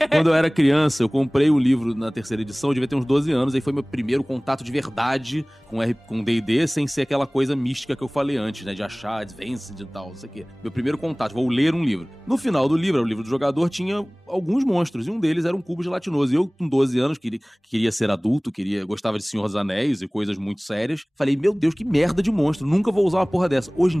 quando eu era criança, eu comprei o livro na terceira edição, eu devia ter uns 12 anos, aí foi meu primeiro contato de verdade com R- com DD, sem ser aquela coisa mística que eu falei antes, né? De achar, advanced e tal, não sei o quê. Meu primeiro contato, vou ler um livro. No final do livro, o livro do jogador tinha alguns monstros, e um deles era um cubo gelatinoso. E eu, com 12 anos, queria, queria ser adulto, queria gostava de Senhor dos Anéis e coisas muito sérias. Falei, meu Deus, que merda de monstro, nunca vou usar uma porra dessa. Hoje em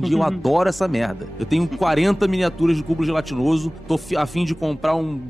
dia eu adoro essa merda. Eu tenho 40 miniaturas de cubo gelatinoso, tô a fim de comprar um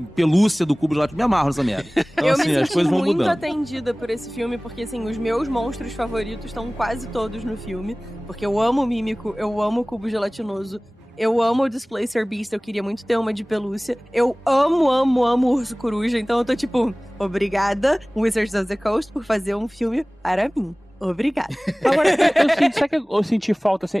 pelúcia do cubo gelatinoso. Me amarro nessa merda. Então, eu assim, me as coisas vão muito mudando. atendida por esse filme, porque assim, os meus monstros favoritos estão quase todos no filme. Porque eu amo o Mímico, eu amo o Cubo Gelatinoso, eu amo o Displacer Beast, eu queria muito ter uma de pelúcia. Eu amo, amo, amo o Urso Coruja, então eu tô tipo, obrigada, Wizards of the Coast, por fazer um filme para mim. Obrigada. Agora, eu, eu senti, sabe que eu senti falta? Assim,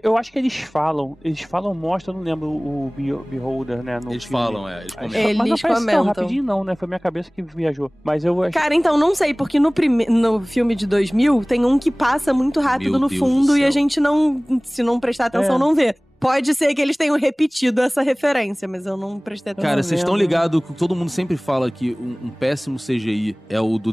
eu acho que eles falam, eles falam, mostram, eu não lembro o Be- Beholder, né? no Eles filme. falam, é. Eles comentam. Eles mas não aparece tão rapidinho não, né? Foi minha cabeça que viajou. Mas eu acho Cara, então não sei, porque no, prime... no filme de 2000 tem um que passa muito rápido Meu no Deus fundo do e a gente não, se não prestar atenção, É. não vê. Pode ser que eles tenham repetido essa referência, mas eu não prestei atenção. Cara, vocês estão ligados que todo mundo sempre fala que um, um péssimo CGI é o do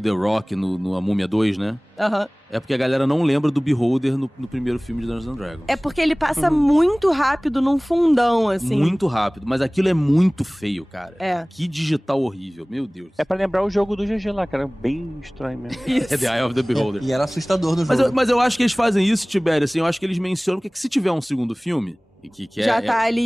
The Rock no, no A Múmia 2, né? Aham. É porque a galera não lembra do Beholder no, no primeiro filme de Dungeons and Dragons. É porque ele passa muito rápido num fundão, assim. Muito rápido, mas aquilo é muito feio, cara. É. Que digital horrível, meu Deus. É pra lembrar o jogo do GG lá, cara. Bem estranho mesmo. Isso. É The Eye of the Beholder. E era assustador no Mas jogo. eu, mas eu acho que eles fazem isso, Tibério, assim, eu acho que eles mencionam que, que se tiver um segundo filme, que, que é- Já é- tá ali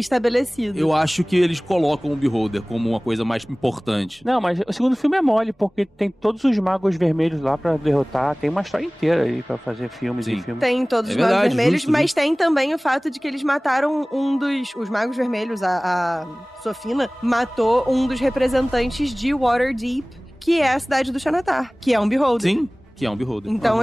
estabelecido. eu acho que eles colocam o Beholder como uma coisa mais importante. Não, mas o segundo filme é mole, porque tem todos os magos vermelhos lá pra derrotar. Tem uma história inteira aí pra fazer filmes Sim. e filmes. Tem todos É os magos verdade, vermelhos, justo, mas justo. tem também o fato de que eles mataram um dos. Os magos vermelhos, a, a Sofina, matou um dos representantes de Waterdeep, que é a cidade do Xanatar, que é um Beholder. Sim, que é um Beholder. Então, Aham.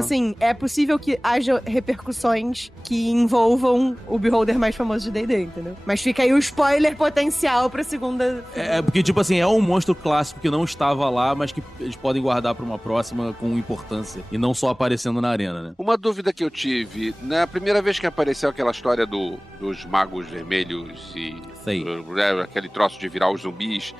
assim, é possível que haja repercussões que envolvam o Beholder mais famoso de D&D, entendeu? Mas fica aí o spoiler potencial pra segunda... É, é porque, tipo assim, é um monstro clássico que não estava lá, mas que eles podem guardar pra uma próxima com importância. E não só aparecendo na arena, né? Uma dúvida que eu tive, na primeira vez que apareceu aquela história do, dos magos vermelhos e Sei. uh, aquele troço de virar os zumbis,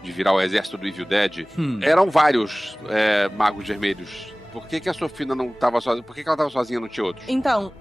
de virar o exército do Evil Dead, Hum. eram vários é, magos vermelhos. Por que, que a Sofina não tava sozinha? Por que, que ela tava sozinha e não? Então,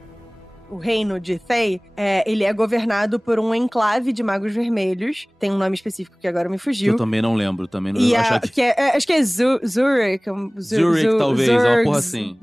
o reino de Thay, é, ele é governado por um enclave de magos vermelhos. Tem um nome específico que agora me Que fugiu. eu também não lembro, também não E eu a, que... é, é, acho que é Zu- Zurich. Zu- Zurich, Zu- talvez, uma Zurgs, porra assim.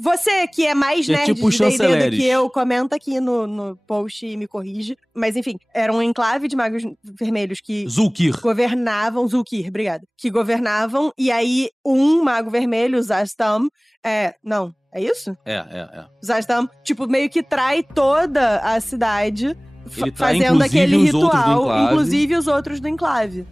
Você que é mais É nerd tipo de D&D do que eu, comenta aqui no, no post e me corrige. Mas enfim, era um enclave de magos vermelhos que Zulkir. governavam, Zulkir, obrigada, que governavam, e aí um mago vermelho, Zastam, é, não, é isso? É, é, é. O Zastam, tipo, meio que trai toda a cidade, Ele trai, fazendo aquele ritual, inclusive os outros do enclave.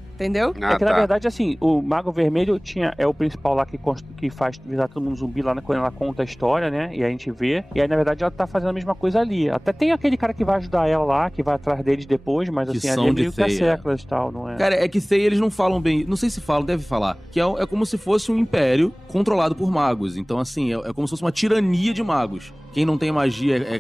Entendeu? Ah, é que na tá. verdade, assim, o Mago Vermelho tinha, é o principal lá que, const- que faz virar todo mundo zumbi lá na- quando ela conta a história, né? E a gente vê. E aí, na verdade, ela tá fazendo a mesma coisa ali. Até tem aquele cara que vai ajudar ela lá, que vai atrás deles depois, mas Que assim, ali é meio que seclas e tal, não é? Cara, é que Sei eles não falam bem. Não sei se falam, deve falar. Que é, é como se fosse um império controlado por magos. Então, assim, é, é como se fosse uma tirania de magos. Quem não tem magia é, é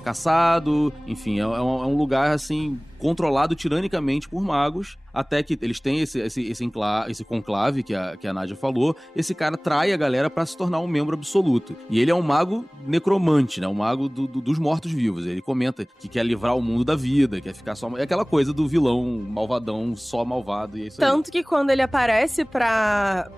caçado. Enfim, é, é um, é um lugar, assim, controlado tiranicamente por magos. Até que eles têm esse, esse, esse, esse conclave que a, que a Nádia falou. Esse cara trai a galera pra se tornar um membro absoluto. E ele é um mago necromante, né? Um mago do- do- dos mortos-vivos. Ele comenta que quer livrar o mundo da vida, quer ficar só. É aquela coisa do vilão malvadão, só malvado. E é isso aí. Tanto que quando ele aparece pra,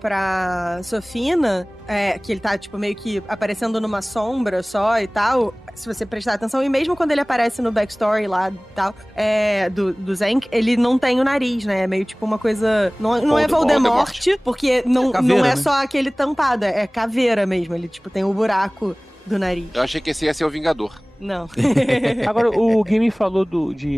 pra Sofina, é, que ele tá, tipo, meio que aparecendo numa sombra só e tal, se você prestar atenção, e mesmo quando ele aparece no backstory lá e tal, é, do, do Zank, ele não tem o nariz, né? É meio tipo uma coisa. Não, não é Voldemort. Voldemort, porque não, É caveira, não é né? só aquele tampado, é caveira mesmo. Ele, tipo, tem o buraco do nariz. Eu achei que esse ia ser o Vingador. Não. Agora, o Game falou do, de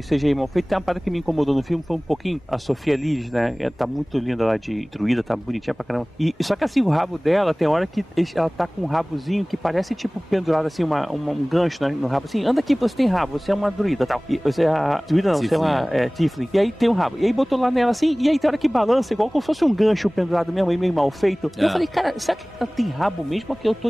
CGI mal feito. Tem uma parada que me incomodou no filme, foi um pouquinho a Sofia Liz, né? Ela tá muito linda lá de druida, tá bonitinha pra caramba. E, só que assim, o rabo dela, tem hora que ela tá com um rabozinho que parece tipo pendurado assim, uma, uma- um gancho né, no rabo. Assim, anda aqui, você tem rabo, você é uma druida tal. E você é a. Druida não, você é uma Tiefling, é, Tiflin. E aí tem um rabo. E aí botou lá nela assim, e aí tem hora que balança, igual como se fosse um gancho pendurado mesmo, aí meio mal feito. E eu É. falei, cara, será que ela tem rabo mesmo? Ou que eu tô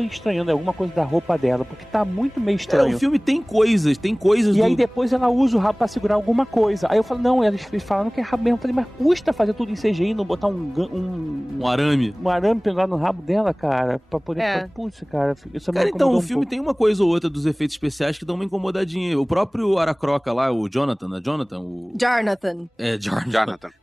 estranhando alguma coisa da roupa dela? Porque tá muito meio É, estranho. o filme tem coisas, tem coisas E do... aí depois ela usa o rabo pra segurar alguma coisa. Aí eu falo, não, eles eles falaram que é rabo mesmo. Eu falei, mas custa fazer tudo em CGI não botar um, um, um arame. um arame pendurado no rabo dela, cara, pra poder. É. Putz, cara, isso me Cara, então, o um filme pouco. tem uma coisa ou outra dos efeitos especiais que dão uma incomodadinha. O próprio Aracroca lá, o Jonathan, né? Jonathan, o... Jonathan. É, Jonathan. Jonathan.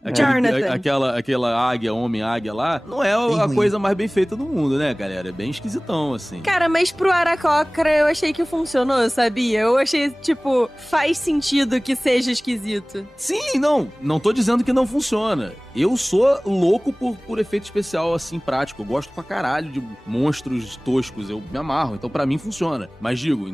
Aquele- Jonathan. a- aquela, aquela águia, homem-águia lá, não é Bem a ruim. coisa mais bem feita do mundo, né, galera? É bem esquisitão, assim. Cara, mas pro Aracocra eu achei que funcionou, sabia? Eu achei, tipo, faz sentido que seja esquisito. Sim, não. Não tô dizendo que não funciona. Eu sou louco por, por efeito especial, assim, prático. Eu gosto pra caralho de monstros toscos. Eu me amarro. Então, pra mim, funciona. Mas digo, em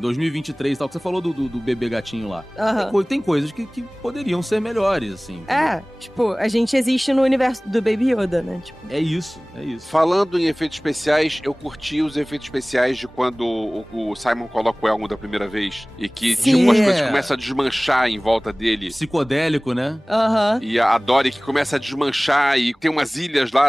2023 e tal, que você falou do, do, do bebê gatinho lá. Tem, coi- tem coisas que, que poderiam ser melhores, assim. É, tipo, a gente existe no universo do Baby Yoda, né? Tipo, É isso, é isso. Falando em efeitos especiais, eu curti os efeitos especiais de quando o, o Simon coloca o elmo da primeira vez e que Sim. tipo, as coisas É. começam a desmanchar em volta dele. Psicodélico, né? aham. E a Dory que começa a desmanchar e tem umas ilhas lá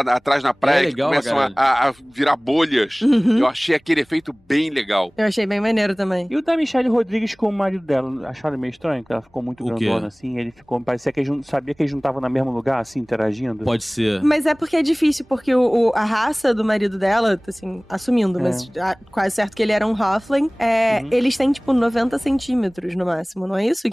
atrás na praia É legal, que começam a, a- a virar bolhas. Uhum. Eu achei aquele efeito bem legal. Eu achei bem maneiro também. E o da Michelle Rodrigues com o marido dela, acharam meio estranho? Que ela ficou muito O quê? grandona, assim. Ele ficou. Parecia que eles não sabia que eles não estavam no mesmo lugar, assim, interagindo. Pode ser. Mas é porque é difícil, porque o, o- a raça do marido dela, assim, assumindo, É. mas ah, quase certo que ele era um Hoffling, é, Uhum. eles têm, tipo, 90 centímetros no máximo, não é isso,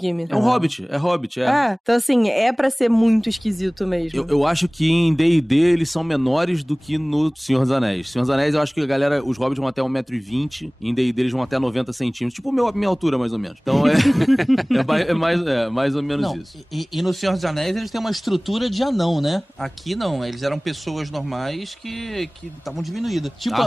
Gimme? É um hobbit, é hobbit, é. É, então assim, é pra ser muito esquisito mesmo. Eu, eu acho que em D&D eles são menores do que no Senhor dos Anéis. Senhor dos Anéis eu acho que a galera, os hobbits vão até 1,20m, e em D&D eles vão até 90 centímetros. Tipo meu, minha altura, mais ou menos. Então é, é, mais, é mais, é mais ou menos Não, isso. e, e no Senhor dos Anéis eles têm uma estrutura de anão, né? Aqui não, eles eram pessoas normais que que estavam diminuídas. Tipo, Ah,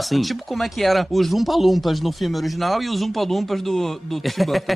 tipo como é que era os Umpa Lumpas no filme original e os Umpa Lumpas do, do Tim Burton.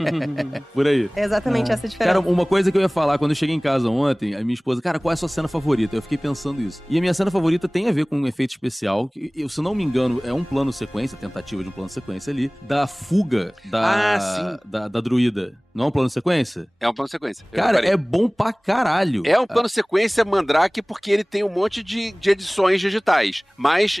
Por aí. É exatamente essa a diferença. Cara, uma coisa que eu ia falar, quando eu cheguei em casa ontem, a minha esposa, cara, qual é a sua cena favorita? Eu fiquei pensando isso. E a minha cena favorita tem a ver com um efeito especial, que, eu, se não me engano, é um plano sequência, tentativa de um plano sequência ali, da fuga da, Ah, da, da druida. Não é um plano sequência? É um plano sequência. Eu Cara, é bom pra caralho. É um plano sequência Mandrake porque ele tem um monte de, de edições digitais. Mas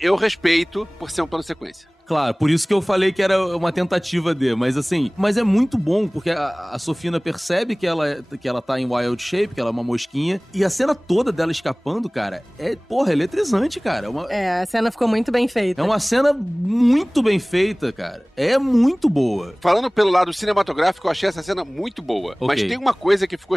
eu respeito por ser um plano sequência. Claro, por isso que eu falei que era uma tentativa de, mas assim, mas é muito bom, porque a, a Sofina percebe que ela, que ela tá em wild shape, que ela é uma mosquinha, e a cena toda dela escapando, cara, é, porra, eletrizante, cara. É uma, É, a cena ficou muito bem feita. é uma cena muito bem feita, cara. É muito boa. Falando pelo lado cinematográfico, eu achei essa cena muito boa. Ok. Mas tem uma coisa que ficou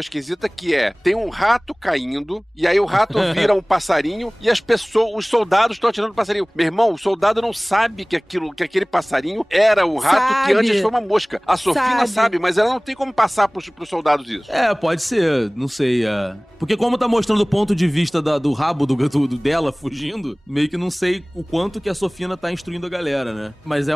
esquisita que é: tem um rato caindo, e aí o rato vira um passarinho, e as pessoas, os soldados estão atirando o passarinho. Meu irmão, o soldado não sabe que aquilo aquilo, que aquele passarinho era um rato que Sabe. antes foi uma mosca. A Sofina Sabe. sabe, mas ela não tem como passar pros, pros soldados isso. É, pode ser, não sei. É. Porque como tá mostrando o ponto de vista da- do rabo do, do- do- dela fugindo, meio que não sei o quanto que a Sofina tá instruindo a galera, né? Mas é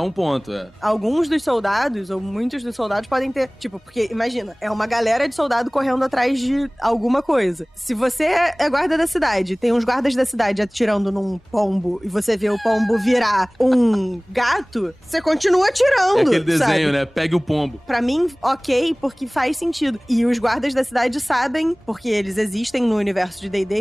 um ponto, é. Alguns dos soldados, ou muitos dos soldados, podem ter. Tipo, porque imagina, é uma galera de soldado correndo atrás de alguma coisa. Se você é é guarda da cidade, tem uns guardas da cidade atirando num pombo e você vê o pombo virar um gato, você continua atirando. É aquele desenho, sabe? né? Pegue o pombo. Pra mim, ok, porque faz sentido. E os guardas da cidade sabem, porque eles existem no universo de D&D,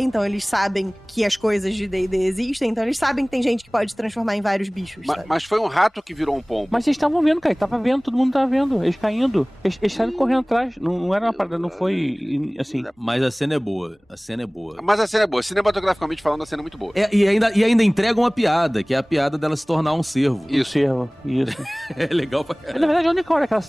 então eles sabem que as coisas de D&D existem, então eles sabem que tem gente que pode se transformar em vários bichos, Ma- sabe? mas foi um rato que virou um pombo. Mas vocês estavam vendo, cara. Tava vendo, todo mundo tava vendo. Eles caindo. Eles, eles saíram correndo atrás. Não, não era uma parada, não foi assim. Mas a cena é boa. A cena é boa. Mas a cena é boa. Cinematograficamente falando, a cena é muito boa. É, e, ainda, e ainda entrega uma piada, que é a piada dela se tornar um cervo. Um cervo. Isso. É legal pra Na caralho. verdade, a única hora que ela se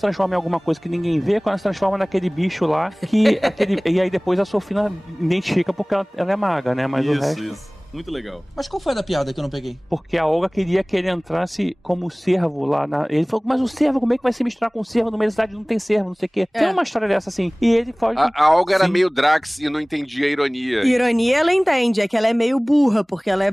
transforma em alguma coisa que ninguém vê é quando ela se transforma naquele bicho lá. Que aquele, e aí depois a Sofina identifica porque ela, ela é maga, né? Mas o Isso, resto. isso. Muito legal. Mas qual foi a da piada que eu não peguei? Porque a Olga queria que ele entrasse como servo lá na. Ele falou, mas o servo, como é que vai se misturar com o servo? No meio da cidade não tem servo, não sei o quê. Tem É. uma história dessa assim. E ele foge. A, a Olga era Sim. meio Drax e não entendia a ironia. Ironia ela entende, é que ela é meio burra, porque ela é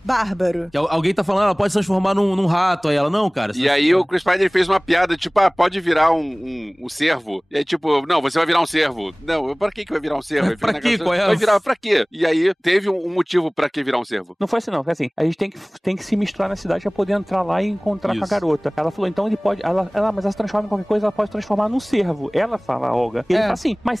bárbaro. Que al- alguém tá falando, ela pode se transformar num, num rato. Aí ela, não, cara. E aí o Chris Pine fez uma piada, tipo, ah, pode virar um, um, um cervo. E aí, tipo, não, você vai virar um cervo. Não, pra que que vai virar um fica Pra coisa, Qual é Vai virar pra quê? E aí teve um, um motivo pra que virar um Não foi assim, não. Foi assim. A gente tem que, tem que se misturar na cidade pra poder entrar lá e encontrar com a Isso. garota. Ela falou, então ele pode. Ela, ela, mas ela se transforma em qualquer coisa, ela pode se transformar num servo. Ela fala, a Olga. E ele É. fala assim, mas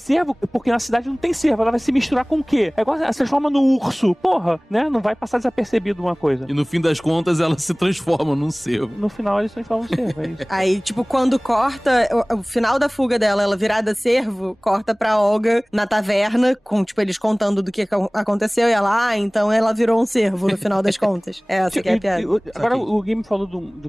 servo, porque na cidade não tem servo, ela vai se misturar com o quê? É igual ela se transforma no urso. Porra, né? Não vai passar desapercebido uma coisa. E no fim das contas, ela se transforma num cervo. No final eles se transformam em servo, é isso. Aí, tipo, quando corta o, o final da fuga dela, ela virada servo, corta pra Olga na taverna, com, tipo, eles contando do que ac- aconteceu, e ela, ah, então ela virou um servo no final das contas. Essa que é a piada. agora o Game falou do, de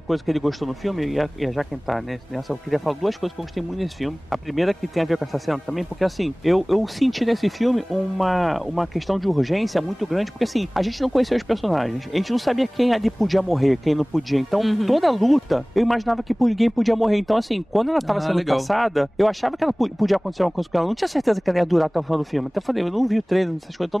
coisa que ele gostou no filme, e a, e a já quem tá nessa, eu queria falar duas coisas que eu gostei muito nesse filme. A primeira que tem a ver com essa cena também, porque assim, eu, eu senti nesse filme uma, uma questão de urgência muito grande, porque assim, a gente não conhecia os personagens, a gente não sabia quem ali podia morrer, quem não podia. Então, Uhum. toda luta, eu imaginava que ninguém podia morrer. Então, assim, quando ela tava Ah, sendo legal. caçada, eu achava que ela po- podia acontecer uma coisa com ela. Eu não tinha certeza que ela ia durar até o final do filme. Então eu falei, eu não vi o trailer, essas coisas, então eu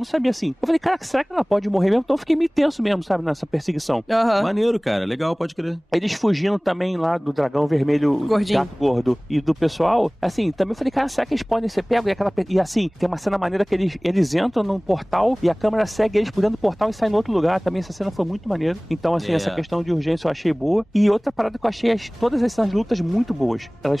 não sabia assim. Eu falei, cara, será que ela pode morrer mesmo? Então eu fiquei meio tenso mesmo, sabe, nessa perseguição. Aham. Maneiro, cara. Legal, pode crer. Eles fugindo também lá do dragão vermelho, Gordinho. gato gordo e do pessoal, assim, também eu falei, cara, será que eles podem ser pegos? E, aquela, e assim, tem uma cena maneira que eles, eles entram num portal e a câmera segue eles por dentro do portal e sai no outro lugar. Também essa cena foi muito maneira. Então, assim, É. essa questão de urgência eu achei boa. E outra parada que eu achei as, todas essas lutas muito boas. Elas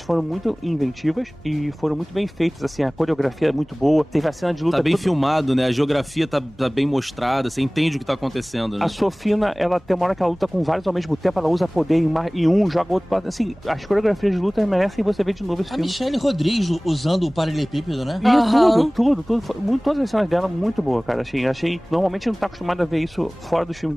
foram muito inventivas e foram muito bem feitas, assim, a coreografia é muito boa. Teve a cena de luta Tá bem tudo- filmado, né? A geografia tá, tá bem mostrada, você entende o que tá acontecendo, né? A Sofina, ela tem uma hora que ela luta com vários ao mesmo tempo, ela usa poder em, em um, joga outro. pra- Assim, as coreografias de luta merecem você ver de novo esse A filme. Michelle Rodrigues usando o paralelepípedo, né? E tudo, tudo, tudo. muito- todas as cenas dela muito boa, cara. Assim, achei. Normalmente não tá acostumado a ver isso fora dos filmes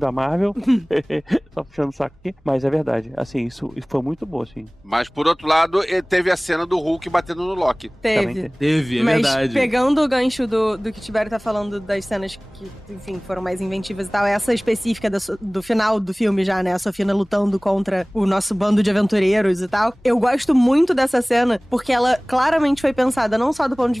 da Marvel. Só puxando o saco aqui. Mas é verdade. Assim, isso, isso foi muito bom, assim. Mas por outro lado, teve a cena do Hulk batendo no Loki. Teve. tem. Teve, é Mas verdade. pegando o gancho do, do que o Tibério tá falando das cenas que, enfim, foram mais e tal, essa específica da so- do final do filme já, né? A Sofina lutando contra o nosso bando de aventureiros e tal. Eu gosto muito dessa cena porque ela claramente foi pensada não só do ponto de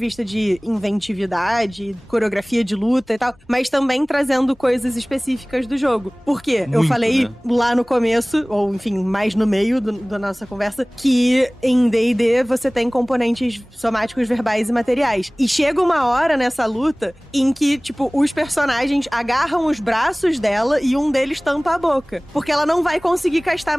vista de inventividade, coreografia de luta e tal, mas também trazendo coisas específicas do jogo. Por quê? Eu Muito, falei né? lá no começo, ou enfim, mais no meio do- da nossa conversa, que em D&D você tem componentes somáticos, verbais e materiais. E chega uma hora nessa luta em que, tipo, os personagens agarram os braços dela e um deles tampa a boca. Porque ela não vai conseguir castar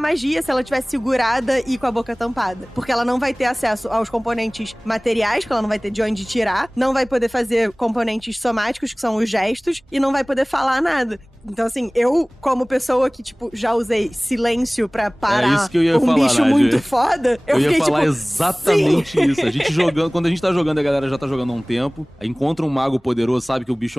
magia se ela estiver segurada e com a boca tampada. Porque ela não vai ter acesso aos componentes materiais, que ela não vai ter de onde tirar, não vai poder fazer componentes somáticos, que são os gestos, e não vai poder falar nada. Então, assim, eu, como pessoa que, tipo, já usei silêncio pra parar É eu ia um falar, bicho Nádia. muito foda, eu, Eu, ia fiquei, falar tipo, exatamente sim. isso. A gente jogando, quando a gente tá jogando, a galera já tá jogando há um tempo, encontra um mago poderoso, sabe que o bicho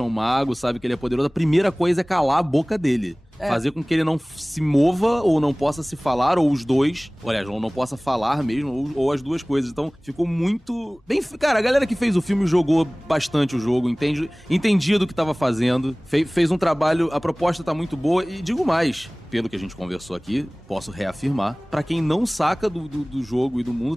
é um mago, sabe que ele é poderoso. A primeira coisa é calar a boca dele. É. Fazer com que ele não se mova ou não possa se falar, ou os dois. Aliás, ou não possa falar mesmo, ou, ou as duas coisas. Então, ficou muito. Bem. Cara, a galera que fez o filme jogou bastante o jogo, entende, entendia do que tava fazendo, fe- fez um trabalho. A proposta tá muito boa. E digo mais: pelo que a gente conversou aqui, posso reafirmar, pra quem não saca do, do, do jogo e do mundo,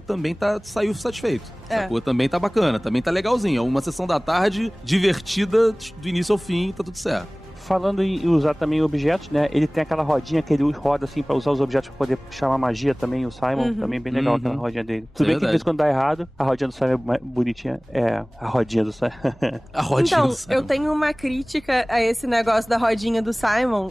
também tá, saiu satisfeito. É. Sacou? Também tá bacana, também tá legalzinho. É uma sessão da tarde divertida do início ao fim, tá tudo certo. Falando em usar também objetos, né? Ele tem aquela rodinha que ele roda assim pra usar os objetos pra poder chamar magia também. O Simon Uhum. também bem legal Uhum. aquela rodinha dele. Tudo bem que de verdade. vez em quando dá errado, a rodinha do Simon é bonitinha. É, a rodinha do Simon. A rodinha Então, do Simon. eu tenho uma crítica a esse negócio da rodinha do Simon,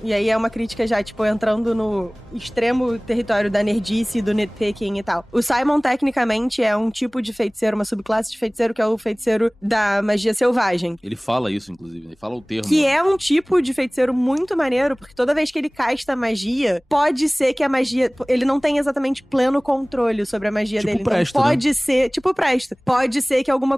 e aí é uma crítica já, tipo, entrando no extremo território da nerdice, do nitpicking e tal. O Simon, tecnicamente, é um tipo de feiticeiro, uma subclasse de feiticeiro, que é o feiticeiro da magia selvagem. Ele fala isso, inclusive, né? ele fala o termo. Que é um tipo de feiticeiro muito maneiro, porque toda vez que ele casta magia, pode ser que a magia. Ele não tem exatamente pleno controle sobre a magia Tipo dele. Presto, então pode ser. Tipo Presto. Pode ser que alguma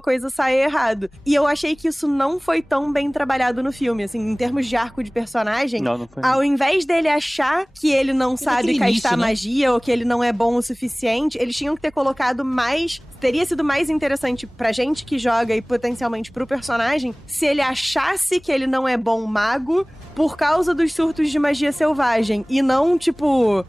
coisa saia errado. E eu achei que isso não foi tão bem trabalhado no filme, assim, em termos de arco de personagem. não, não foi. Ao invés dele achar que ele não sabe naquele castar início, né? magia ou que ele não é bom o suficiente, eles tinham que ter colocado mais. Teria sido mais interessante pra gente que joga e potencialmente pro personagem se ele achasse que ele não é bom mago por causa dos surtos de magia selvagem. E não, tipo,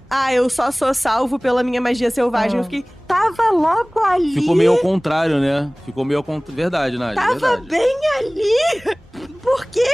ah, eu só sou salvo pela minha magia selvagem. Ah. Eu fiquei, tava logo ali. Ficou meio ao contrário, né? Ficou meio ao contrário. Verdade, Nádia. Tava verdade. bem ali. Por quê?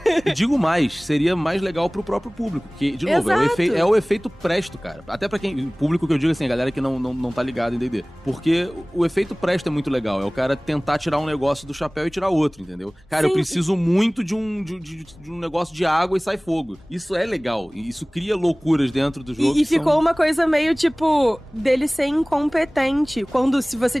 E digo mais, seria mais legal pro próprio público. Que, de novo, é o, Exato. efe- é o efeito presto, cara. Até pra quem. Público que eu digo assim, a galera que não, não, não tá ligado em DD. Porque o, efeito presto é muito legal. É o cara tentar tirar um negócio do chapéu e tirar outro, entendeu? Cara, eu Sim. preciso muito de um, de, de- de um negócio de água e sai fogo. Isso é legal. Isso cria loucuras dentro do jogo. E, e que são- ficou uma coisa meio tipo dele ser incompetente. Quando se você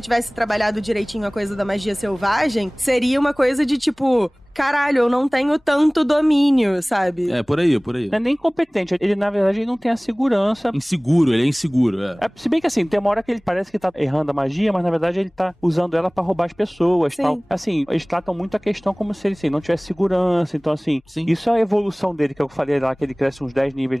tivesse trabalhado direitinho a coisa da magia selvagem, seria uma coisa de tipo, caralho, eu não tenho tanto domínio, sabe? É, por aí, por aí. Não é nem competente. Ele, na verdade, ele não tem a segurança. Inseguro, ele é inseguro, é. É, se bem que assim, tem uma hora que ele parece que tá errando a magia, mas na verdade ele tá usando ela pra roubar as pessoas Sim. tal. Assim, eles tratam muito a questão como se ele assim, não tivesse segurança. Então, assim, Sim. isso é a evolução dele, que eu falei lá, que ele cresce uns 10 níveis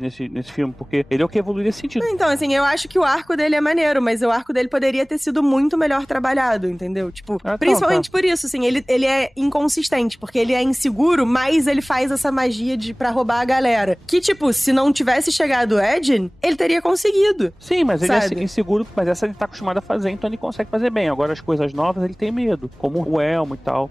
nesse, nesse filme, porque ele é o que evolui nesse sentido. Então, assim, eu acho que o arco dele é maneiro, mas o arco dele poderia ter sido muito melhor trabalhado, entendeu? Tipo, Ah, tá, principalmente tá. por isso, assim, ele, ele é inconsistente, porque ele é inseguro, mas ele faz essa magia de pra roubar a galera. Que, tipo, se não tivesse chegado o Edin, ele teria conseguido. Sim, mas ele Sabe? é inseguro, mas essa ele tá acostumado a fazer, então ele consegue fazer bem. Agora as coisas novas ele tem medo, como o elmo e tal.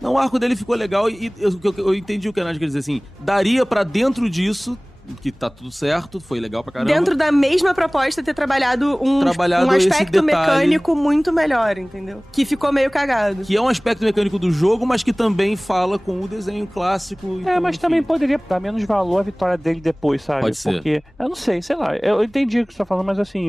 Não, o arco dele ficou legal e, eu, eu- eu entendi o que a Nádia quer dizer assim. Daria pra dentro disso, que tá tudo certo, foi legal pra caramba. Dentro da mesma proposta, ter trabalhado um, Trabalhado um aspecto mecânico muito melhor, entendeu? Que ficou meio cagado. Que é um aspecto mecânico do jogo, mas que também fala com o desenho clássico. É, então, mas enfim. também poderia dar menos valor à vitória dele depois, sabe? Pode ser. Porque, eu não sei, sei lá. Eu, eu entendi o que você tá falando, mas assim,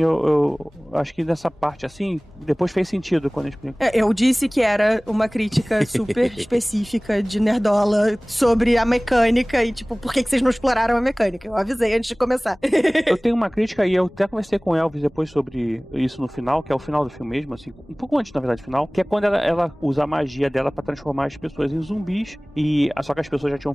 eu, eu acho que nessa parte assim, depois fez sentido quando eu explico. É, eu disse que era uma crítica super específica de Nerdola sobre a mecânica e, tipo, por que, que vocês não exploraram a mecânica? Eu avisei antes de começar. Eu tenho uma crítica e eu até conversei com o Elvis depois sobre isso no final, que é o final do filme mesmo, assim, um pouco antes, na verdade, final, que é quando ela, ela usa a magia dela pra transformar as pessoas em zumbis, e só que as pessoas já tinham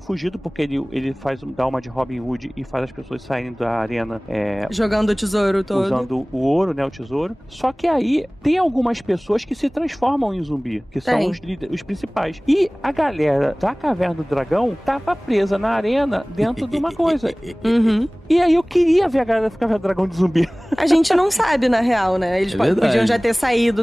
fugido, porque ele, ele faz dá uma de Robin Hood e faz as pessoas saírem da arena é, Jogando o tesouro todo. usando o ouro, né, o tesouro. Só que aí tem algumas pessoas que se transformam em zumbi, que são os, os principais. E a galera da Caverna do Dragão tava presa na arena dentro de uma coisa. Uhum. E aí eu queria ver a galera da Caverna do Dragão de zumbi. A gente não sabe, na real, né? Eles É podiam já ter saído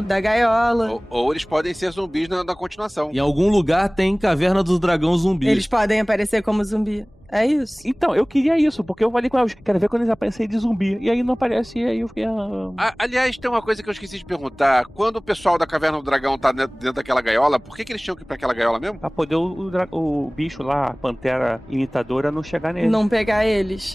da gaiola. Ou, ou eles podem ser zumbis na, na continuação. Em algum lugar tem Caverna do Dragão Zumbi. Eles podem aparecer como zumbi. É isso. Então, eu queria isso, porque eu falei com eles, quero ver quando eles aparecerem de zumbi. E aí não aparece, e aí eu fiquei. ah, aliás, tem uma coisa que eu esqueci de perguntar. Quando o pessoal da Caverna do Dragão tá dentro daquela gaiola, por que, que eles tinham que ir pra aquela gaiola mesmo? Pra poder o, o o bicho lá, a pantera imitadora, não chegar nele. Não pegar eles.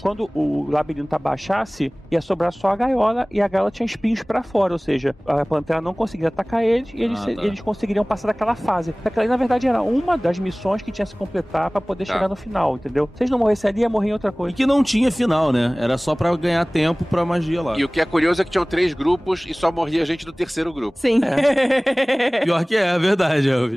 Quando o labirinto abaixasse, ia sobrar só a gaiola e a gaiola tinha espinhos pra fora, ou seja, a pantera não conseguiria atacar eles e eles, Ah, tá. eles conseguiriam passar daquela fase. Aquela, na verdade, era uma das missões que tinha que se completar pra poder Tá. chegar no final, entendeu? Se eles não morressem ali, ia morrer em outra E coisa. que não tinha final, né? Era só pra ganhar tempo pra magia lá. E o que é curioso é que tinham três grupos e só morria gente do terceiro grupo. Sim. Pior que é, é verdade, Elvis.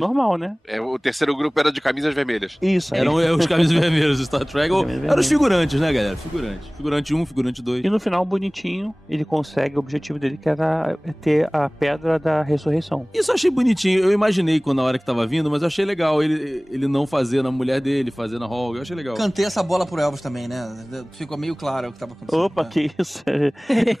Normal, né? É, o terceiro grupo era de camisas vermelhas. Isso. aí. Eram é, os camisas vermelhos do Star Trek. ou- Eram os vermelhas. figurantes, né, galera? Figurante. Figurante 1, figurante 2. E no final, bonitinho, ele consegue o objetivo dele, que era ter a pedra da ressurreição. Isso eu achei bonitinho. Eu imaginei quando na hora que tava vindo, mas eu achei legal ele, ele não fazer na mulher dele, fazer na Hulk. Eu achei legal. Cantei essa bola pro Elvis também, né? Ficou meio claro o que tava acontecendo. Opa, né? que isso?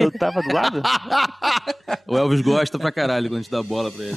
Eu tava do lado? O Elvis gosta pra caralho quando a gente dá bola pra ele.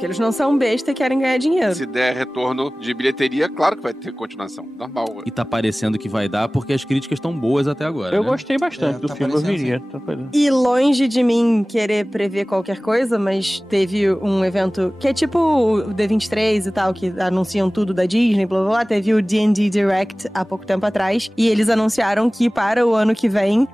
Porque eles não são besta e querem ganhar dinheiro. Se der retorno de bilheteria, claro que vai ter continuação. Normal. E tá parecendo que vai dar porque as críticas estão boas até agora. Eu né? gostei bastante É, do tá filme, eu viria. Tá parecendo. E longe de mim querer prever qualquer coisa, mas teve um evento que é tipo o D23 e tal, que anunciam tudo da Disney, blá blá blá. Teve o D&D Direct há pouco tempo atrás. E eles anunciaram que para o ano que vem,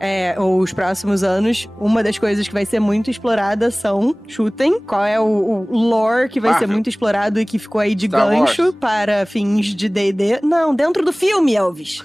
é, ou os próximos anos, uma das coisas que vai ser muito explorada são, chutem, qual é o, o lore que vai ser Marvel. muito explorado e que ficou aí de Star gancho Wars. para fins de D&D. Não, dentro do filme, Elvis.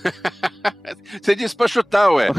Você disse pra chutar, ué.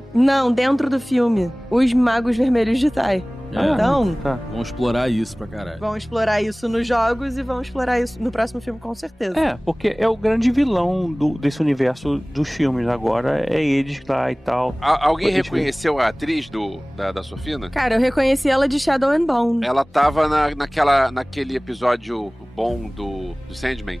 Não, dentro do filme. Os Magos Vermelhos de Tai. É. Então, Tá. Vão explorar isso pra caralho. vão explorar isso nos jogos e vão explorar isso no próximo filme, com certeza. É, porque é o grande vilão do- desse universo dos filmes agora. É eles lá e tal. A- alguém Pode reconheceu a atriz do, da, da Sofina? Cara, eu reconheci ela de Shadow and Bone. Ela tava na, naquela, naquele episódio bom do, do Sandman,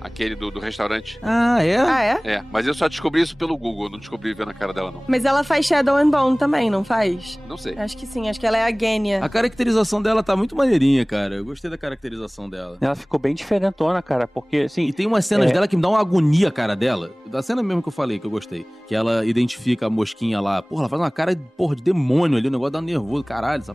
aquele do, do restaurante. Ah, é? Ah, é? É, mas eu só descobri isso pelo Google, não descobri vendo a cara dela, não. Mas ela faz Shadow and Bone também, não faz? Não sei. Acho que sim, acho que ela é a Gênia. A caracterização dela tá muito maneirinha, cara. Eu gostei da caracterização dela. Ela ficou bem diferentona, cara, porque, assim, E tem umas cenas É. dela que me dão uma agonia, cara, dela. Da cena mesmo que eu falei, que eu gostei. Que ela identifica a mosquinha lá. Porra, ela faz uma cara, porra, de demônio ali. O negócio dá um nervoso. Caralho, essa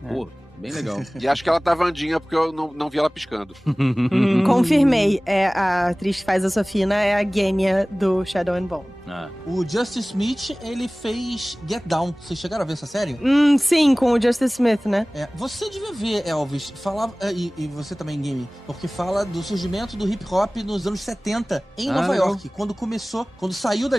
porra. Bem legal. E acho que ela tava andinha porque eu não, não vi ela piscando. Hum. Confirmei, é, a atriz que faz a Sofina é a Gênia do Shadow and Bone. Ah. O Justice Smith, ele fez Get Down. Vocês chegaram a ver essa série? Hum, sim, com o Justice Smith, né? É, você devia ver, Elvis, falava, é, e, e você também, Game, porque fala do surgimento do hip hop nos anos 70 em Ah, Nova. York, quando começou, quando saiu da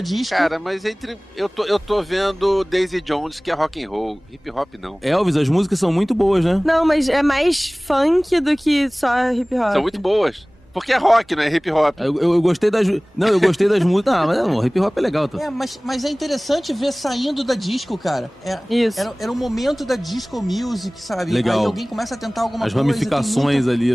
disco. Cara, mas entre. Eu tô, eu tô vendo Daisy Jones, que é rock and roll. Hip hop não. Elvis, as músicas são muito boas, né? Não, mas é mais funk do que só hip hop. São muito boas. Porque é rock, não é hip hop. Eu, eu- eu gostei das. Não, eu gostei das músicas. Ah, mas não, hip hop é legal, tá? É, mas, mas é interessante ver saindo da disco, cara. É, Isso. era, era um momento da disco music, sabe? Legal. Aí alguém começa a tentar alguma As coisa. tem ramificações muita- ali,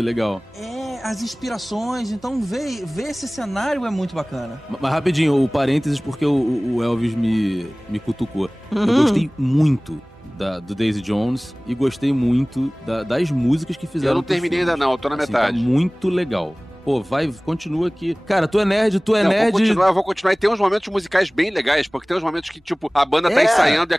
legal. É, as inspirações. Então ver, ver esse cenário é muito bacana. Ma- Mas rapidinho, o parênteses, porque o, o Elvis me, me cutucou. Eu Uhum. gostei muito da, do Daisy Jones e gostei muito da- das músicas que fizeram. Eu não terminei ainda não, eu tô na Assim, tá metade. muito legal. Pô, vai, continua aqui. Cara, tu é nerd, tu é não, nerd. vou continuar, vou continuar. E tem uns momentos musicais bem legais, porque tem uns momentos que, tipo, a banda tá É. ensaiando e a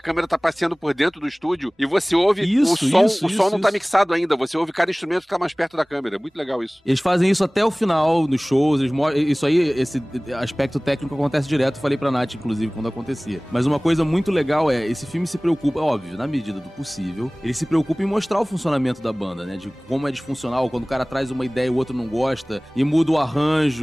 câmera tá passeando por dentro do estúdio e você ouve Isso, o som, isso, o som isso, não tá mixado ainda, você ouve cada instrumento que tá mais perto da câmera. Muito legal isso. Eles fazem isso até o final nos shows. Isso aí, esse aspecto técnico acontece direto. Falei pra Nath, inclusive, quando acontecia. Mas uma coisa muito legal é: esse filme se preocupa, óbvio, na medida do possível, ele se preocupa em mostrar o funcionamento da banda, né? De como é disfuncional, quando o cara traz uma ideia e o outro não gosta, e muda o arranjo.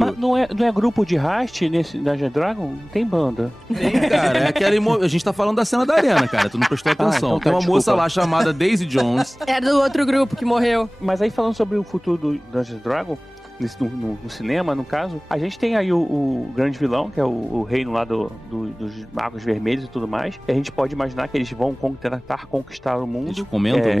Mas não é, não é grupo de rast nesse Dungeon Dragon? Tem banda. Tem, cara. É aquela emo- A gente tá falando da cena da arena, cara. Tu não prestou atenção. então tá, Tem uma moça desculpa. lá chamada Daisy Jones. É do outro grupo que morreu. Mas aí falando sobre o futuro do Dungeon Dragon, nesse- no, no- no cinema, no caso, a gente tem aí o, o grande vilão, que é o, o reino lá do, do- dos magos vermelhos e tudo mais. E a gente pode imaginar que eles vão con- tentar conquistar o mundo. Eles comentam É,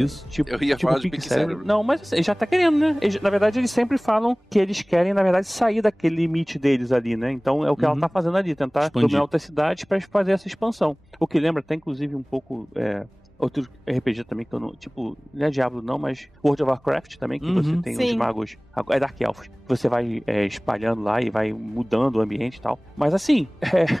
isso. Tipo, Eu ia tipo falar de Pink Cérebro. Cérebro. Não, mas ele já tá querendo, né? Eles- na verdade, eles sempre falam que eles querem, na verdade, sair daquele limite deles ali, né? Então é o que Uhum. ela tá fazendo ali, tentar Expandir. dominar outras cidades pra fazer essa expansão. O que lembra até, inclusive, um pouco. é, Outro RPG também que eu não. Tipo, não é Diablo não, mas World of Warcraft também, que Uhum. você tem Sim. os magos. É Dark Elfos. Você vai é, espalhando lá e vai mudando o ambiente e tal. Mas assim, é,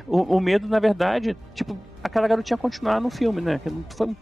o, o medo, na verdade, tipo, aquela garotinha continuar no filme, né? Que não foi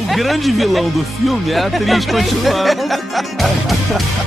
O grande vilão do filme é a atriz continuando.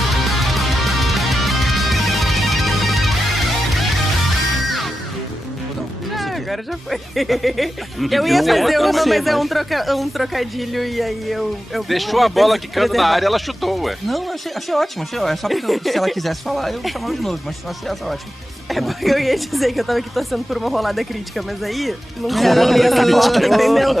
Eu ia fazer uma, você, mas é um, troca, um trocadilho e aí eu. eu Deixou a bola quicando na área, ela chutou, ué. Não, achei, achei ótimo. Achei, é só porque eu- se ela quisesse falar, eu chamava de novo, mas achei essa ótima. É porque eu ia dizer que eu tava aqui torcendo por uma rolada crítica, mas aí não quero ler essa bola, entendeu?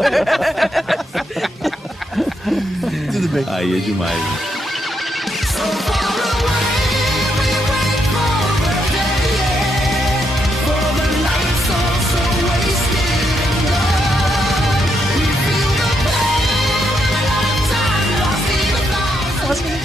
Tudo bem. Aí é demais. né?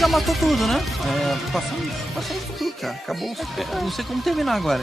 Já matou tudo, né? É, passamos, passamos tudo, cara. Acabou. Eu Não sei como terminar agora.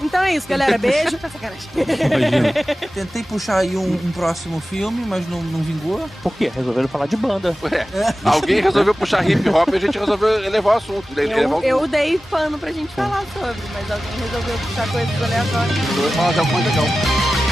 Então é isso, galera. Beijo. Sacanagem. Imagina. Tentei puxar aí um, um próximo filme, mas não, não vingou. Por quê? Resolveram falar de banda. Ué, alguém resolveu puxar hip hop e a gente resolveu elevar o assunto. elevar Eu, o eu dei pano pra gente falar sobre, mas alguém resolveu puxar coisas aleatórias. Mas é o mais legal.